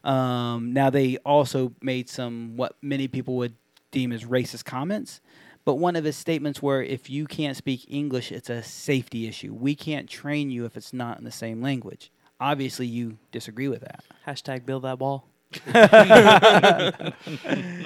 Um, now they also made some what many people would deem as racist comments. But one of his statements were, if you can't speak English, it's a safety issue. We can't train you if it's not in the same language. Obviously, you disagree with that. Hashtag build that wall.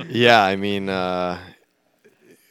Yeah, I mean, uh,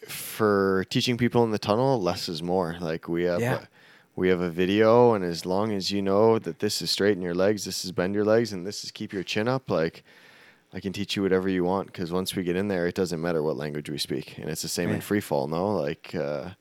for teaching people in the tunnel, less is more. Like we have, Yeah. We have a video, and as long as you know that this is straighten your legs, this is bend your legs, and this is keep your chin up, like I can teach you whatever you want. Because once we get in there, it doesn't matter what language we speak, and it's the same in free fall. No, like uh,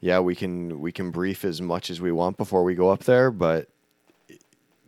yeah, we can we can brief as much as we want before we go up there, but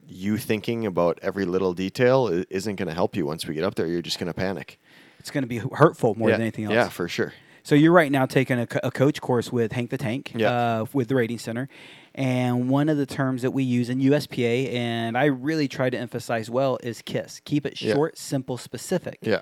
you thinking about every little detail isn't going to help you once we get up there. You're just going to panic. It's going to be hurtful more yeah. than anything else. Yeah, for sure. So you're right now taking a, a coach course with Hank the Tank, Yeah. uh, with the Rating Center, and one of the terms that we use in USPA, and I really try to emphasize well, is KISS. Keep it Yeah. short, simple, specific. Yeah.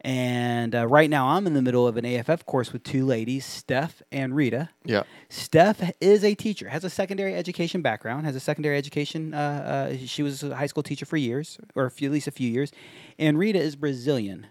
And uh, right now, I'm in the middle of an AFF course with two ladies, Steph and Rita. Yeah. Steph is a teacher, has a secondary education background, has a secondary education. Uh, uh, she was a high school teacher for years, or a few, at least a few years. And Rita is Brazilian.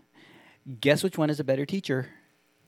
Guess which one is a better teacher?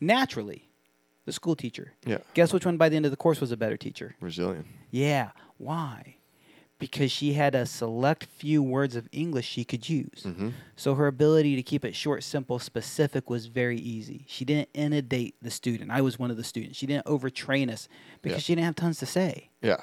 Naturally, the school teacher. Yeah. Guess which one by the end of the course was a better teacher? Brazilian. Yeah. Why? Because she had a select few words of English she could use. Mm-hmm. So her ability to keep it short, simple, specific was very easy. She didn't inundate the student. I was one of the students. She didn't overtrain us because Yeah. she didn't have tons to say. Yeah.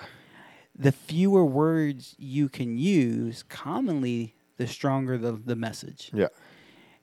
The fewer words you can use, commonly, the stronger the, the message. Yeah.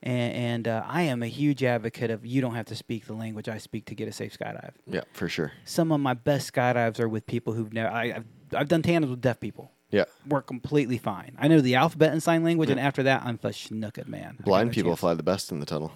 And, and uh, I am a huge advocate of you don't have to speak the language I speak to get a safe skydive. Yeah. For sure. Some of my best skydives are with people who've never. I, I've, I've done tandems with deaf people. Yeah. Work completely fine. I know the alphabet and sign language, and after that, I'm a schnooked, man. Blind people chance. fly the best in the tunnel.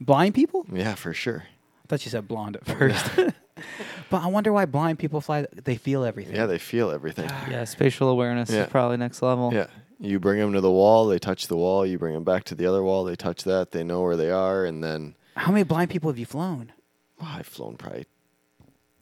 Blind people? Yeah, for sure. I thought you said blonde at first. but I wonder why blind people fly. They feel everything. Yeah, they feel everything. Yeah, spatial awareness Yeah. is probably next level. Yeah. You bring them to the wall, they touch the wall. You bring them back to the other wall, they touch that. They know where they are, and then How many blind people have you flown? well, I've flown probably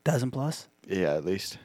Dozen plus. yeah, at least.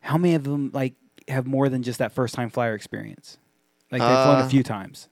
How many of them like have more than just that first time flyer experience? Like they've flown a Uh, few times.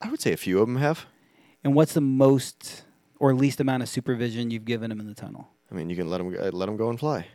I would say a few of them have. And what's the most or least amount of supervision you've given them in the tunnel? I mean, you can let them let them go and fly.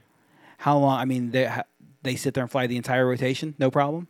How long? I mean, they ha- they sit there and fly the entire rotation, no problem.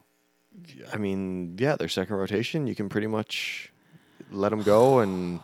I mean, yeah, their second rotation, you can pretty much let them go, and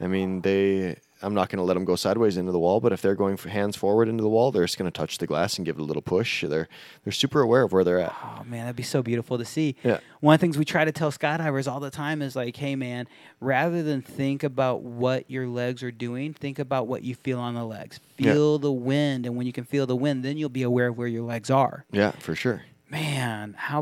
I mean, they. I'm not going to let them go sideways into the wall, but if they're going for hands forward into the wall, they're just going to touch the glass and give it a little push. They're they're super aware of where they're at. Oh man, that'd be so beautiful to see. Yeah. One of the things we try to tell skydivers all the time is like, hey man, rather than think about what your legs are doing, think about what you feel on the legs. Yeah. Feel the wind, and when you can feel the wind, then you'll be aware of where your legs are. Yeah, for sure. Man, how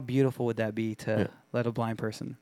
beautiful would that be to Yeah. let a blind person?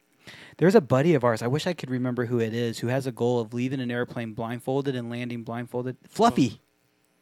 There's a buddy of ours. I wish I could remember who it is. Who has a goal of leaving an airplane blindfolded and landing blindfolded? Fluffy.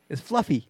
It's Fluffy.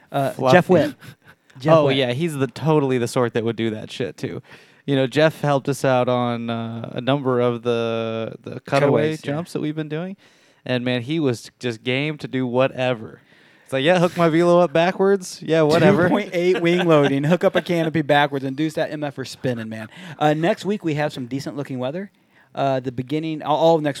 Uh, Jeff Fluffy. Witt. Jeff oh Witt. yeah, he's the totally the sort that would do that shit too. You know, Jeff helped us out on uh, a number of the the cutaway Cutaways, yeah. jumps that we've been doing, and man, he was just game to do whatever. It's like, yeah, hook my velo up backwards. Yeah, whatever. 2.8 wing loading. Hook up a canopy backwards. Induce that MF for spinning, man. Uh, next week, we have some decent looking weather. Uh, the beginning, all, all of next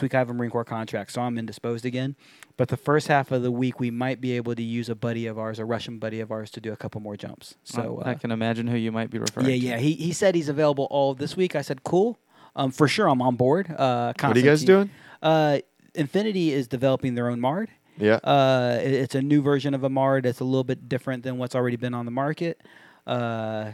week, I have a Marine Corps contract, so I'm indisposed again. But the first half of the week, we might be able to use a buddy of ours, a Russian buddy of ours, to do a couple more jumps. So, I, I uh, can imagine who you might be referring. yeah, to. yeah. He, he said he's available all of this week. I said, cool. Um, for sure, I'm on board. Uh, What are you guys doing? Uh, Infinity is developing their own MARD. Yeah. Uh, it- it's a new version of a MARD. It's a little bit different than what's already been on the market. Uh,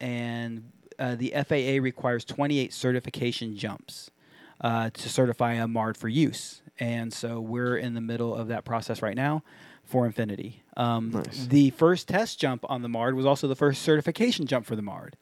and uh, the FAA requires 28 certification jumps uh, to certify a MARD for use. And so we're in the middle of that process right now for Infinity. Um, Nice. The first test jump on the MARD was also the first certification jump for the MARD.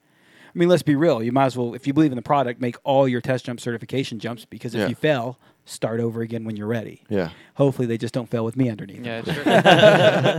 I mean, let's be real. You might as well, if you believe in the product, make all your test jump certification jumps because if Yeah. you fail, start over again when you're ready. yeah. Hopefully, they just don't fail with me underneath. Yeah, it sure,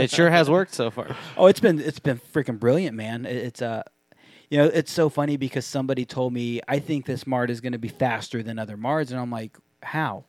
it sure has worked so far. Oh, it's been it's been freaking brilliant, man. It- It's uh, you know, it's so funny because somebody told me I think this Mard is going to be faster than other Mards, and I'm like, How?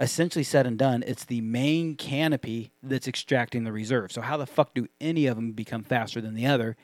Essentially said and done, it's the main canopy that's extracting the reserve. So how the fuck do any of them become faster than the other?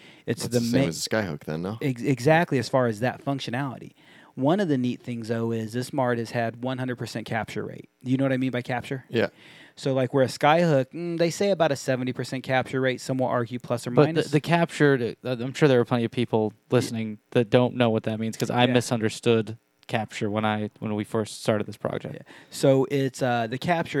It's That's the the same main as the Skyhook, then, no? Ex- exactly as far as that functionality. One of the neat things though is this MARD has had 100% capture rate. You know what I mean by capture? Yeah. So like where a Skyhook, mm, they say about a 70% capture rate. Some will argue plus or But the, minus. the captured, uh, I'm sure there are plenty of people listening that don't know what that means because I Yeah. misunderstood capture when I when we first started this project. So it's uh, the capture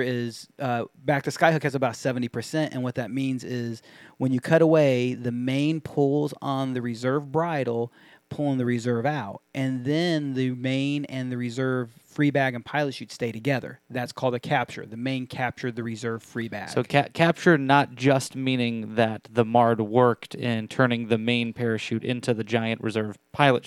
is uh, back to Skyhook has about seventy percent, and what that means is when you cut away, the main pulls on the reserve bridle, pulling the reserve out, and then the main and the reserve free bag and pilot chute stay together. That's called a capture. The main captured the reserve free bag. So ca- capture not just meaning that the MARD worked in turning the main parachute into the giant reserve pilot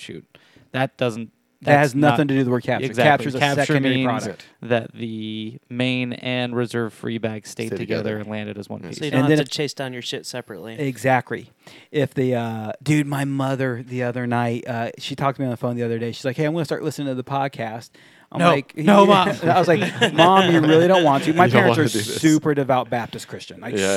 chute. That doesn't. That has that's not- nothing to do with the word capture. Exactly. Capture's a Capture secondary means product. that the main and reserve free bag stayed Stay together, together. and landed as one Yeah. piece. So you And don't have then to if- chase down your shit separately. Exactly. If the uh, dude, my mother the other night, uh, she talked to me on the phone the other day. She's like, "Hey, I'm going to start listening to the podcast." I'm No. like, No, Mom. I was like, "Mom, you really don't want to." My You parents are wanna do this. super devout Baptist Christian, like Yeah.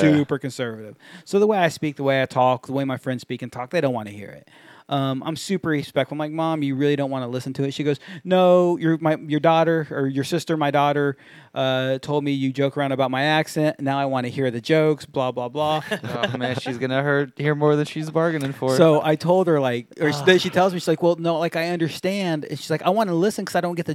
super conservative. So the way I speak, the way I talk, the way my friends speak and talk, they don't want to hear it. Um, I'm super respectful. I'm like, Mom, you really don't want to listen to it. She goes, No, your my your daughter or your sister, my daughter, uh, told me you joke around about my accent. Now I want to hear the jokes. Blah blah blah. oh man, she's gonna hear, hear more than she's bargaining for. So I told her like, or she, she tells me she's like, well, no, like I understand. And she's like, I want to listen because I don't get the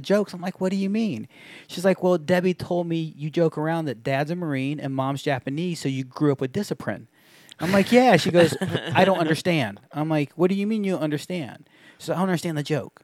jokes. I'm like, what do you mean? She's like, well, Debbie told me you joke around that dad's a Marine and mom's Japanese, so you grew up with discipline. I'm like, yeah. She goes, I don't understand. I'm like, what do you mean you understand? So I don't understand the joke.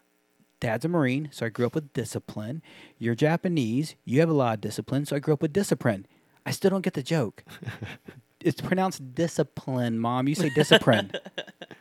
Dad's a Marine, so I grew up with discipline. You're Japanese, you have a lot of discipline, so I grew up with discipline. I still don't get the joke. it's pronounced discipline, mom. You say discipline.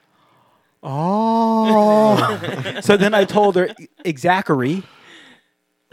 oh. so then I told her, Zachary,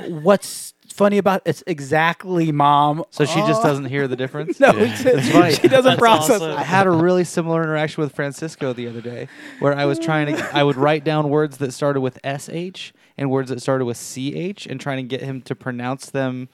What's funny about it's exactly mom. So she just Oh. doesn't hear the difference. No, That's it's- funny. she doesn't That's process. awesome. I had a really similar interaction with Francisco the other day, where I was trying to. I would write down words that started with sh and words that started with ch, and trying to get him to pronounce them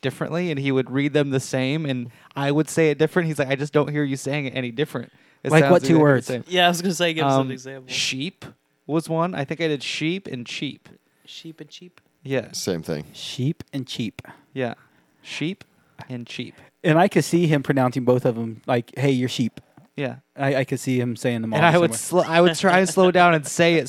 differently, and he would read them the same, and I would say it different. He's like, I just don't hear you saying it any different. It Like sounds what two exactly the words? same." Yeah, I was gonna say give us Um, an example. Sheep was one. I think I did sheep and cheap. Sheep and cheap. Yeah, Same thing. Sheep and cheap. yeah, sheep and cheap. And I could see him pronouncing both of them like, "Hey, you're sheep." Yeah. I, I could see him saying them all. And I would sl- I would try and slow down and say it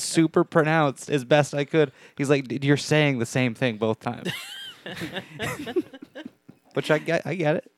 super pronounced as best I could. He's like, "Dude, "You're saying the same thing both times," which I get. I get it.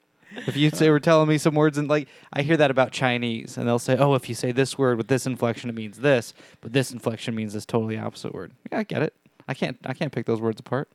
If you say were telling me some words and like I hear that about Chinese, and they'll say, "Oh, if you say this word with this inflection, it means this, but this inflection means this totally opposite word." Yeah, I get it. I can't. I can't pick those words apart.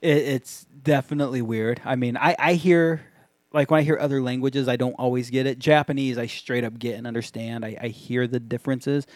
It, it's definitely weird. I mean, I, I hear, like, when I hear other languages, I don't always get it. Japanese, I straight up get and understand. I, I hear the differences.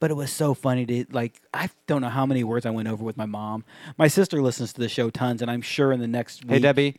But it was so funny to, like, I don't know how many words I went over with my mom. My sister listens to the show tons, and I'm sure in the next week. Hey, Debbie.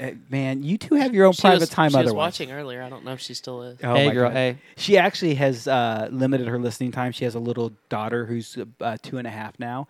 Uh, man, you two have your own She private was, time she was watching earlier. I don't know if she still is. Oh hey, girl. God. Hey. She actually has uh, limited her listening time. She has a little daughter who's uh, two and a half now.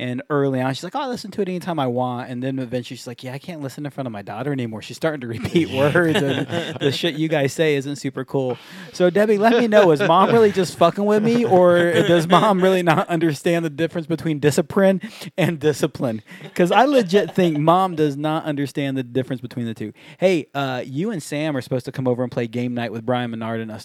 And early on, she's like, "Oh, I listen to it anytime I want." And then eventually, she's like, "Yeah, I can't listen in front of my daughter anymore." She's starting to repeat words, and the shit you guys say isn't super cool. So, Debbie, let me know: is mom really just fucking with me, or does mom really not understand the difference between discipline and discipline? Because I legit think mom does not understand the difference between the two. Hey, uh, you and Sam are supposed to come over and play game night with Brian Menard and us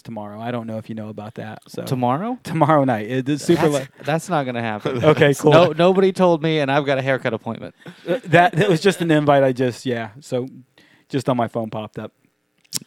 tomorrow. I don't know if you know about that. So Tomorrow. tomorrow night, it- it's super. That's, late. that's not gonna happen. Okay, cool. No, nobody told me, and I've got a haircut appointment. Uh, that that was just an invite. I just yeah. So just on my phone popped up.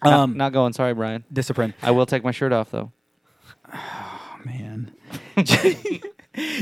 Not- Um, not going. Sorry, Brian. discipline. I will take my shirt off though. Oh, man.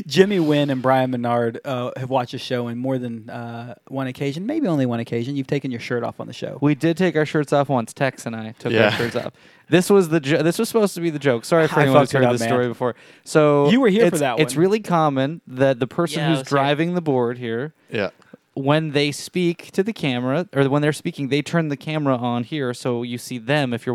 Jimmy Wynn and Brian Menard uh, have watched the show in more than uh, one occasion, maybe only one occasion. You've taken your shirt off on the show. We did take our shirts off once. Tex and I took our shirts off. This was the jo- this was supposed to be the joke. Sorry for I anyone who's fucked it heard up, this man. story before. So You were here for it's- that It's one. really common that the person Yeah, I who's was here. driving the board here, Yeah. when they speak to the camera or when they're speaking, they turn the camera on here so you see them if you're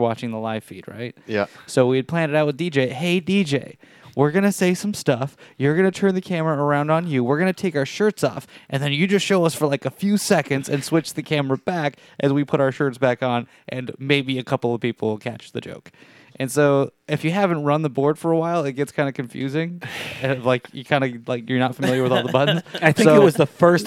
watching the live feed, right? Yeah. So we had planned it out with DJ. Hey DJ, We're gonna say some stuff. You're gonna turn the camera around on you. We're gonna take our shirts off, and then you just show us for like a few seconds and switch the camera back as we put our shirts back on, and maybe a couple of people will catch the joke. And so, if you haven't run the board for a while, it gets kind of confusing, and like you kind of like you're not familiar with all the buttons. I think So- it was the first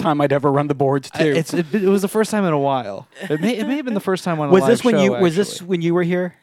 time I'd ever run the boards I- too. It's it, it was the first time in a while. It may it may have been the first time on a was this when show, you was this when you were here,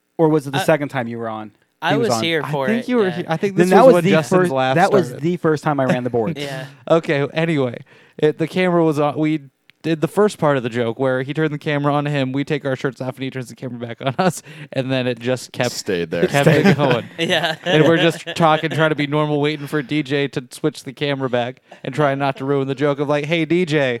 or was it the I- second time you were on? I He was, on? here I think it. you were. yeah. he- I think Then this that was, was when the Justin's first. laugh That was started. the first time I ran the board. Yeah. Okay. Anyway, it, the camera was on. We did the first part of the joke where he turned the camera on him. We take our shirts off and he turns the camera back on us, and then it just kept Stayed there. kept it going. Yeah. and we're just talking, trying to be normal, waiting for DJ to switch the camera back and trying not to ruin the joke of like, "Hey DJ,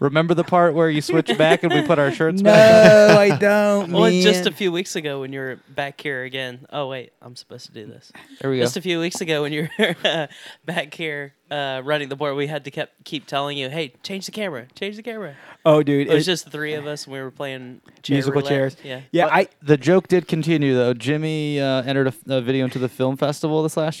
remember the part where you switch back and we put our shirts No, back?" No, I don't. Well, just a few weeks ago when you were back here again. Oh wait, I'm supposed to do this. There we go. Just a few weeks ago when you were uh, back here uh, running the board, we had to kept keep telling you, "Hey, change the camera, change the camera." Oh, dude, It was just the three of us, and we were playing chair musical roulette. chairs. Yeah. yeah. I The joke did continue though. Jimmy uh, entered a video into the film festival this last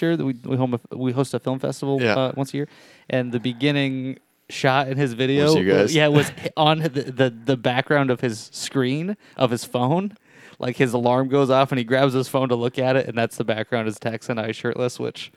year. We we, home a, we host a film festival Yeah. uh, once a year, and the beginning shot in his video, Was you guys? yeah, was on the, the the background of his screen of his phone. Like his alarm goes off and he grabs his phone to look at it, and that's the background is Tex and I shirtless. Which,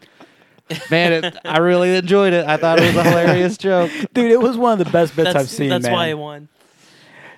man, it, I really enjoyed it. I thought it was a hilarious joke. dude, it was one of the best bits That's, I've seen. that's man. why I won.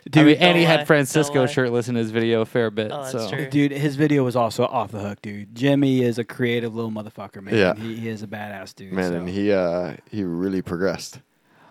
I mean, Dude, and he don't lie, had Francisco shirtless in his video a fair bit. Oh, that's so true. Dude, his video was also off the hook, dude. Jimmy is a creative little motherfucker, man. Yeah. He, he is a badass dude. Man, so. and he uh, he really progressed.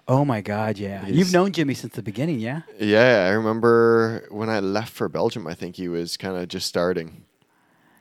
Oh my god, yeah. He's- You've known Jimmy since the beginning, yeah? Yeah, I remember when I left for Belgium. I think he was kind of just starting,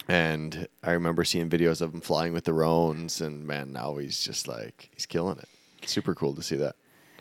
and I remember seeing videos of him flying with the Roans, and man, now he's just like he's killing it. Super cool to see that.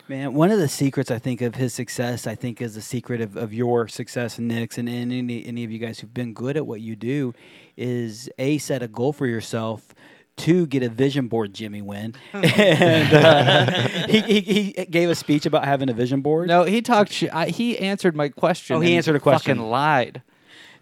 Man, one of the secrets I think of his success, I think, is the secret of, of your success, Nick's, and, and any, any of you guys who've been good at what you do, is A, set a goal for yourself. Two, get a vision board, Jimmy Wynn. and uh, he, he, he gave a speech about having a vision board No, he talked. I, he answered my question. Oh, he and answered a question. Fucking lied.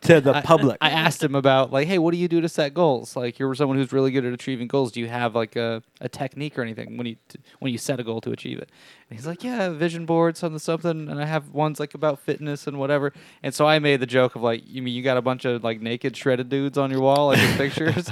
to the I- public. I, asked him about like, hey, what do you do to set goals? Like, you're someone who's really good at achieving goals. Do you have like a, a technique or anything when you t- when you set a goal to achieve it? And he's like, yeah, vision board, something something, and I have ones like about fitness and whatever. And so I made the joke of like, you mean you got a bunch of like naked shredded dudes on your wall, like in pictures.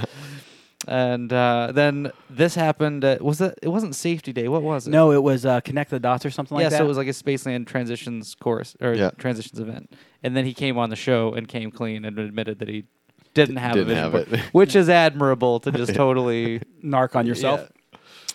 And uh, then this happened. At, was it? It wasn't safety day. What was it? no, it was uh, Connect the Dots or something yeah, like that. so it was like a Spaceland transitions course or Yeah. transitions event, and then he came on the show and came clean and admitted that he didn't have Didn't a vision have board, it. which is admirable to just totally narc on yourself.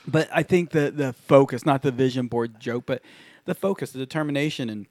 But I think the the focus, not the vision board joke, but the focus, the determination, and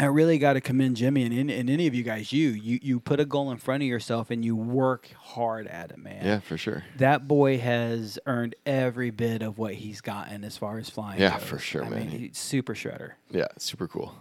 I really got to commend Jimmy and, and, and any of you guys. You you you put a goal in front of yourself and you work hard at it, man. Yeah, for sure. That boy has earned every bit of what he's gotten as far as flying. Yeah, goes. for sure, I man. Mean, he's super shredder. Yeah, super cool.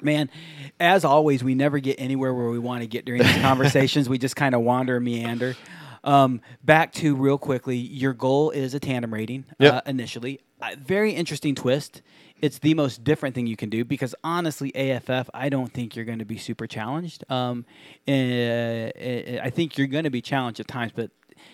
Man, as always, we never get anywhere where we want to get during these conversations. We just kind of wander and meander. Um, back to real quickly, your goal is a tandem rating Yep. uh, initially. Uh, very interesting twist. It's the most different thing you can do because honestly, AFF, I don't think you're going to be super challenged. Um, uh, I think you're going to be challenged at times, but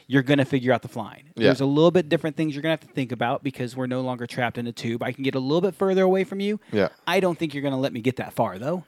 you're going to figure out the flying. Yeah. There's a little bit different things you're going to have to think about because we're no longer trapped in a tube. I can get a little bit further away from you. Yeah. I don't think you're going to let me get that far though.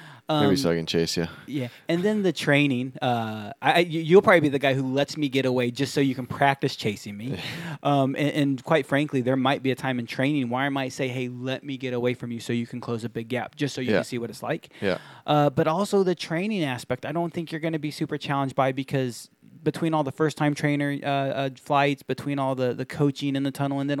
Um, Maybe so I can chase you. Yeah, and then the training. Uh, I, I- you- you'll probably be the guy who lets me get away just so you can practice chasing me. Um, and, and quite frankly, there might be a time in training where I might say, "Hey, let me get away from you so you can close a big gap, just so you Yeah. can see what it's like." Yeah. Uh, but also the training aspect, I don't think you're going to be super challenged by because between all the first time trainer uh, uh, flights, between all the the coaching in the tunnel, and then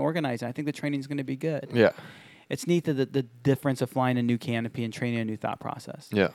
organizing, I think the training is going to be good. Yeah. It's neat that the, the difference of flying a new canopy and training a new thought process Yeah.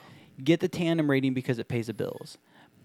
get the tandem rating because it pays the bills.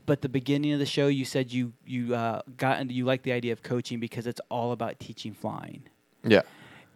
But the beginning of the show, you said you you uh, got into you like the idea of coaching because it's all about teaching flying. Yeah.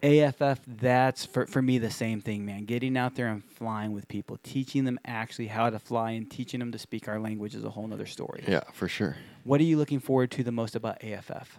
AFF, that's for, for me the same thing, man. Getting out there and flying with people, teaching them actually how to fly and teaching them to speak our language is a whole nother story. Yeah, for sure. What are you looking forward to the most about AFF?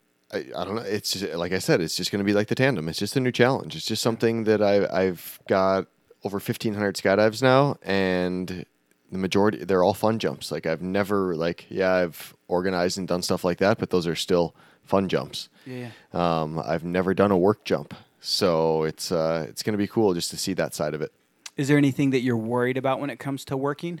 I, I don't know. It's just, like I said, it's just going to be like the tandem. It's just a new challenge. It's just something that I, I've got over 1,500 skydives now, and the majority they're all fun jumps. Like I've never like yeah I've organized and done stuff like that, but those are still fun jumps. Yeah. Um, I've never done a work jump, so it's uh, it's gonna be cool just to see that side of it. Is there anything that you're worried about when it comes to working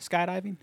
skydiving?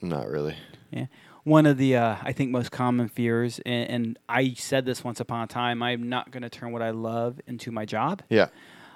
Not really. Yeah. One of the, uh, I think, most common fears, and, and I said this once upon a time, I'm not going to turn what I love into my job. Yeah.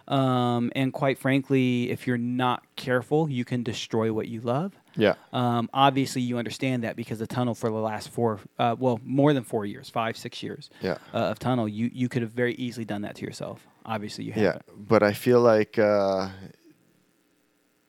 Um, and quite frankly, if you're not careful, you can destroy what you love. Yeah. Um, obviously, you understand that because the tunnel for the last four, uh, well, more than four years, five, six years Yeah. uh, of tunnel, you, you could have very easily done that to yourself. Obviously, you haven't. but I feel like uh,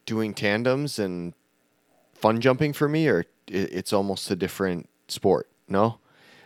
doing tandems and fun jumping for me, or it's almost a different sport. No,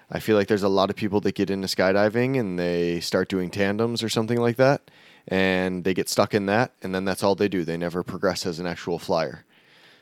I feel like there's a lot of people that get into skydiving and they start doing tandems or something like that, and they get stuck in that, and then that's all they do. They never progress as an actual flyer.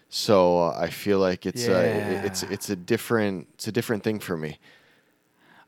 So uh, I feel like it's uh, it's it's a different it's a different thing for me.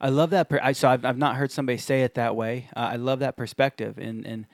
I love that. Per- I, so I've, I've not heard somebody say it that way. Uh, I love that perspective. And, and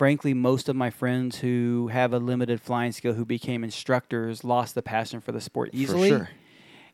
frankly, most of my friends who have a limited flying skill who became instructors lost the passion for the sport easily. sure.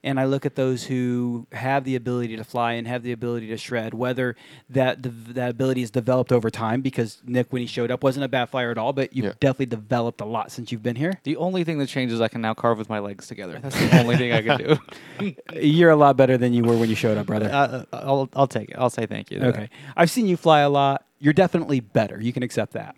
And I look at those who have the ability to fly and have the ability to shred, whether that the, that ability is developed over time, because Nick, when he showed up, wasn't a bad flyer at all, but you've Yeah. definitely developed a lot since you've been here. The only thing that changes, I can now carve with my legs together. That's the only thing I can do. You're a lot better than you were when you showed up, brother. Uh, I'll, I'll take it. I'll say thank you. to that. Okay. I've seen you fly a lot. You're definitely better. You can accept that.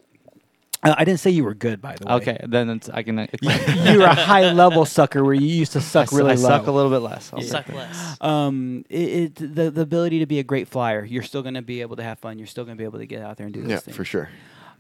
Uh, I didn't say you were good, by the way. Okay, then it's, I can. you're a high level sucker where you used to suck I, really I low. suck a little bit less. I'll Suck less. Um, it, it the the ability to be a great flyer. You're still going to be able to have fun. You're still going to be able to get out there and do this Yeah, thing. for sure.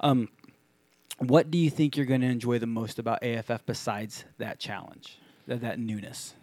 Um, what do you think you're going to enjoy the most about AFF besides that challenge, that, that newness?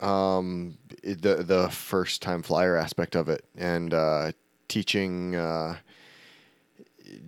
um, the the first time flyer aspect of it and uh, teaching, uh,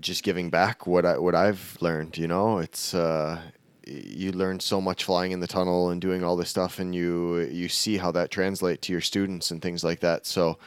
just giving back what I what I've learned. You know, it's uh, you learn so much flying in the tunnel and doing all this stuff, and you you see how that translates to your students and things like that. So,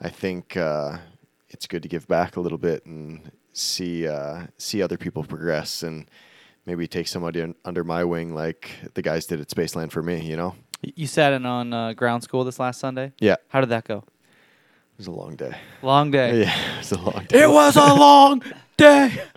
I think uh, it's good to give back a little bit and see uh, see other people progress and. Maybe take somebody un- under my wing, like the guys did at Spaceland for me. You know, You sat in on uh, ground school this last Sunday. yeah, How did that go? It was a long day. Long day. Yeah, it was a long day. It was a long day.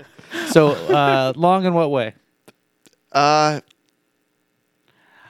So uh, long in what way? Uh,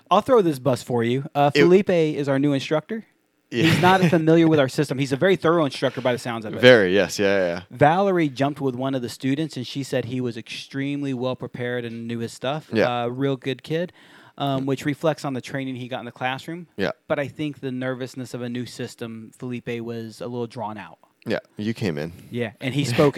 I'll throw this bus for you. Uh, It- Felipe is our new instructor. yeah. He's not familiar with our system. He's a very thorough instructor by the sounds of it. very yes, yeah, yeah. Valerie jumped with one of the students, and she said he was extremely well prepared and knew his stuff. Yeah. Uh, real good kid, um, which reflects on the training he got in the classroom. Yeah. But I think the nervousness of a new system, Felipe was a little drawn out. Yeah, you came in. Yeah. And he spoke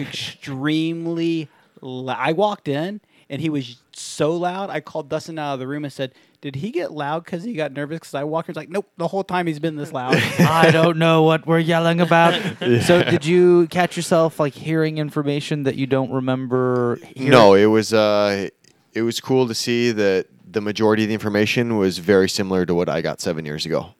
extremely loud. I walked in, and he was so loud, I called Dustin out of the room and said, did he get loud because he got nervous? Because I walked in, he's like, nope, the whole time he's been this loud. I don't know what we're yelling about. So did you catch yourself like hearing information that you don't remember? Hearing? No, it was uh, it was cool to see that the majority of the information was very similar to what I got seven years ago.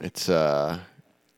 It's uh,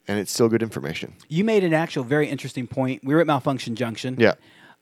and it's still good information. You made an actual very interesting point. We were at Malfunction Junction. Yeah,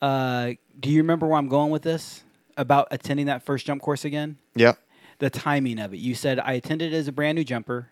Uh, do you remember where I'm going with this? About attending that first jump course again? yeah, The timing of it. You said I attended as a brand new jumper.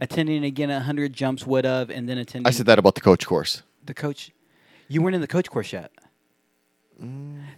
Attending again at 100 jumps would have, and then attending I said that about the coach course. the coach. You weren't in the coach course yet.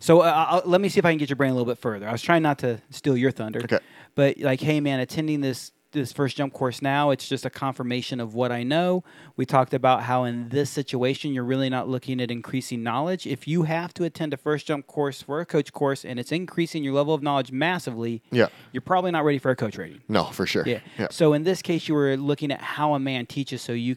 So uh, let me see if I can get your brain a little bit further. I was trying not to steal your thunder. Okay. But like, hey man, attending this this first jump course now, it's just a confirmation of what I know. We talked about how in this situation you're really not looking at increasing knowledge. If you have to attend a first jump course for a coach course and it's increasing your level of knowledge massively, Yeah, you're probably not ready for a coach rating. no, for sure. Yeah. yeah, So in this case, you were looking at how a man teaches, so you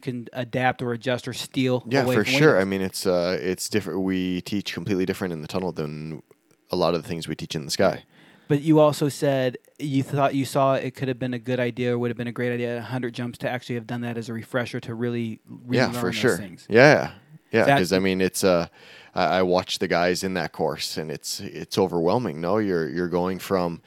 can adapt or adjust or steal. Yeah, for sure. what I mean, it's uh, it's different. We teach completely different in the tunnel than a lot of the things we teach in the sky. But you also said you thought you saw it could have been a good idea or would have been a great idea at 100 jumps to actually have done that as a refresher to really, really yeah, for sure. things. Yeah, yeah, because I mean, it's uh, I, I watch the guys in that course, and it's it's overwhelming. No, you're you're going from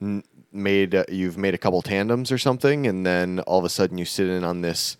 n- made uh, you've made a couple tandems or something, and then all of a sudden you sit in on this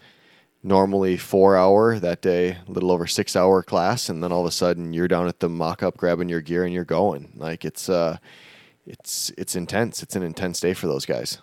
normally four hour that day, a little over six hour class, and then all of a sudden you're down at the mock up grabbing your gear and you're going. Like it's uh, it's it's intense. It's an intense day for those guys.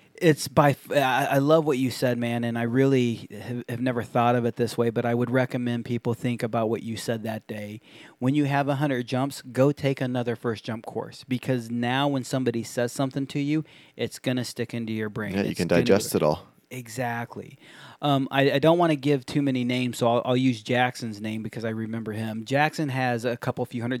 It's by. I love what you said, man, and I really have, never thought of it this way. But I would recommend people think about what you said that day. When you have hundred jumps, go take another first jump course because now when somebody says something to you, it's gonna stick into your brain. Yeah, you It's can digest it all. Exactly. Um, I, I don't want to give too many names, so I'll, I'll use Jackson's name because I remember him. Jackson has a couple few hundred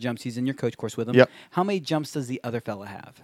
jumps. He's in your coach course with him. Yep. How many jumps does the other fella have?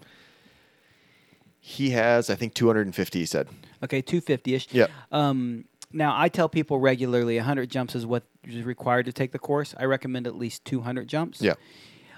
He has, I think, 250. He said. Okay, 250 ish. Yep. Um, now, I tell people regularly 100 jumps is what is required to take the course. I recommend at least 200 jumps. Yeah.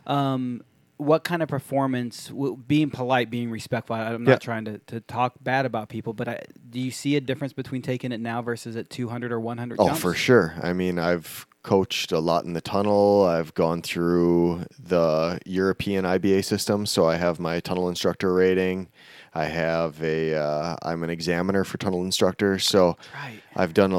Um, what kind of performance, being polite, being respectful, I'm not Yeah. trying to, to talk bad about people, but I, do you see a difference between taking it now versus at 200 or 100 Oh, jumps? for sure. I mean, I've coached a lot in the tunnel. I've gone through the European IBA system, so I have my tunnel instructor rating. I have a. Uh, I'm an examiner for tunnel instructor, so Right. I've done a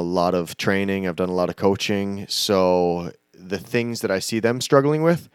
lot of training. I've done a lot of coaching. So the things that I see them struggling with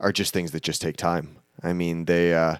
are just things that just take time. I mean, they. Uh,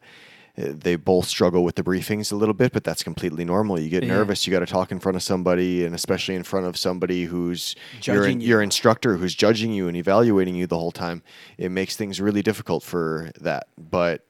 they both struggle with the briefings a little bit, but that's completely normal. You get Yeah. nervous. You got to talk in front of somebody, and especially in front of somebody who's your, your instructor, who's judging you and evaluating you the whole time. It makes things really difficult for that. But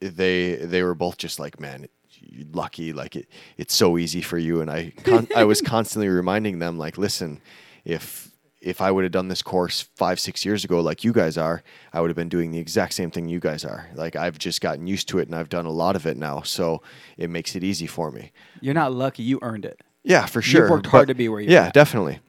they they were both just like, man, you're lucky. Like it, it's so easy for you. And I con- I was constantly reminding them, like, listen, if if I would have done this course five, six years ago, like you guys are, I would have been doing the exact same thing you guys are. Like I've just gotten used to it and I've done a lot of it now, so it makes it easy for me. You're not lucky. You earned it. Yeah, for You've sure. worked hard to be where you're Yeah, at. definitely.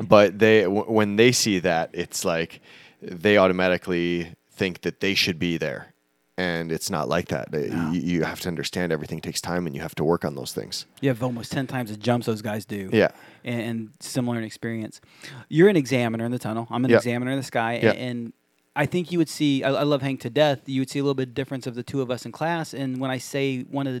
But they, w- when they see that, it's like they automatically think that they should be there, and it's not like that. They- You, you have to understand everything takes time, and you have to work on those things. You have almost 10 times the jumps those guys do. Yeah. And, and similar in experience. You're an examiner in the tunnel. I'm an Yep. examiner in the sky. Yep. And, and I think you would see, I, I love Hank to death. You would see a little bit of difference of the two of us in class. And when I say one of the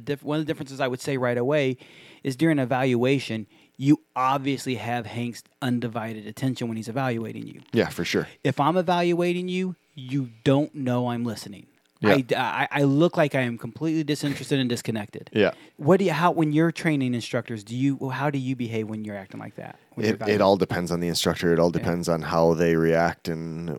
diff- one of the differences I would say right away is during evaluation, you obviously have Hank's undivided attention when he's evaluating you. Yeah, for sure. If I'm evaluating you, you don't know I'm listening. Yeah. I, I, I look like I am completely disinterested and disconnected. Yeah. What do you how when you're training instructors, do you how do you behave when you're acting like that? It, it all depends on the instructor. It all depends on how they react and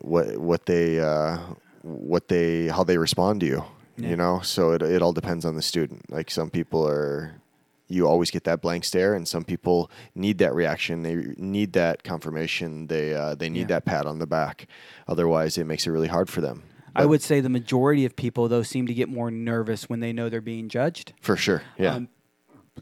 what what they uh, what they how they respond to you. Yeah. You know, so it it all depends on the student. Like some people are, you always get that blank stare, and some people need that reaction. They need that confirmation. They uh, they need Yeah. that pat on the back. Otherwise, it makes it really hard for them. I would say the majority of people though seem to get more nervous when they know they're being judged. for sure. Yeah. Um,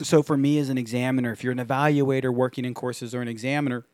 so for me as an examiner, if you're an evaluator working in courses or an examiner,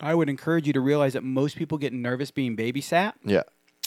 I would encourage you to realize that most people get nervous being babysat. yeah.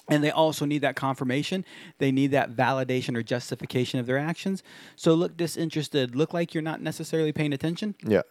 and they also need that confirmation. They need that validation or justification of their actions. So look disinterested. Look like you're not necessarily paying attention. Yeah.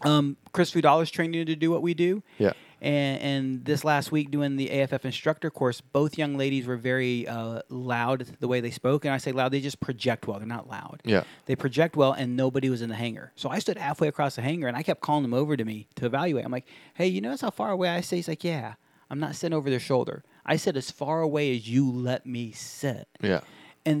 Um, Chris Fudala's trained you to do what we do. Yeah. And, and this last week doing the AFF instructor course, both young ladies were very uh, loud the way they spoke. And I say loud, they just project well. They're not loud. Yeah. They project well, and nobody was in the hangar. So I stood halfway across the hangar, and I kept calling them over to me to evaluate. I'm like, hey, you notice how far away I say? He's like, yeah. I'm not sitting over their shoulder. I sit as far away as you let me sit. Yeah. And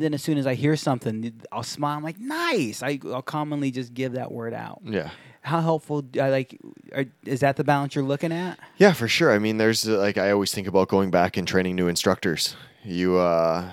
then as soon as I hear something, I'll smile. I'm like, nice. I, I'll commonly just give that word out. Yeah. How helpful? I like. Are, is that the balance you're looking at? Yeah, for sure. I mean, there's uh, like I always think about going back and training new instructors. You, uh,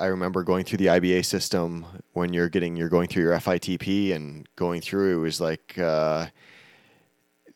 I remember going through the IBA system when you're getting you're going through your FITP and going through. It was like uh,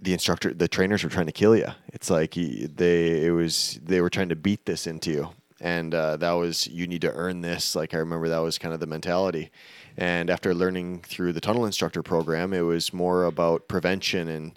the instructor, the trainers were trying to kill you. It's like they it was they were trying to beat this into you, and uh, that was you need to earn this. Like I remember that was kind of the mentality. And after learning through the tunnel instructor program, it was more about prevention and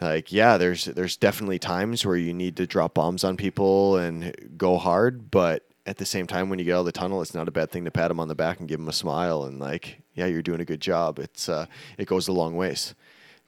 like yeah there's there's definitely times where you need to drop bombs on people and go hard but at the same time when you get out of the tunnel it's not a bad thing to pat them on the back and give them a smile and like yeah you're doing a good job. It's uh, it goes a long ways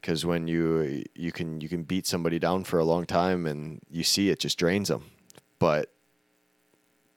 because when you you can you can beat somebody down for a long time and you see it just drains them but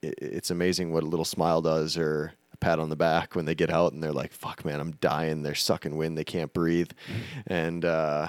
it, it's amazing what a little smile does or pat on the back when they get out and they're like fuck man i'm dying they're sucking wind they can't breathe and uh,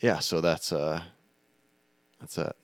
yeah so that's uh that's it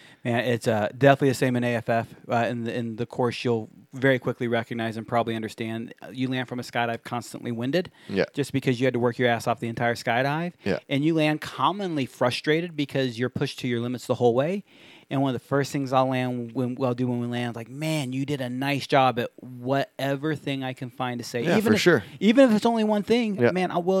Man, it's uh, definitely the same in AFF. Uh, in the in the course, you'll very quickly recognize and probably understand. uh, You land from a skydive constantly winded, Yeah. just because you had to work your ass off the entire skydive, Yeah. and you land commonly frustrated because you're pushed to your limits the whole way. And one of the first things I'll land when I'll do when we land, is like, man, you did a nice job at whatever thing I can find to say. Yeah, even for if, sure. Even if it's only one thing, Yeah. man, I will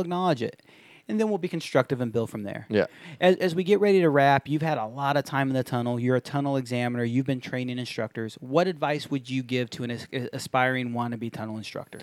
acknowledge it. And then we'll be constructive and build from there. Yeah. As, as we get ready to wrap, you've had a lot of time in the tunnel. You're a tunnel examiner. You've been training instructors. What advice would you give to an as- aspiring wannabe tunnel instructor?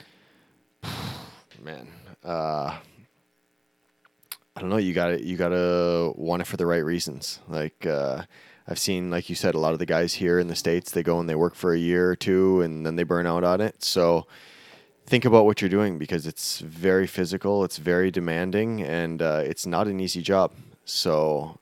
man uh i don't know you gotta you gotta want it for the right reasons like uh i've seen like you said a lot of the guys here in the states they go and they work for a year or two and then they burn out on it so think about what you're doing because it's very physical it's very demanding and uh, it's not an easy job so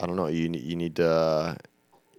i don't know you, you need to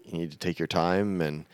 you need to take your time and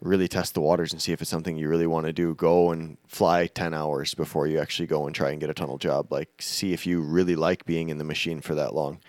really test the waters and see if it's something you really want to do. Go and fly 10 hours before you actually go and try and get a tunnel job. Like see if you really like being in the machine for that long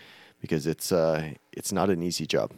because it's uh it's not an easy job.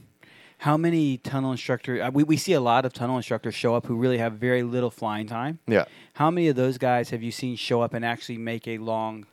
How many tunnel instructor? Uh, we, we see a lot of tunnel instructors show up who really have very little flying time. Yeah. How many of those guys have you seen show up and actually make a long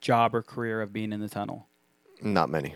job or career of being in the tunnel? Not many.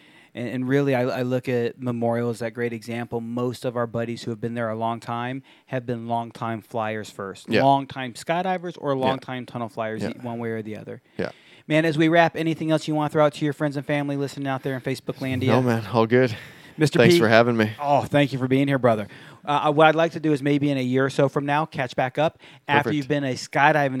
And, and really, I, I look at Memorial as that great example. Most of our buddies who have been there a long time have been long time flyers first, Yeah. long time skydivers or long time tunnel flyers, Yeah. one way or the other. Yeah. Man, as we wrap, anything else you want to throw out to your friends and family listening out there in Facebook Landia? No man, all good. Mr. Thanks P. for having me. Oh, thank you for being here, brother. Uh, what I'd like to do is maybe in a year or so from now, catch back up after Perfect. you've been a skydiving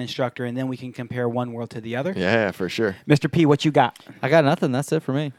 instructor, and then we can compare one world to the other. Yeah, for sure. Mr. P, what you got? I got nothing. That's it for me.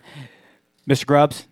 Mr. Grubbs?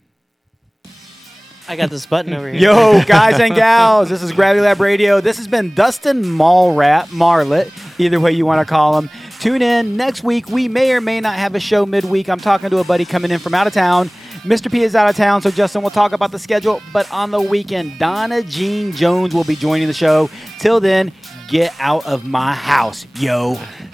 I got this button over here. Yo, guys and gals, this is Gravity Lab Radio. This has been Dustin Mallrat, Marlet, either way you want to call him. Tune in next week. We may or may not have a show midweek. I'm talking to a buddy coming in from out of town. Mr. P is out of town, so Justin will talk about the schedule. But on the weekend, Donna Jean Jones will be joining the show. Till then, get out of my house, yo.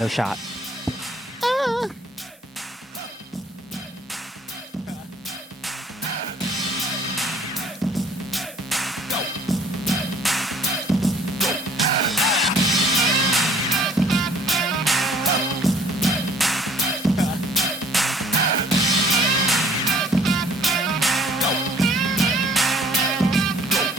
No shot. Ah.